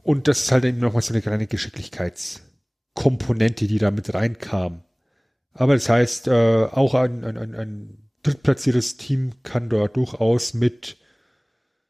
Und das ist halt eben nochmal so eine kleine Geschicklichkeitskomponente, die da mit reinkam. Aber das heißt, äh, auch ein, ein, ein, ein drittplatziertes Team kann da durchaus mit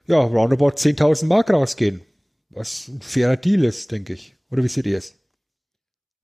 ja, roundabout 10.000 Mark rausgehen. Was ein fairer Deal ist, denke ich. Oder wie seht ihr es?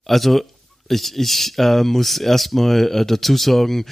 Also ich, ich äh, muss erstmal äh, dazu sagen,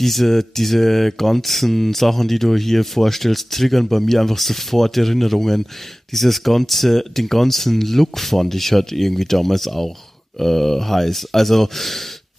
diese, diese ganzen Sachen, die du hier vorstellst, triggern bei mir einfach sofort Erinnerungen. Dieses ganze, den ganzen Look fand ich halt irgendwie damals auch äh, heiß. Also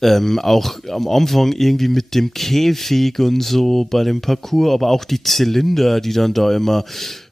ähm, auch am Anfang irgendwie mit dem Käfig und so bei dem Parcours, aber auch die Zylinder, die dann da immer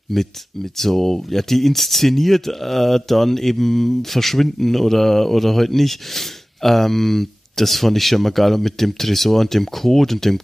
mit mit so ja die inszeniert äh, dann eben verschwinden oder oder halt nicht. Ähm, das fand ich schon mal geil und mit dem Tresor und dem Code und dem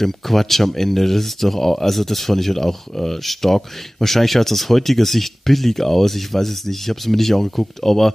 dem Quatsch am Ende. Das ist doch auch, also das fand ich halt auch äh, stark. Wahrscheinlich schaut es aus heutiger Sicht billig aus. Ich weiß es nicht. Ich habe es mir nicht angeguckt, aber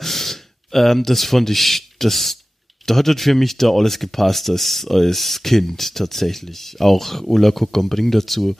ähm, das fand ich, das da hat halt für mich da alles gepasst als, als Kind tatsächlich. Auch Ulla Kokon bringt dazu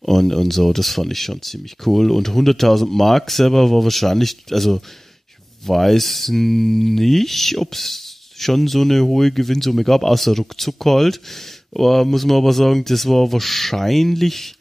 und, und so, das fand ich schon ziemlich cool. Und 100.000 Mark selber war wahrscheinlich, also ich weiß nicht, ob es schon so eine hohe Gewinnsumme gab, außer ruckzuck halt. Aber muss man aber sagen, das war wahrscheinlich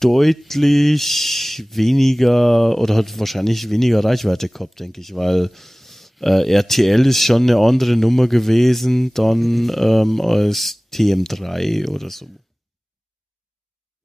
deutlich weniger oder hat wahrscheinlich weniger Reichweite gehabt, denke ich, weil äh, RTL ist schon eine andere Nummer gewesen dann ähm, als TM3 oder so.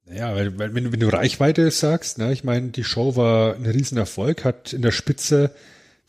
Naja, weil, weil wenn, du, wenn du Reichweite sagst, ne, ich meine, die Show war ein Riesenerfolg, hat in der Spitze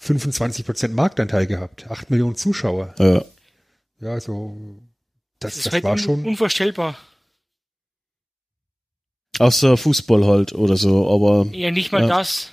25% Marktanteil gehabt, 8 Millionen Zuschauer. Ja. Ja, also das, Das, das, ist war halt schon. unvorstellbar. Außer Fußball halt oder so, aber Ja, nicht mal Ja. das.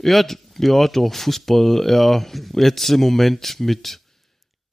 Ja, ja, doch, Fußball, ja, jetzt im Moment mit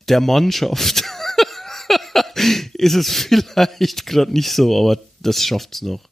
der Mannschaft ist es vielleicht gerade nicht so, aber das schafft's noch.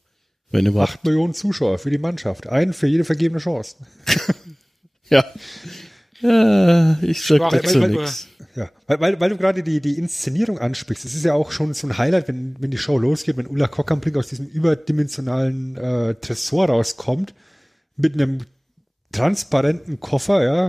Wenn überhaupt. 8 Millionen Zuschauer für die Mannschaft. Ein für jede vergebene Chance. Ja. ja ich sag Schwache dazu nichts. Ja, weil, weil, weil du gerade die, die Inszenierung ansprichst. Es ist ja auch schon so ein Highlight, wenn, wenn die Show losgeht, wenn Ulla Kockambrink aus diesem überdimensionalen äh, Tresor rauskommt, mit einem transparenten Koffer, ja,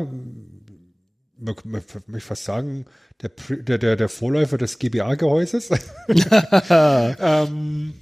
man, man, man ich fast sagen, der, der, der, der Vorläufer des GBA-Gehäuses. ähm,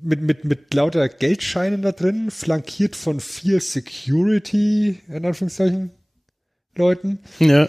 mit, mit, mit lauter Geldscheinen da drin, flankiert von vier Security, in Anführungszeichen, Leuten Ja.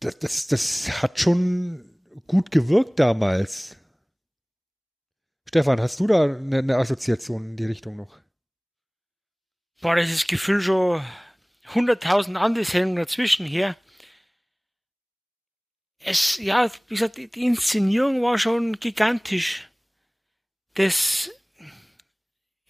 das, das, das hat schon gut gewirkt damals. Stefan, hast du da eine, eine Assoziation in die Richtung noch? Boah, das ist Gefühl schon 100.000 andere Sendungen dazwischen her. Es, ja, wie gesagt, die, die Inszenierung war schon gigantisch. Das,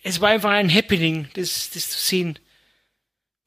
es war einfach ein Happening, das, das zu sehen.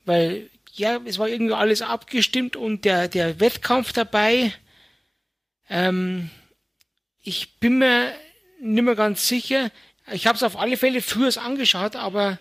Weil, ja, es war irgendwie alles abgestimmt und der, der Wettkampf dabei, ähm, ich bin mir nicht mehr ganz sicher. Ich habe es auf alle Fälle früher angeschaut, aber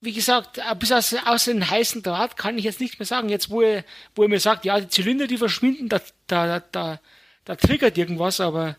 wie gesagt, bis aus, aus den heißen Draht kann ich jetzt nicht mehr sagen. Jetzt, wo er, wo er mir sagt, ja, die Zylinder, die verschwinden, da, da, da, da triggert irgendwas, aber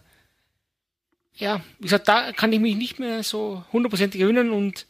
ja, wie gesagt, da kann ich mich nicht mehr so hundertprozentig erinnern und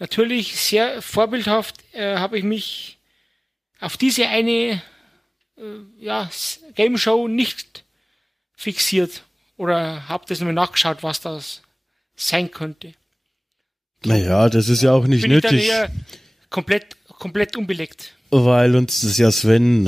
natürlich sehr vorbildhaft äh, habe ich mich auf diese eine äh, ja, Game Show nicht fixiert oder habe das nochmal nachgeschaut, was das sein könnte. Naja, das ist ja auch nicht bin ich dann nötig, eher komplett, komplett unbelegt. weil uns das ja Sven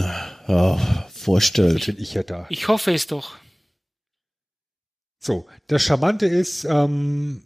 ja, vorstellt. bin ich ja da. Ich hoffe es doch. So, das Charmante ist, ähm,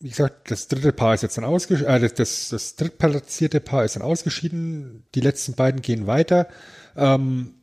wie gesagt, das dritte Paar ist jetzt dann ausgeschieden, äh, das, das, das drittplatzierte Paar ist dann ausgeschieden, die letzten beiden gehen weiter. Ähm,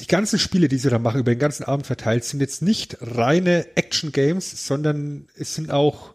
die ganzen Spiele, die sie da machen, über den ganzen Abend verteilt, sind jetzt nicht reine Action-Games, sondern es sind auch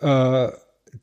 äh,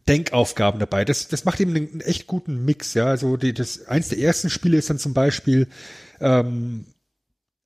Denkaufgaben dabei. Das, das macht eben einen, einen echt guten Mix, ja. Also die, das, eins der ersten Spiele ist dann zum Beispiel, ähm,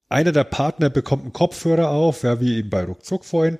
einer der Partner bekommt einen Kopfhörer auf, ja, wie eben bei Ruckzuck vorhin.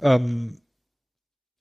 Ähm,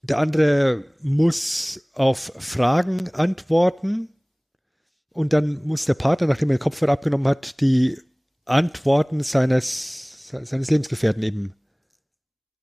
der andere muss auf Fragen antworten und dann muss der Partner, nachdem er den Kopfhörer abgenommen hat, die Antworten seines, seines Lebensgefährten eben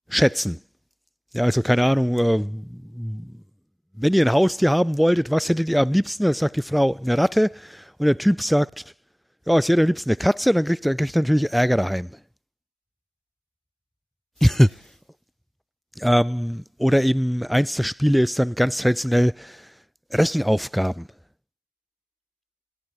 schätzen. Ja, also keine Ahnung, äh, wenn ihr ein Haustier haben wolltet, was hättet ihr am liebsten? Dann sagt die Frau eine Ratte und der Typ sagt, ja, sie hätte am liebsten eine Katze, dann kriegt, dann kriegt er natürlich Ärger daheim. ähm, oder eben eins der Spiele ist dann ganz traditionell Rechenaufgaben.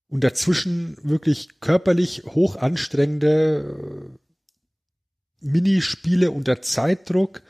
Und dazwischen wirklich körperlich hoch anstrengende äh, Minispiele unter Zeitdruck.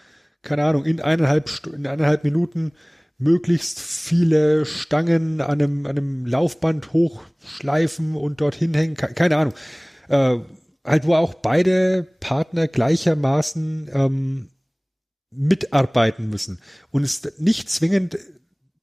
Keine Ahnung, in eineinhalb, in eineinhalb Minuten möglichst viele Stangen an einem, an einem Laufband hochschleifen und dorthin hängen. Ke- Keine Ahnung. Äh, halt, wo auch beide Partner gleichermaßen ähm, mitarbeiten müssen. Und es nicht zwingend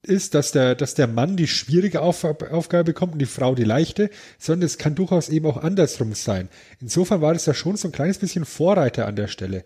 ist, dass der, dass der Mann die schwierige Auf Aufgabe bekommt und die Frau die leichte, sondern es kann durchaus eben auch andersrum sein. Insofern war das ja schon so ein kleines bisschen Vorreiter an der Stelle.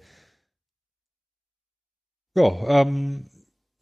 Ja, ähm,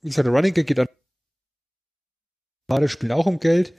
wie gesagt, der Running Gag geht an. Paare spielen auch um Geld.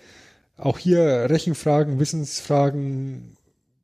Auch hier Rechenfragen, Wissensfragen,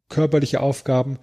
körperliche Aufgaben.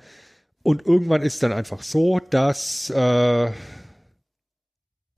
Und irgendwann ist dann einfach so, dass äh,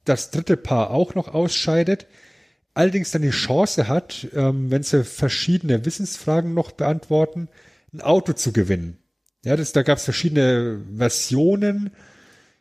das dritte Paar auch noch ausscheidet, allerdings dann die Chance hat, ähm, wenn sie verschiedene Wissensfragen noch beantworten, ein Auto zu gewinnen. Ja, das, da gab es verschiedene Versionen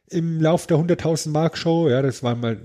im Lauf der 100.000 Mark Show. Ja, das war mal,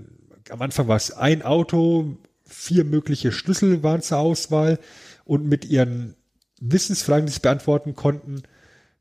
am Anfang war es ein Auto, vier mögliche Schlüssel waren zur Auswahl und mit ihren Wissensfragen, die sie beantworten konnten,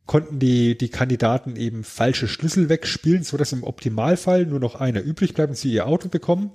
konnten die, die Kandidaten eben falsche Schlüssel wegspielen, so dass im Optimalfall nur noch einer übrig bleibt und sie ihr Auto bekommen.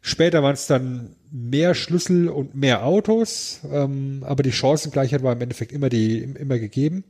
Später waren es dann mehr Schlüssel und mehr Autos, ähm, aber die Chancengleichheit war im Endeffekt immer die immer gegeben.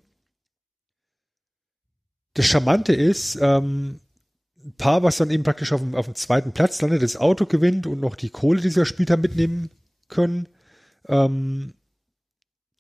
Das Charmante ist, ähm, Paar, was dann eben praktisch auf dem, auf dem zweiten Platz landet, das Auto gewinnt und noch die Kohle, die sie gespielt haben, mitnehmen können, ähm,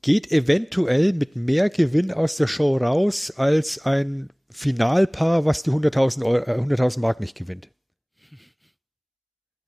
geht eventuell mit mehr Gewinn aus der Show raus als ein Finalpaar, was die 100.000 Euro- äh, 100.000 Mark nicht gewinnt.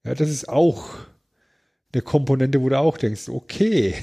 Ja, das ist auch eine Komponente, wo du auch denkst, okay,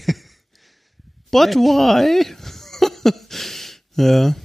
But why? ja.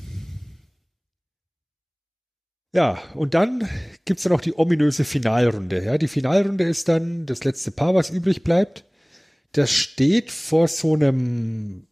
Ja, und dann gibt's dann noch die ominöse Finalrunde. Ja, die Finalrunde ist dann das letzte Paar, was übrig bleibt. Das steht vor so einem,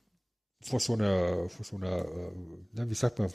vor so einer, vor so einer, äh, wie sagt man,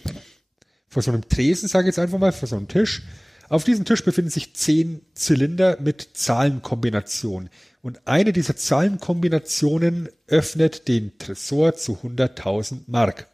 vor so einem Tresen, sage ich jetzt einfach mal, vor so einem Tisch. Auf diesem Tisch befinden sich zehn Zylinder mit Zahlenkombinationen. Und eine dieser Zahlenkombinationen öffnet den Tresor zu 100.000 Mark.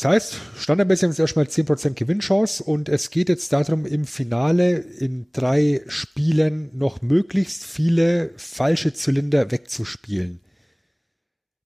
Das heißt, standardmäßig haben sie erstmal 10% Gewinnchance und es geht jetzt darum, im Finale in drei Spielen noch möglichst viele falsche Zylinder wegzuspielen.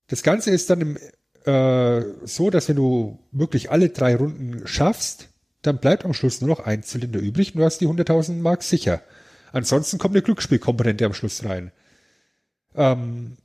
Das Ganze ist dann im, äh, so, dass wenn du wirklich alle drei Runden schaffst, dann bleibt am Schluss nur noch ein Zylinder übrig und du hast die 100.000 Mark sicher. Ansonsten kommt eine Glücksspielkomponente am Schluss rein. Ähm,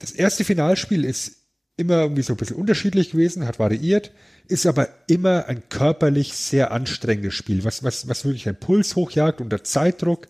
das erste Finalspiel ist immer irgendwie so ein bisschen unterschiedlich gewesen, hat variiert, ist aber immer ein körperlich sehr anstrengendes Spiel, was, was, was wirklich einen Puls hochjagt unter Zeitdruck,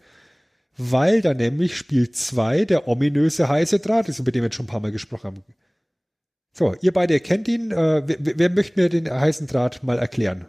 weil da nämlich Spiel 2 der ominöse heiße Draht ist, über den wir jetzt schon ein paar Mal gesprochen haben. So, ihr beide ihr kennt ihn. Äh, wer, wer möchte mir den heißen Draht mal erklären?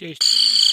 Heiß.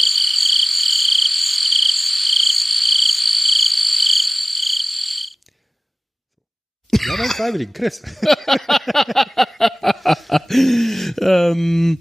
Ja, mein Freiwilligen, Chris. Ähm,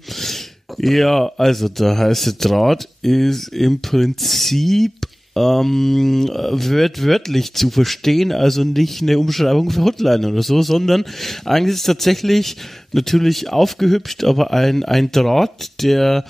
Ja, also der heiße Draht ist im Prinzip ähm, wört wörtlich zu verstehen, also nicht eine Umschreibung für Hotline oder so, sondern eigentlich ist es tatsächlich natürlich aufgehübscht, aber ein, ein Draht, der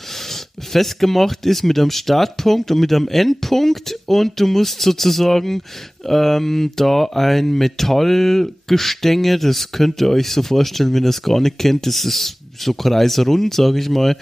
festgemacht ist mit einem Startpunkt und mit einem Endpunkt und du musst sozusagen ähm, da ein Metallgestänge, das könnt ihr euch so vorstellen, wenn ihr es gar nicht kennt, das ist so kreisrund, sage ich mal,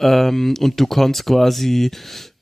ähm, und du kannst quasi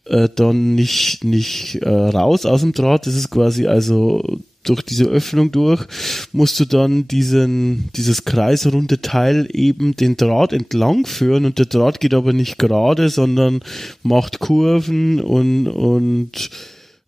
äh, dann nicht, nicht äh, raus aus dem Draht. Das ist quasi also durch diese Öffnung durch, musst du dann diesen, dieses kreisrunde Teil eben den Draht entlang führen und der Draht geht aber nicht gerade, sondern macht Kurven und, und,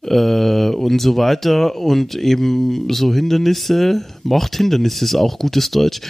äh, und so weiter und eben so Hindernisse, macht Hindernisse ist auch gutes Deutsch.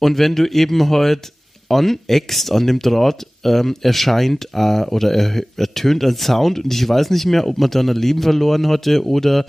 Und wenn du eben halt aneckst an dem Draht, ähm, erscheint äh, oder er, ertönt ein Sound und ich weiß nicht mehr, ob man dann ein Leben verloren hatte oder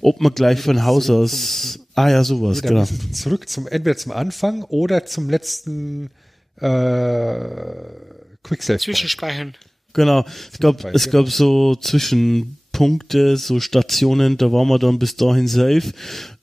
ob man gleich von Haus aus. Ah ja, sowas, genau. Zurück zum entweder zum Anfang oder zum letzten äh, Quicksave. Zwischenspeichern. Genau. Es gab, es gab so zwischen Punkte, so Stationen, da waren wir dann bis dahin safe.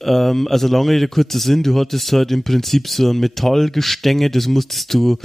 Ähm, also lange Rede, kurzer Sinn, du hattest halt im Prinzip so ein Metallgestänge, das musstest du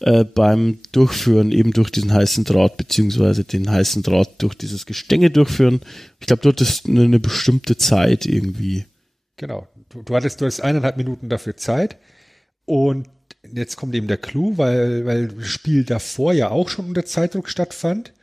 äh, beim Durchführen eben durch diesen heißen Draht, beziehungsweise den heißen Draht durch dieses Gestänge durchführen. Ich glaube, du hattest eine, eine bestimmte Zeit irgendwie. Genau. Du, du hattest, hattest eineinhalb Minuten dafür Zeit und jetzt kommt eben der Clou, weil, weil das Spiel davor ja auch schon unter Zeitdruck stattfand.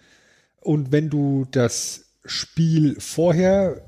Und wenn du das Spiel vorher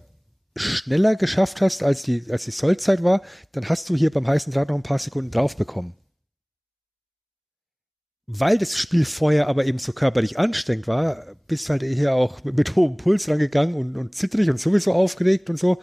schneller geschafft hast, als die, als die Sollzeit war, dann hast du hier beim heißen Draht noch ein paar Sekunden drauf bekommen. Weil das Spiel vorher aber eben so körperlich anstrengend war, bist halt hier auch mit, mit hohem Puls rangegangen und, und zittrig und sowieso aufgeregt und so.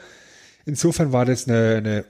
Insofern war das eine, eine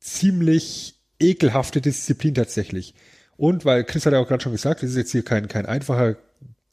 ziemlich ekelhafte Disziplin tatsächlich. Und weil Chris hat ja auch gerade schon gesagt, das ist jetzt hier kein, kein einfacher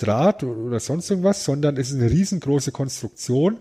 Draht oder sonst irgendwas, sondern es ist eine riesengroße Konstruktion,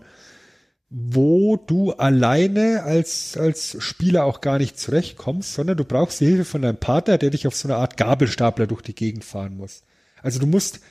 wo du alleine als, als Spieler auch gar nicht zurechtkommst, sondern du brauchst die Hilfe von deinem Partner, der dich auf so eine Art Gabelstapler durch die Gegend fahren muss. Also du musst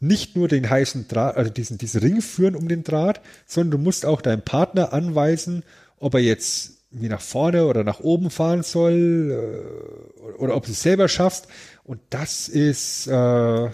nicht nur den heißen Draht, also diesen, diesen Ring führen um den Draht, sondern du musst auch deinem Partner anweisen, ob er jetzt wie nach vorne oder nach oben fahren soll äh, oder ob du es selber schaffst. Und das ist äh,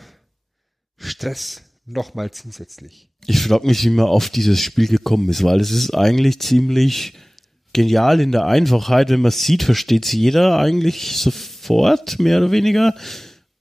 Stress nochmal zusätzlich. Ich frage mich, wie man auf dieses Spiel gekommen ist, weil es ist eigentlich ziemlich genial in der Einfachheit. Wenn man es sieht, versteht es jeder eigentlich sofort, mehr oder weniger.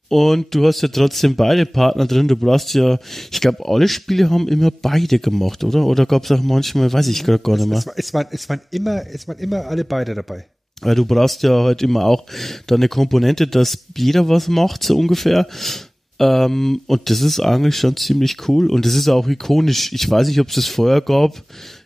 Und du hast ja trotzdem beide Partner drin. Du brauchst ja, ich glaube, alle Spiele haben immer beide gemacht, oder? Oder gab es auch manchmal, weiß ich gerade gar nicht mehr. Es, es, waren, es, waren immer, es waren immer alle beide dabei. Weil du brauchst ja halt immer auch da eine Komponente, dass jeder was macht, so ungefähr. Ähm, und das ist eigentlich schon ziemlich cool und das ist auch ikonisch. Ich weiß nicht, ob es das vorher gab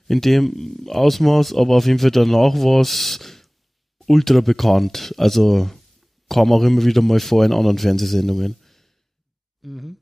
in dem Ausmaß, aber auf jeden Fall danach war es ultra bekannt. Also kam auch immer wieder mal vor in anderen Fernsehsendungen. Mhm.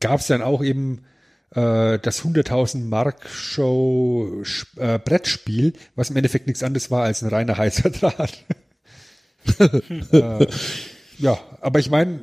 Gab es dann auch eben äh, das 100.000 Mark Show äh, Brettspiel, was im Endeffekt nichts anderes war als ein reiner heißer Draht. äh, ja, aber ich meine,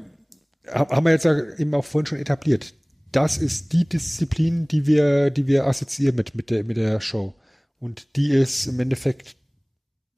haben wir jetzt ja eben auch vorhin schon etabliert. Das ist die Disziplin, die wir, die wir assoziieren mit, mit der, mit der Show. Und die ist im Endeffekt,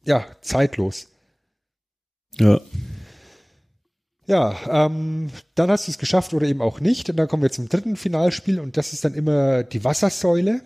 ja, zeitlos. Ja. Ja, ähm, dann hast du es geschafft oder eben auch nicht. Und dann kommen wir zum dritten Finalspiel und das ist dann immer die Wassersäule.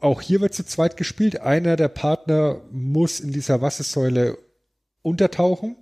Auch hier wird zu zweit gespielt. Einer der Partner muss in dieser Wassersäule untertauchen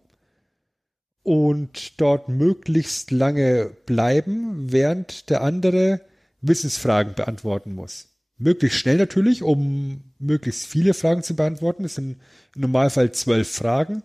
und dort möglichst lange bleiben, während der andere Wissensfragen beantworten muss. Möglichst schnell natürlich, um möglichst viele Fragen zu beantworten. Es sind im Normalfall zwölf Fragen.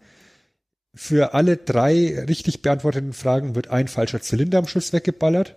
Für alle drei richtig beantworteten Fragen wird ein falscher Zylinder am Schluss weggeballert.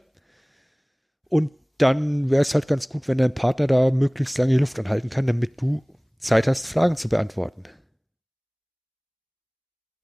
Und dann wäre es halt ganz gut, wenn dein Partner da möglichst lange die Luft anhalten kann, damit du Zeit hast, Fragen zu beantworten.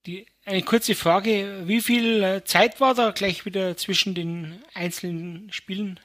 Die, eine kurze Frage, wie viel äh, Zeit war da gleich wieder zwischen den einzelnen Spielen?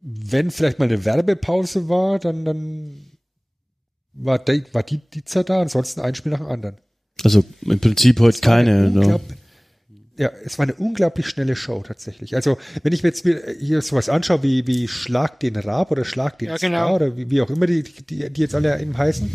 Wenn vielleicht mal eine Werbepause war, dann, dann war, die, war die, die Zeit da, ansonsten ein Spiel nach dem anderen. Also im Prinzip heute keine. Ne? ja, es war eine unglaublich schnelle Show tatsächlich. Also, wenn ich mir jetzt hier sowas anschaue, wie, wie Schlag den Rab oder Schlag den Ja, Star genau. oder wie, wie auch immer die, die, die jetzt alle eben heißen,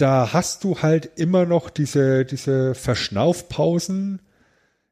da hast du halt immer noch diese, diese Verschnaufpausen.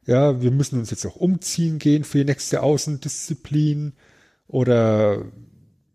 Ja, wir müssen uns jetzt auch umziehen gehen für die nächste Außendisziplin oder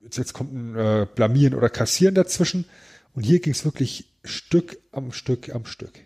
jetzt, jetzt kommt ein äh, Blamieren oder Kassieren dazwischen. Und hier ging es wirklich Stück am Stück am Stück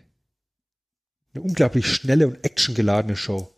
eine unglaublich schnelle und actiongeladene Show.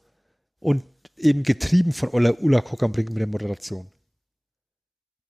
Und eben getrieben von Ulla, Ulla Kockernbrink mit der Moderation.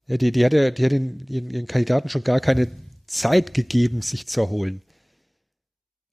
Ja, die, die hat, ja, die hat den, ihren, ihren Kandidaten schon gar keine Zeit gegeben, sich zu erholen.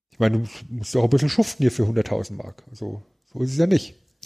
Ich meine, du musst auch ein bisschen schuften hier für 100.000 Mark. Also, so ist es ja nicht.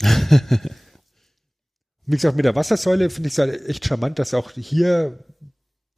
Wie gesagt, mit der Wassersäule finde ich es halt echt charmant, dass auch hier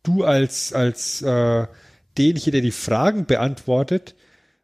du als, als äh, derjenige, der die Fragen beantwortet,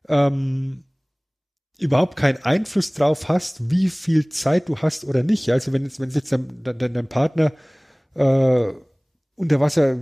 ähm, überhaupt keinen Einfluss drauf hast, wie viel Zeit du hast oder nicht. Also wenn jetzt, wenn jetzt dein, dein, dein Partner äh, unter Wasser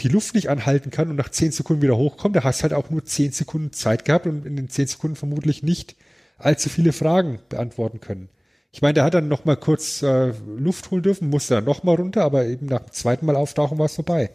die Luft nicht anhalten kann und nach zehn Sekunden wieder hochkommt, da hast halt auch nur zehn Sekunden Zeit gehabt und in den zehn Sekunden vermutlich nicht allzu viele Fragen beantworten können. Ich meine, der hat dann noch mal kurz äh, Luft holen dürfen, musste dann noch mal runter, aber eben nach dem zweiten Mal auftauchen war es vorbei.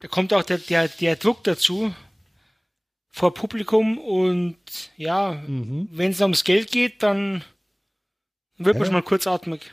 Da kommt auch der, der, der Druck dazu vor Publikum und ja, wenn es ums Geld geht, dann wird man Ja. schon mal kurzatmig.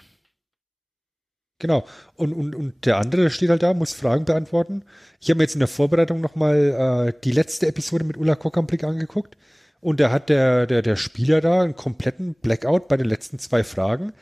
Genau. Und, und, und der andere steht halt da, muss Fragen beantworten. Ich habe mir jetzt in der Vorbereitung nochmal äh, die letzte Episode mit Ulla Kockernblick angeguckt. Und da hat der, der, der Spieler da einen kompletten Blackout bei den letzten zwei Fragen.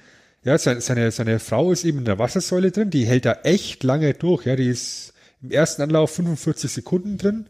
Ja, seine, seine, seine Frau ist eben in der Wassersäule drin, die hält da echt lange durch. Ja, die ist im ersten Anlauf 45 Sekunden drin.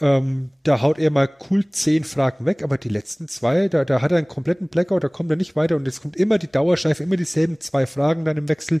Ähm, da haut er mal cool zehn Fragen weg, aber die letzten zwei, da, da hat er einen kompletten Blackout, da kommt er nicht weiter und jetzt kommt immer die Dauerschleife, immer dieselben zwei Fragen dann im Wechsel.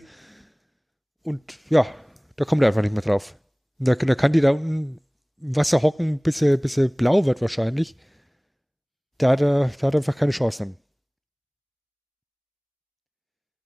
Und ja, da kommt er einfach nicht mehr drauf. Da, da kann die da unten im Wasser hocken, bis er, bis er blau wird wahrscheinlich. Da hat er, da hat er einfach keine Chance dann.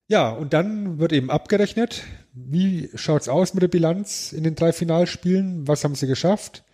Ja, und dann wird eben abgerechnet, wie schaut's aus mit der Bilanz in den drei Finalspielen? Was haben sie geschafft?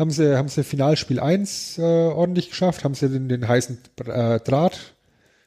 Haben sie, haben sie Finalspiel 1 äh, ordentlich geschafft? Haben sie den, den heißen äh, Draht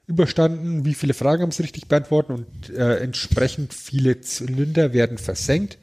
überstanden? Wie viele Fragen haben sie richtig beantwortet? Und äh, entsprechend viele Zylinder werden versenkt.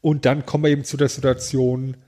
Und dann kommen wir eben zu der Situation,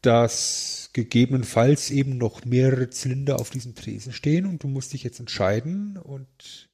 dass gegebenenfalls eben noch mehrere Zylinder auf diesem Tresen stehen und du musst dich jetzt entscheiden und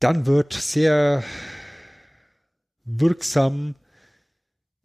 dann wird sehr wirksam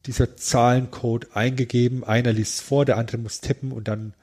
dieser Zahlencode eingegeben. Einer liest vor, der andere muss tippen und dann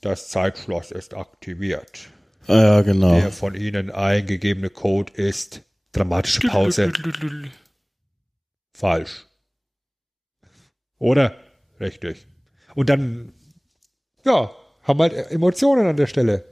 das Zeitschloss ist aktiviert. Ah, ja, genau. Der von Ihnen eingegebene Code ist dramatische Pause. Falsch. Oder? Richtig. Und dann, ja, haben halt Emotionen an der Stelle.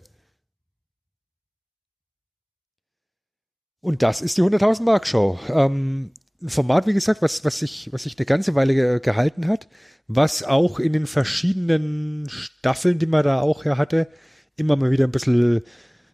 Und das ist die 100.000 Mark Show. Ähm, ein Format, wie gesagt, was, was sich, was sich eine ganze Weile ge gehalten hat, was auch in den verschiedenen Staffeln, die man da auch ja hatte, immer mal wieder ein bisschen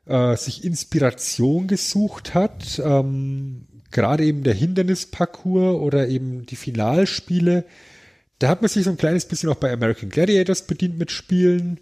äh, sich Inspiration gesucht hat. Ähm, Gerade eben der Hindernisparcours oder eben die Finalspiele. Da hat man sich so ein kleines bisschen auch bei American Gladiators bedient mit Spielen,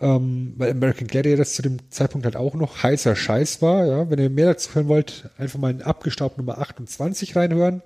ähm, weil American Gladiators zu dem Zeitpunkt halt auch noch heißer Scheiß war. Ja, wenn ihr mehr dazu hören wollt, einfach mal in abgestaubt Nummer 28 reinhören.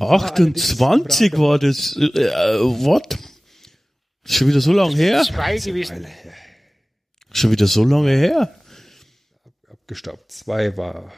28 war das. Äh, äh, what? Schon wieder so lange her? Zwei gewesen. Schon wieder so lange her? Abgestaubt 2 war.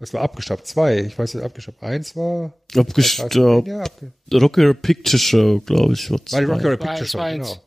Was war abgestaubt? 2. Ich weiß nicht, abgestaubt 1 war. Abgestaubt. Ja, abge Rocker Picture Show, glaube ich. War war die zwei. Rocky Horror Zwei, Picture Show, zwei, genau. eins.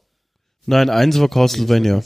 Nein, eins war Castlevania.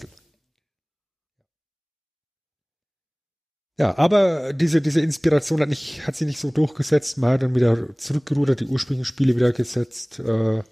Ja, aber diese, diese Inspiration hat nicht, hat sich nicht so durchgesetzt. Man hat dann wieder zurückgerudert, die ursprünglichen Spiele wieder gesetzt. Äh,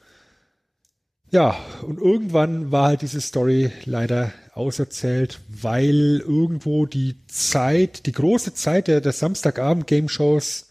ja, und irgendwann war halt diese Story leider auserzählt, weil irgendwo die Zeit, die große Zeit der, der Samstagabend-Game-Shows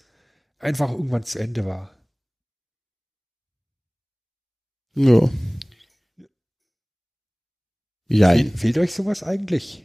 einfach irgendwann zu Ende war. Ja. Jein. Fehlt, fehlt euch sowas eigentlich?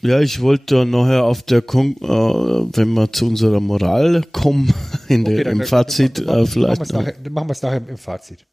Ja, ich wollte da nachher auf der, Kon äh, wenn wir zu unserer Moral kommen, in der, Okay, dann- im dann- Fazit dann, äh, dann, vielleicht. Machen wir es nachher, dann machen wir es nachher im, im Fazit.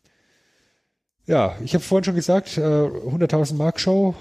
Ja, ich habe vorhin schon gesagt, äh, 100.000 Mark Show,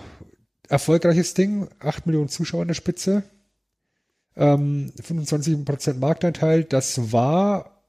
erfolgreiches Ding, 8 Millionen Zuschauer an der Spitze, ähm, 25% Marktanteil, das war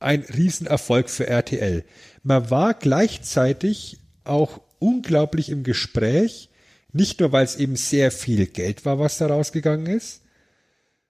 ein Riesenerfolg für RTL. Man war gleichzeitig auch unglaublich im Gespräch, nicht nur weil es eben sehr viel Geld war, was da rausgegangen ist,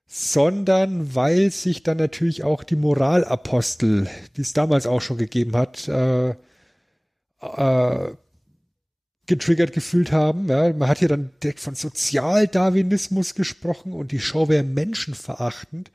sondern weil sich dann natürlich auch die Moralapostel, die es damals auch schon gegeben hat, äh, äh, getriggert gefühlt haben. Ja, man hat hier dann direkt von Sozialdarwinismus gesprochen und die Show wäre menschenverachtend.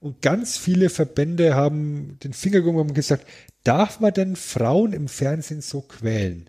Und ganz viele Verbände haben den Finger gehoben und gesagt, darf man denn Frauen im Fernsehen so quälen?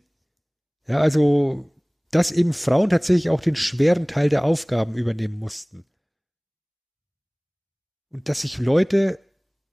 Ja, also, dass eben Frauen tatsächlich auch den schweren Teil der Aufgaben übernehmen mussten. Und dass sich Leute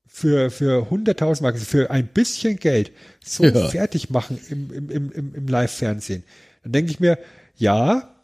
für, für 100.000 Mark, also für ein bisschen Geld, so Ja. fertig machen im, im, im, im, im Live-Fernsehen. Dann denke ich mir, ja,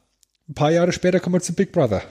ein paar Jahre später kommen wir zu Big Brother.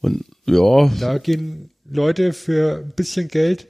Und ja, Da gehen Leute für ein bisschen Geld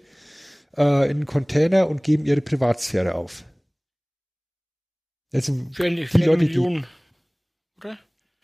äh, in einen Container und geben ihre Privatsphäre auf. Also Für eine, die für Leute, die Million. Oder?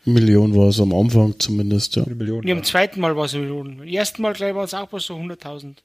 Million war es am Anfang zumindest, ja. eine Million. Nee, am zweiten Mal war es eine Million. Beim ersten Mal, glaube ich, war es auch bloß so 100.000.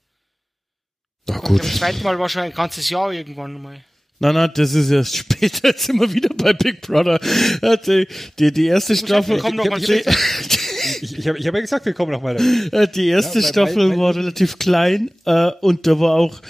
Na Und gut. Beim zweiten Mal war schon ein ganzes Jahr irgendwann mal. Nein, nein, das ist erst später. Jetzt sind wir wieder bei Big Brother. Die, die, die erste Staffel. mal ich, ich, ich, ich habe hab ja gesagt, wir kommen noch mal. da. Äh, Die erste Ja, Staffel weil- war relativ klein äh, und da war auch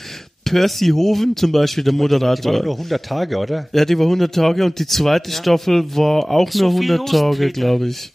Percy Hoven zum Beispiel der Die waren Moderator. nur 100 Tage, oder? Ja, die war 100 Tage und die zweite Ja. Staffel war auch So nur viel 100 los, Tage, glaube ich.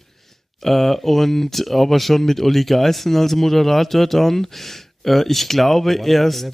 Äh, und aber schon mit Olli Geißen als Moderator dann. Äh, ich glaube erst.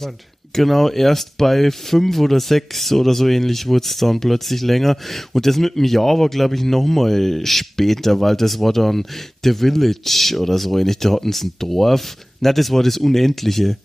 Genau, erst bei fünf oder sechs oder so ähnlich wurde es dann plötzlich länger. Und das mit dem Jahr war, glaube ich, nochmal später, weil das war dann The Village oder so ähnlich. Da hatten sie ein Dorf. Na, das war das Unendliche.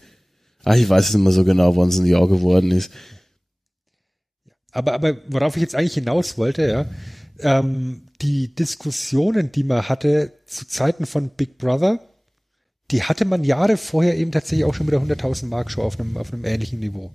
Ah, ich weiß es nicht mehr so genau, wann es ein Jahr geworden ist. Aber, aber worauf ich jetzt eigentlich hinaus wollte, ja, ähm, die Diskussionen, die man hatte zu Zeiten von Big Brother, die hatte man Jahre vorher eben tatsächlich auch schon mit der 100.000 Mark Show auf einem, auf einem ähnlichen Niveau.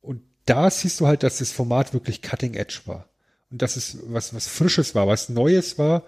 Und da siehst du halt, dass das Format wirklich cutting edge war. Und dass es was, was Frisches war, was Neues war.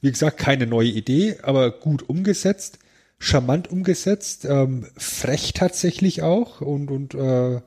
Wie gesagt, keine neue Idee, aber gut umgesetzt, charmant umgesetzt, ähm, frech tatsächlich auch und, und äh,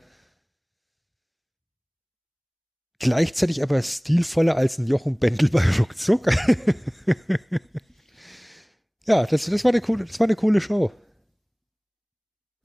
gleichzeitig aber stilvoller als ein Jochen Bendel bei Ruckzuck. ja, das, das, war eine coole, das war eine coole Show.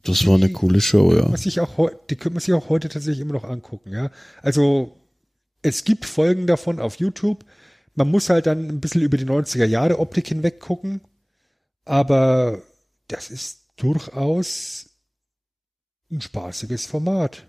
Das war eine coole Show, ja. Man sich auch, die könnte man sich auch heute tatsächlich immer noch angucken. Ja? Also es gibt Folgen davon auf YouTube. Man muss halt dann ein bisschen über die 90er Jahre Optik hinweg gucken. Aber das ist durchaus ein spaßiges Format.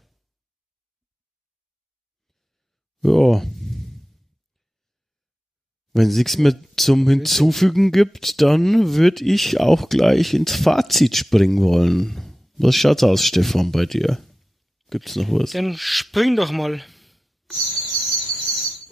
Ja. Wenn es nichts mehr zum Hinzufügen gibt, dann würde ich auch gleich ins Fazit springen wollen. Was schaut's aus, Stefan, bei dir? Gibt's noch was? Dann spring doch mal.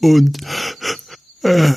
Und äh,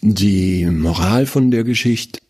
die Moral von der Geschichte.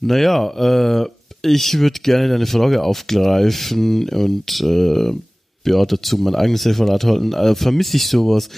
Naja, äh, ich würde gerne deine Frage aufgreifen und äh, ja, dazu mein eigenes Referat halten. Äh, vermisse ich sowas?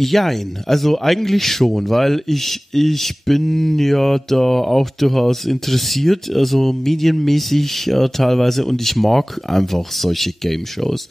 Jein, also eigentlich schon, weil ich, ich bin ja da auch durchaus interessiert, also medienmäßig äh, teilweise und ich mag einfach solche Game Shows.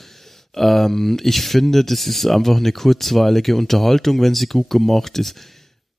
Ähm, ich finde, das ist einfach eine kurzweilige Unterhaltung, wenn sie gut gemacht ist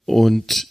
und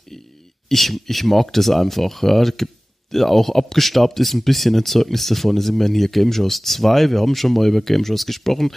ich, ich mag das einfach. Ja. Da gibt- Auch abgestaubt ist ein bisschen ein Zeugnis davon. Es sind wir hier Game Shows 2. Wir haben schon mal über Game Shows gesprochen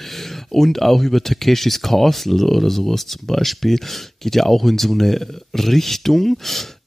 und auch über Takeshis Castle oder sowas zum Beispiel. Geht ja auch in so eine Richtung.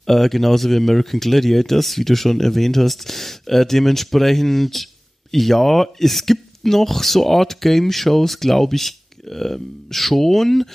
Äh, genauso wie American Gladiators, wie du schon erwähnt hast. Äh, dementsprechend, ja, es gibt noch so Art Game Shows, glaube ich, ähm, schon.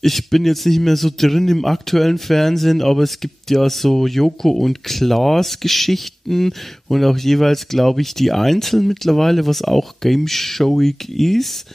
Ich bin jetzt nicht mehr so drin im aktuellen Fernsehen, aber es gibt ja so Joko und Klaas Geschichten und auch jeweils, glaube ich, die einzeln mittlerweile, was auch Game Showig ist.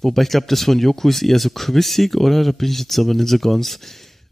Wobei ich glaube, das von Joko ist eher so quizig, oder? Da bin ich jetzt aber nicht so ganz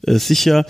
äh, sicher.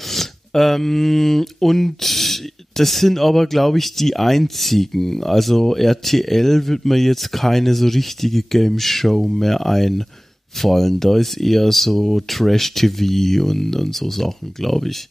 Ähm, und das sind aber, glaube ich, die einzigen. Also RTL wird mir jetzt keine so richtige Game Show mehr einfallen. Da ist eher so Trash-TV und, und so Sachen, glaube ich,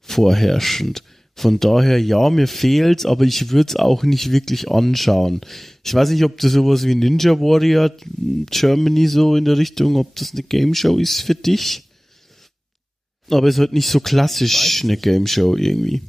vorherrschend. Von daher, ja, mir fehlt's, aber ich würde es auch nicht wirklich anschauen. Ich weiß nicht, ob das sowas wie Ninja Warrior Germany so in der Richtung, ob das eine Game Show ist für dich. Aber es ist halt nicht so klassisch eine Game Show irgendwie.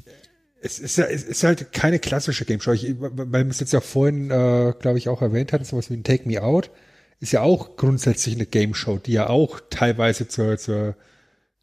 Es ist, ja, es ist halt keine klassische Game Show, ich, weil wir es jetzt ja vorhin, äh, glaube ich, auch erwähnt hatten, sowas wie ein Take Me Out, ist ja auch grundsätzlich eine Game Show, die ja auch teilweise zur, zur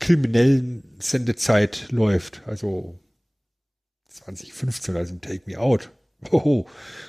kriminellen Sendezeit läuft. Also 2015, also im Take Me Out. Oh,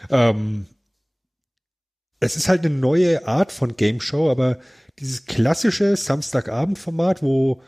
ähm, es ist halt eine neue Art von Game Show, aber dieses klassische Samstagabend-Format, wo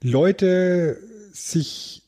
Leute sich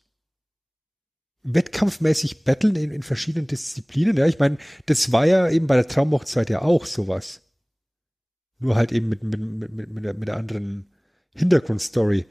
wettkampfmäßig battlen in, in verschiedenen Disziplinen. Ja, ich meine, das war ja eben bei der Traumhochzeit ja auch sowas. Nur halt eben mit, mit, mit, mit, mit, einer anderen Hintergrundstory.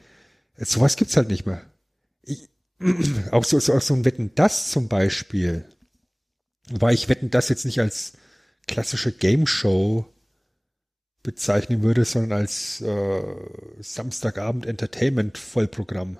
Sowas gibt's halt nicht mehr. Ich, auch so, so, so ein Wetten das zum Beispiel. Wobei ich Wetten das jetzt nicht als klassische Game Show bezeichnen würde, sondern als äh, Samstagabend Entertainment Vollprogramm.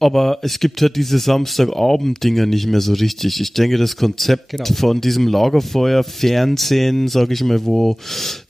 Aber es gibt halt diese Samstagabend-Dinger nicht mehr so richtig. Ich denke, das Konzept genau. von diesem Lagerfeuer-Fernsehen, sage ich mal, wo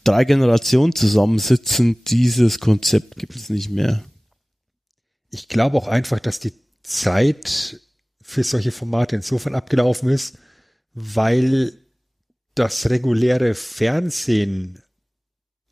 drei Generationen zusammensitzen, dieses Konzept gibt es nicht mehr. Ich glaube auch einfach, dass die Zeit für solche Formate insofern abgelaufen ist, weil das reguläre Fernsehen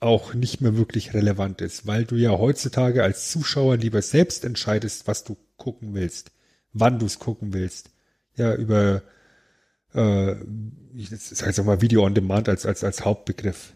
auch nicht mehr wirklich relevant ist, weil du ja heutzutage als Zuschauer lieber selbst entscheidest, was du gucken willst, wann du es gucken willst. Ja, über, äh, ich sage jetzt auch mal Video on Demand als, als, als Hauptbegriff.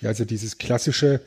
Ja, also dieses klassische,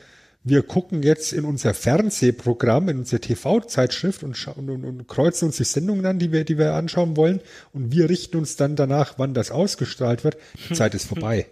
wir gucken jetzt in unser Fernsehprogramm, in unsere TV-Zeitschrift und, und, und, und, kreuzen uns die Sendungen an, die wir, die wir anschauen wollen. Und wir richten uns dann danach, wann das ausgestrahlt wird. Die Zeit ist vorbei.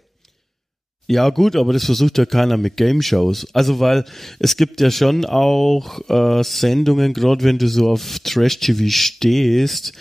Ja, gut, aber das versucht ja keiner mit Game Shows. Also, weil es gibt ja schon auch äh, Sendungen, gerade wenn du so auf Trash-TV stehst,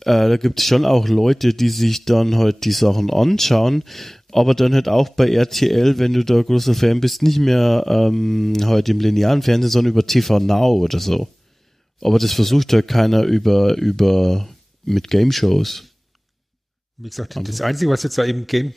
äh, da gibt es schon auch Leute, die sich dann halt die Sachen anschauen, aber dann halt auch bei RTL, wenn du da großer Fan bist, nicht mehr ähm, halt im linearen Fernsehen, sondern über TV Now oder so. Aber das versucht halt keiner über, über mit Game Shows. Wie gesagt, das Einzige, was jetzt da eben Game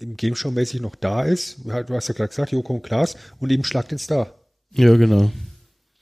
im Game Show mäßig noch da ist. Du hast ja gerade gesagt, Joko und Klaas und eben Schlag den Star. Ja, genau.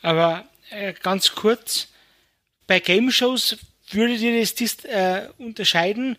Aber äh, ganz kurz, bei Game Shows würdet ihr das, das äh, unterscheiden,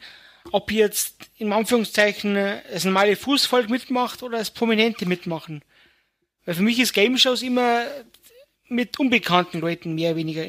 ob ihr jetzt in Anführungszeichen äh, das normale Fußvolk mitmacht oder das Prominente mitmachen? Weil für mich ist Game Shows immer mit unbekannten Leuten mehr oder weniger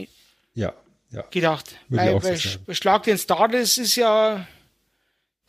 ja, ja. gedacht. Weil, weil Schlag den Star, das ist ja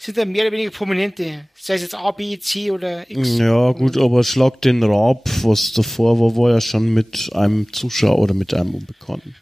sind da mehr oder weniger Prominente, sei es jetzt A, B, C oder X. Ja, gut, aber Schlag den Raab, was davor war, war ja schon mit einem Zuschauer oder mit einem Unbekannten.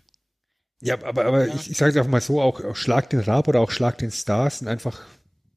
Ja, aber, aber ja. ich, ich sage es einfach mal so, auch, auch Schlag den Raab oder auch Schlag den Star sind einfach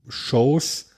Shows,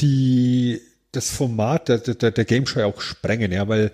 die das Format der, der, der Game Show auch sprengen, ja, weil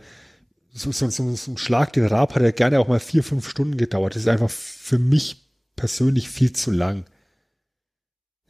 so, so, so, so ein Schlag den Raab hat ja gerne auch mal vier, fünf Stunden gedauert. Das ist einfach für mich persönlich viel zu lang.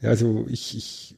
Ja, also ich, ich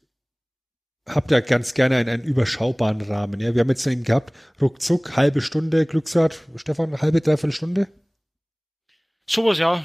habe da ganz gerne einen, einen überschaubaren Rahmen. Ja, wir haben jetzt eben gehabt, ruckzuck, halbe Stunde, Glücksrad, Stefan, halbe, dreiviertel Stunde? Sowas, ja.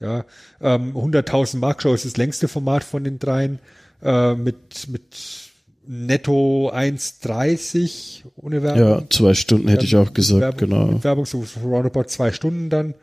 Ja, ähm, 100.000 Mark Show ist das längste Format von den dreien, äh, mit, mit netto 1,30 ohne Werbung. Ja, zwei Stunden hätte ich auch gesagt, Werbung, genau. Werbung so roundabout zwei Stunden dann.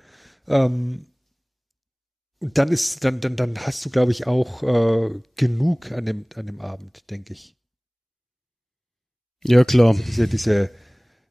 Ähm, und dann ist, dann, dann, dann hast du, glaube ich, auch äh, genug an dem, an dem Abend, denke ich. Ja, klar. Also diese, diese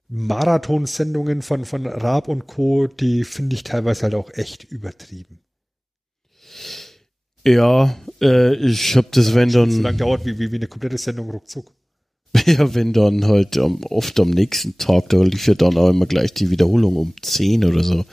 Marathonsendungen von, von Raab und Co., die finde ich teilweise halt auch echt übertrieben. Ja, äh, ich habe das, ja, wenn dann. So lange dauert wie, wie, wie eine komplette Sendung ruckzuck. Ja, wenn dann halt um, oft am nächsten Tag, da lief ja dann auch immer gleich die Wiederholung um 10 oder so.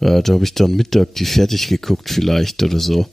Äh, da habe ich dann Mittag die fertig geguckt vielleicht oder so.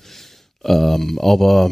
Ähm, aber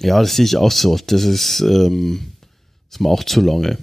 ja, das sehe ich auch so. Das ist, ähm, ist mir auch zu lange.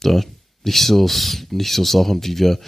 Da nicht so, nicht so Sachen, wie wir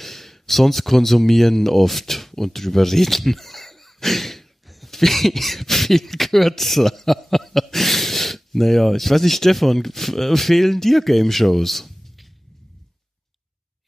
sonst konsumieren oft und drüber reden. viel, viel kürzer. naja, ich weiß nicht, Stefan, fehlen dir Game Shows?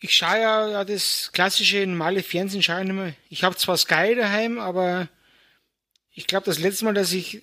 Ich schaue ja, das klassische normale Fernsehen schaue ich nicht mehr. Ich habe zwar Sky daheim, aber ich glaube, das letzte Mal, dass ich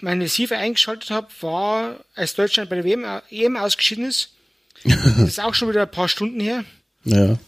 meine Receiver eingeschaltet habe, war, als Deutschland bei der WM, EM ausgeschieden ist. Das ist auch schon wieder ein paar Stunden her. Ja.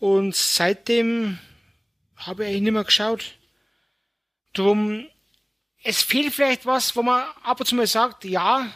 Und seitdem habe ich eigentlich nicht mehr geschaut. Drum, es fehlt vielleicht was, wo man ab und zu mal sagt, ja,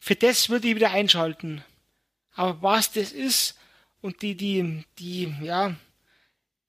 für das würde ich wieder einschalten. Aber was das ist und die, die, die, ja,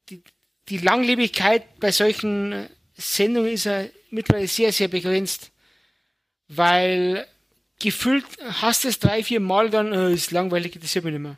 die, die Langlebigkeit bei solchen Sendungen ist ja mittlerweile sehr, sehr begrenzt. Weil gefühlt hast du es drei, vier Mal, dann äh, ist langweilig, das mich nicht mehr.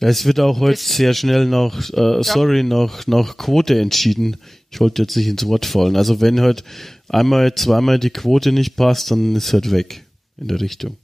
Ja, es wird auch heute Das- sehr schnell nach, äh, sorry, nach, nach Quote entschieden. Ich wollte jetzt nicht ins Wort fallen. Also wenn halt einmal, zweimal die Quote nicht passt, dann ist halt weg in der Richtung.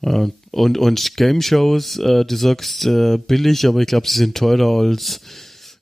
Und, und Game Shows, äh, du sagst äh, billig, aber ich glaube, sie sind teurer als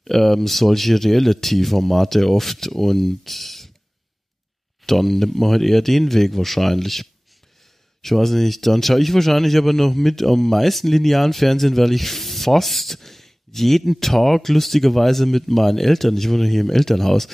ähm, solche Reality-Formate oft und dann nimmt man halt eher den Weg wahrscheinlich. Ich weiß nicht, dann schaue ich wahrscheinlich aber noch mit am meisten linearen Fernsehen, weil ich fast jeden Tag lustigerweise mit meinen Eltern, ich wohne hier im Elternhaus,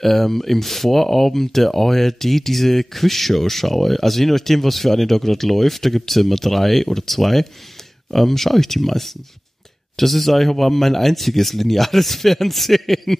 ähm, im Vorabend der ARD diese Quizshow schaue. Also je nachdem, was für eine da gerade läuft, da gibt's ja immer drei oder zwei, ähm, schaue ich die meistens. Das ist eigentlich aber mein einziges lineares Fernsehen.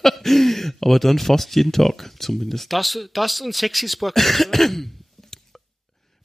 aber dann fast jeden Tag zumindest. Das, das und Sexy Sport.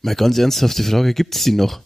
Mal ganz ernsthafte Frage, gibt's die noch?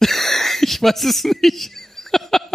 ich weiß es nicht.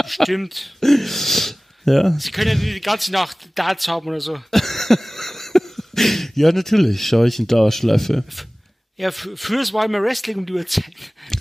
Stimmt. Ja, Sie können ja die ganze Nacht Darts haben oder so. ja natürlich schaue ich in Dauerschleife. Ja, f- früher war immer Wrestling um die Uhrzeit.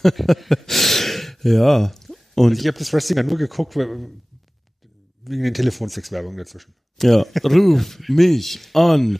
Ja. Und Ich habe das Wrestling ja nur geguckt, wegen den Telefonsex-Werbungen dazwischen. ja, ruf mich an.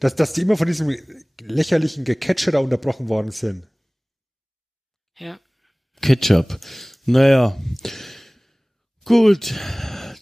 Dass, dass die immer von diesem lächerlichen Gecatcher da unterbrochen worden sind. Ja. Ketchup. Naja. Gut.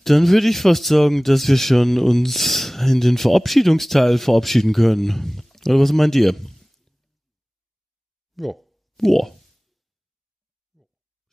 Dann würde ich fast sagen, dass wir schon uns in den Verabschiedungsteil verabschieden können. Oder was meint ihr? Ja. Boah.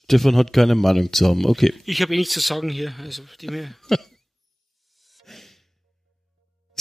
Stefan hat keine Meinung zu haben. Okay. Ich habe eh nichts zu sagen hier. Also, die mir.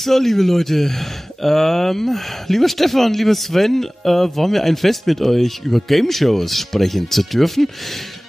So, liebe Leute, ähm, lieber Stefan, lieber Sven, äh, war mir ein Fest mit euch über Game Shows sprechen zu dürfen.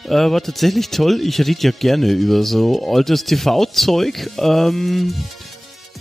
Äh, war tatsächlich toll. Ich rede ja gerne über so altes TV-Zeug. Ähm,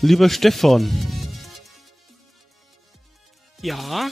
lieber Stefan, Ja,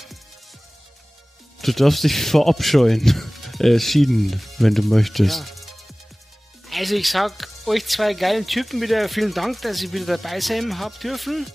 du darfst dich verabscheuen. Äh, schieden, wenn du möchtest. Ja. Also ich sag euch zwei geilen Typen wieder vielen Dank, dass ich wieder dabei sein hab dürfen.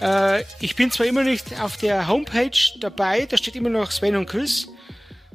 Äh, ich bin zwar immer nicht auf der Homepage dabei, da steht immer noch Sven und Chris,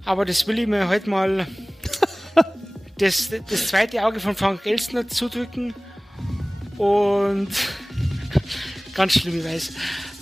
aber das will ich mir heute mal das, das zweite Auge von Frank Elstner zudrücken und ganz schlimm, ich weiß.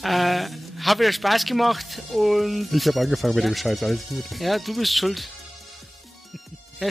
Äh, hat wieder Spaß gemacht und Ich habe angefangen mit dem Scheiß, alles gut. ja, du bist schuld. Ja,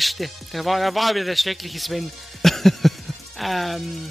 da war, da war wieder der schreckliche Sven. ähm,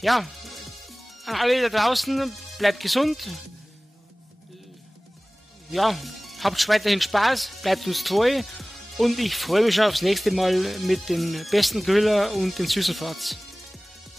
ja, an alle da draußen, bleibt gesund. Ja, habt weiterhin Spaß, bleibt uns treu und ich freue mich schon aufs nächste Mal mit den besten Griller und den süßen Farts.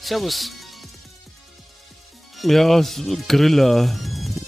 Servus. Ja, Griller.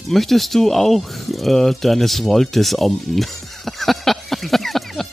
Möchtest du auch äh, deines Waldes amten?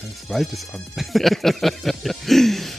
Das Wald ist an.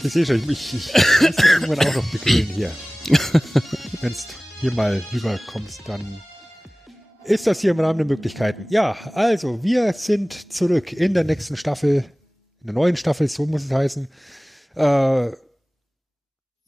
ich sehe schon, ich, ich, ich muss dich irgendwann auch noch begrillen hier. Wenn du hier mal rüberkommst, dann ist das hier im Rahmen der Möglichkeiten. Ja, also, wir sind zurück in der nächsten Staffel, in der neuen Staffel, so muss es heißen. Äh,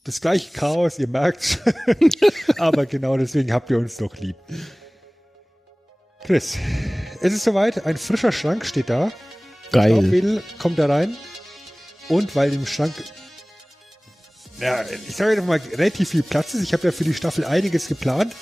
das gleiche Chaos, ihr merkt. Aber genau deswegen habt ihr uns doch lieb. Chris, es ist soweit, ein frischer Schrank steht da. Geil. Staubwedel kommt da rein. Und weil im Schrank, ja, ich sage einfach mal, relativ viel Platz ist, ich habe ja für die Staffel einiges geplant,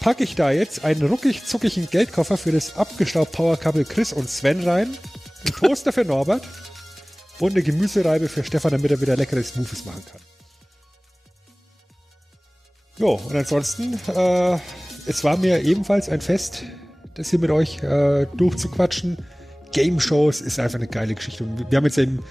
packe ich da jetzt einen ruckig zuckigen Geldkoffer für das abgestaubt Power Couple Chris und Sven rein, einen Toaster für Norbert und eine Gemüsereibe für Stefan, damit er wieder leckere Smoothies machen kann. Jo, und ansonsten, äh, es war mir ebenfalls ein Fest, das hier mit euch äh, durchzuquatschen. Game Shows ist einfach eine geile Geschichte. Und wir haben jetzt eben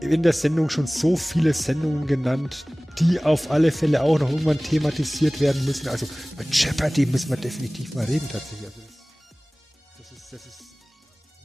in der Sendung schon so viele Sendungen genannt, die auf alle Fälle auch noch irgendwann thematisiert werden müssen. Also bei Jeopardy müssen wir definitiv mal reden tatsächlich. Also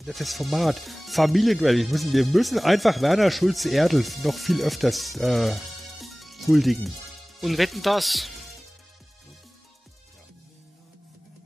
nettes Format. Familienduell. Wir müssen, wir müssen einfach Werner Schulze-Erdl noch viel öfters äh, huldigen. Und wetten das?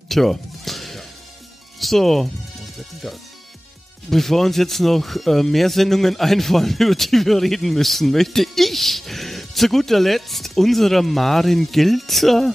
Tja. So, Und wetten das. bevor uns jetzt noch äh, mehr Sendungen einfallen, über die wir reden müssen, möchte ich zu guter Letzt unserer Marin Gilzer,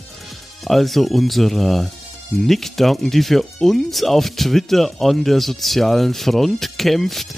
also unserer Nick danken, die für uns auf Twitter an der sozialen Front kämpft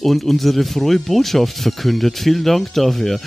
und unsere frohe Botschaft verkündet. Vielen Dank dafür.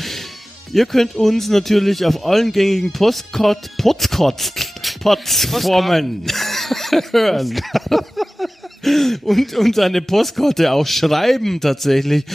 Ihr könnt uns natürlich auf allen gängigen Postcard, Podcast, Plattformen hören und uns eine Postkarte auch schreiben tatsächlich.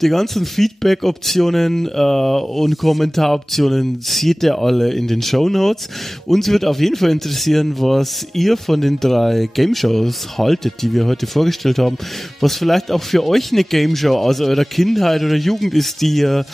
Die ganzen Feedback-Optionen äh, und Kommentaroptionen seht ihr alle in den Show Notes. Uns wird auf jeden Fall interessieren, was ihr von den drei Game Shows haltet, die wir heute vorgestellt haben. Was vielleicht auch für euch eine Game Show aus eurer Kindheit oder Jugend ist, die ihr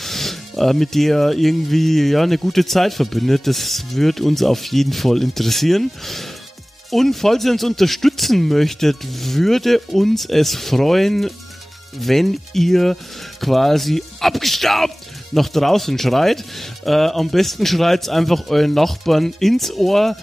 äh, mit der irgendwie ja eine gute Zeit verbindet. Das wird uns auf jeden Fall interessieren. Und falls ihr uns unterstützen möchtet, würde uns es freuen, wenn ihr quasi abgestaubt nach draußen schreit. Äh, am besten schreit einfach euren Nachbarn ins Ohr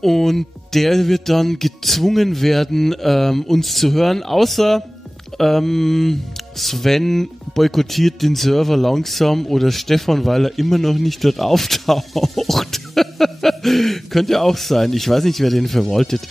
und der wird dann gezwungen werden, ähm, uns zu hören, außer ähm, Sven boykottiert den Server langsam oder Stefan, weil er immer noch nicht dort auftaucht. Könnte auch sein. Ich weiß nicht, wer den verwaltet.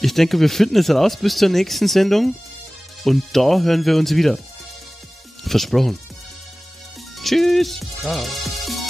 Ich denke, wir finden es raus bis zur nächsten Sendung. Und da hören wir uns wieder. Versprochen. Tschüss. Ciao.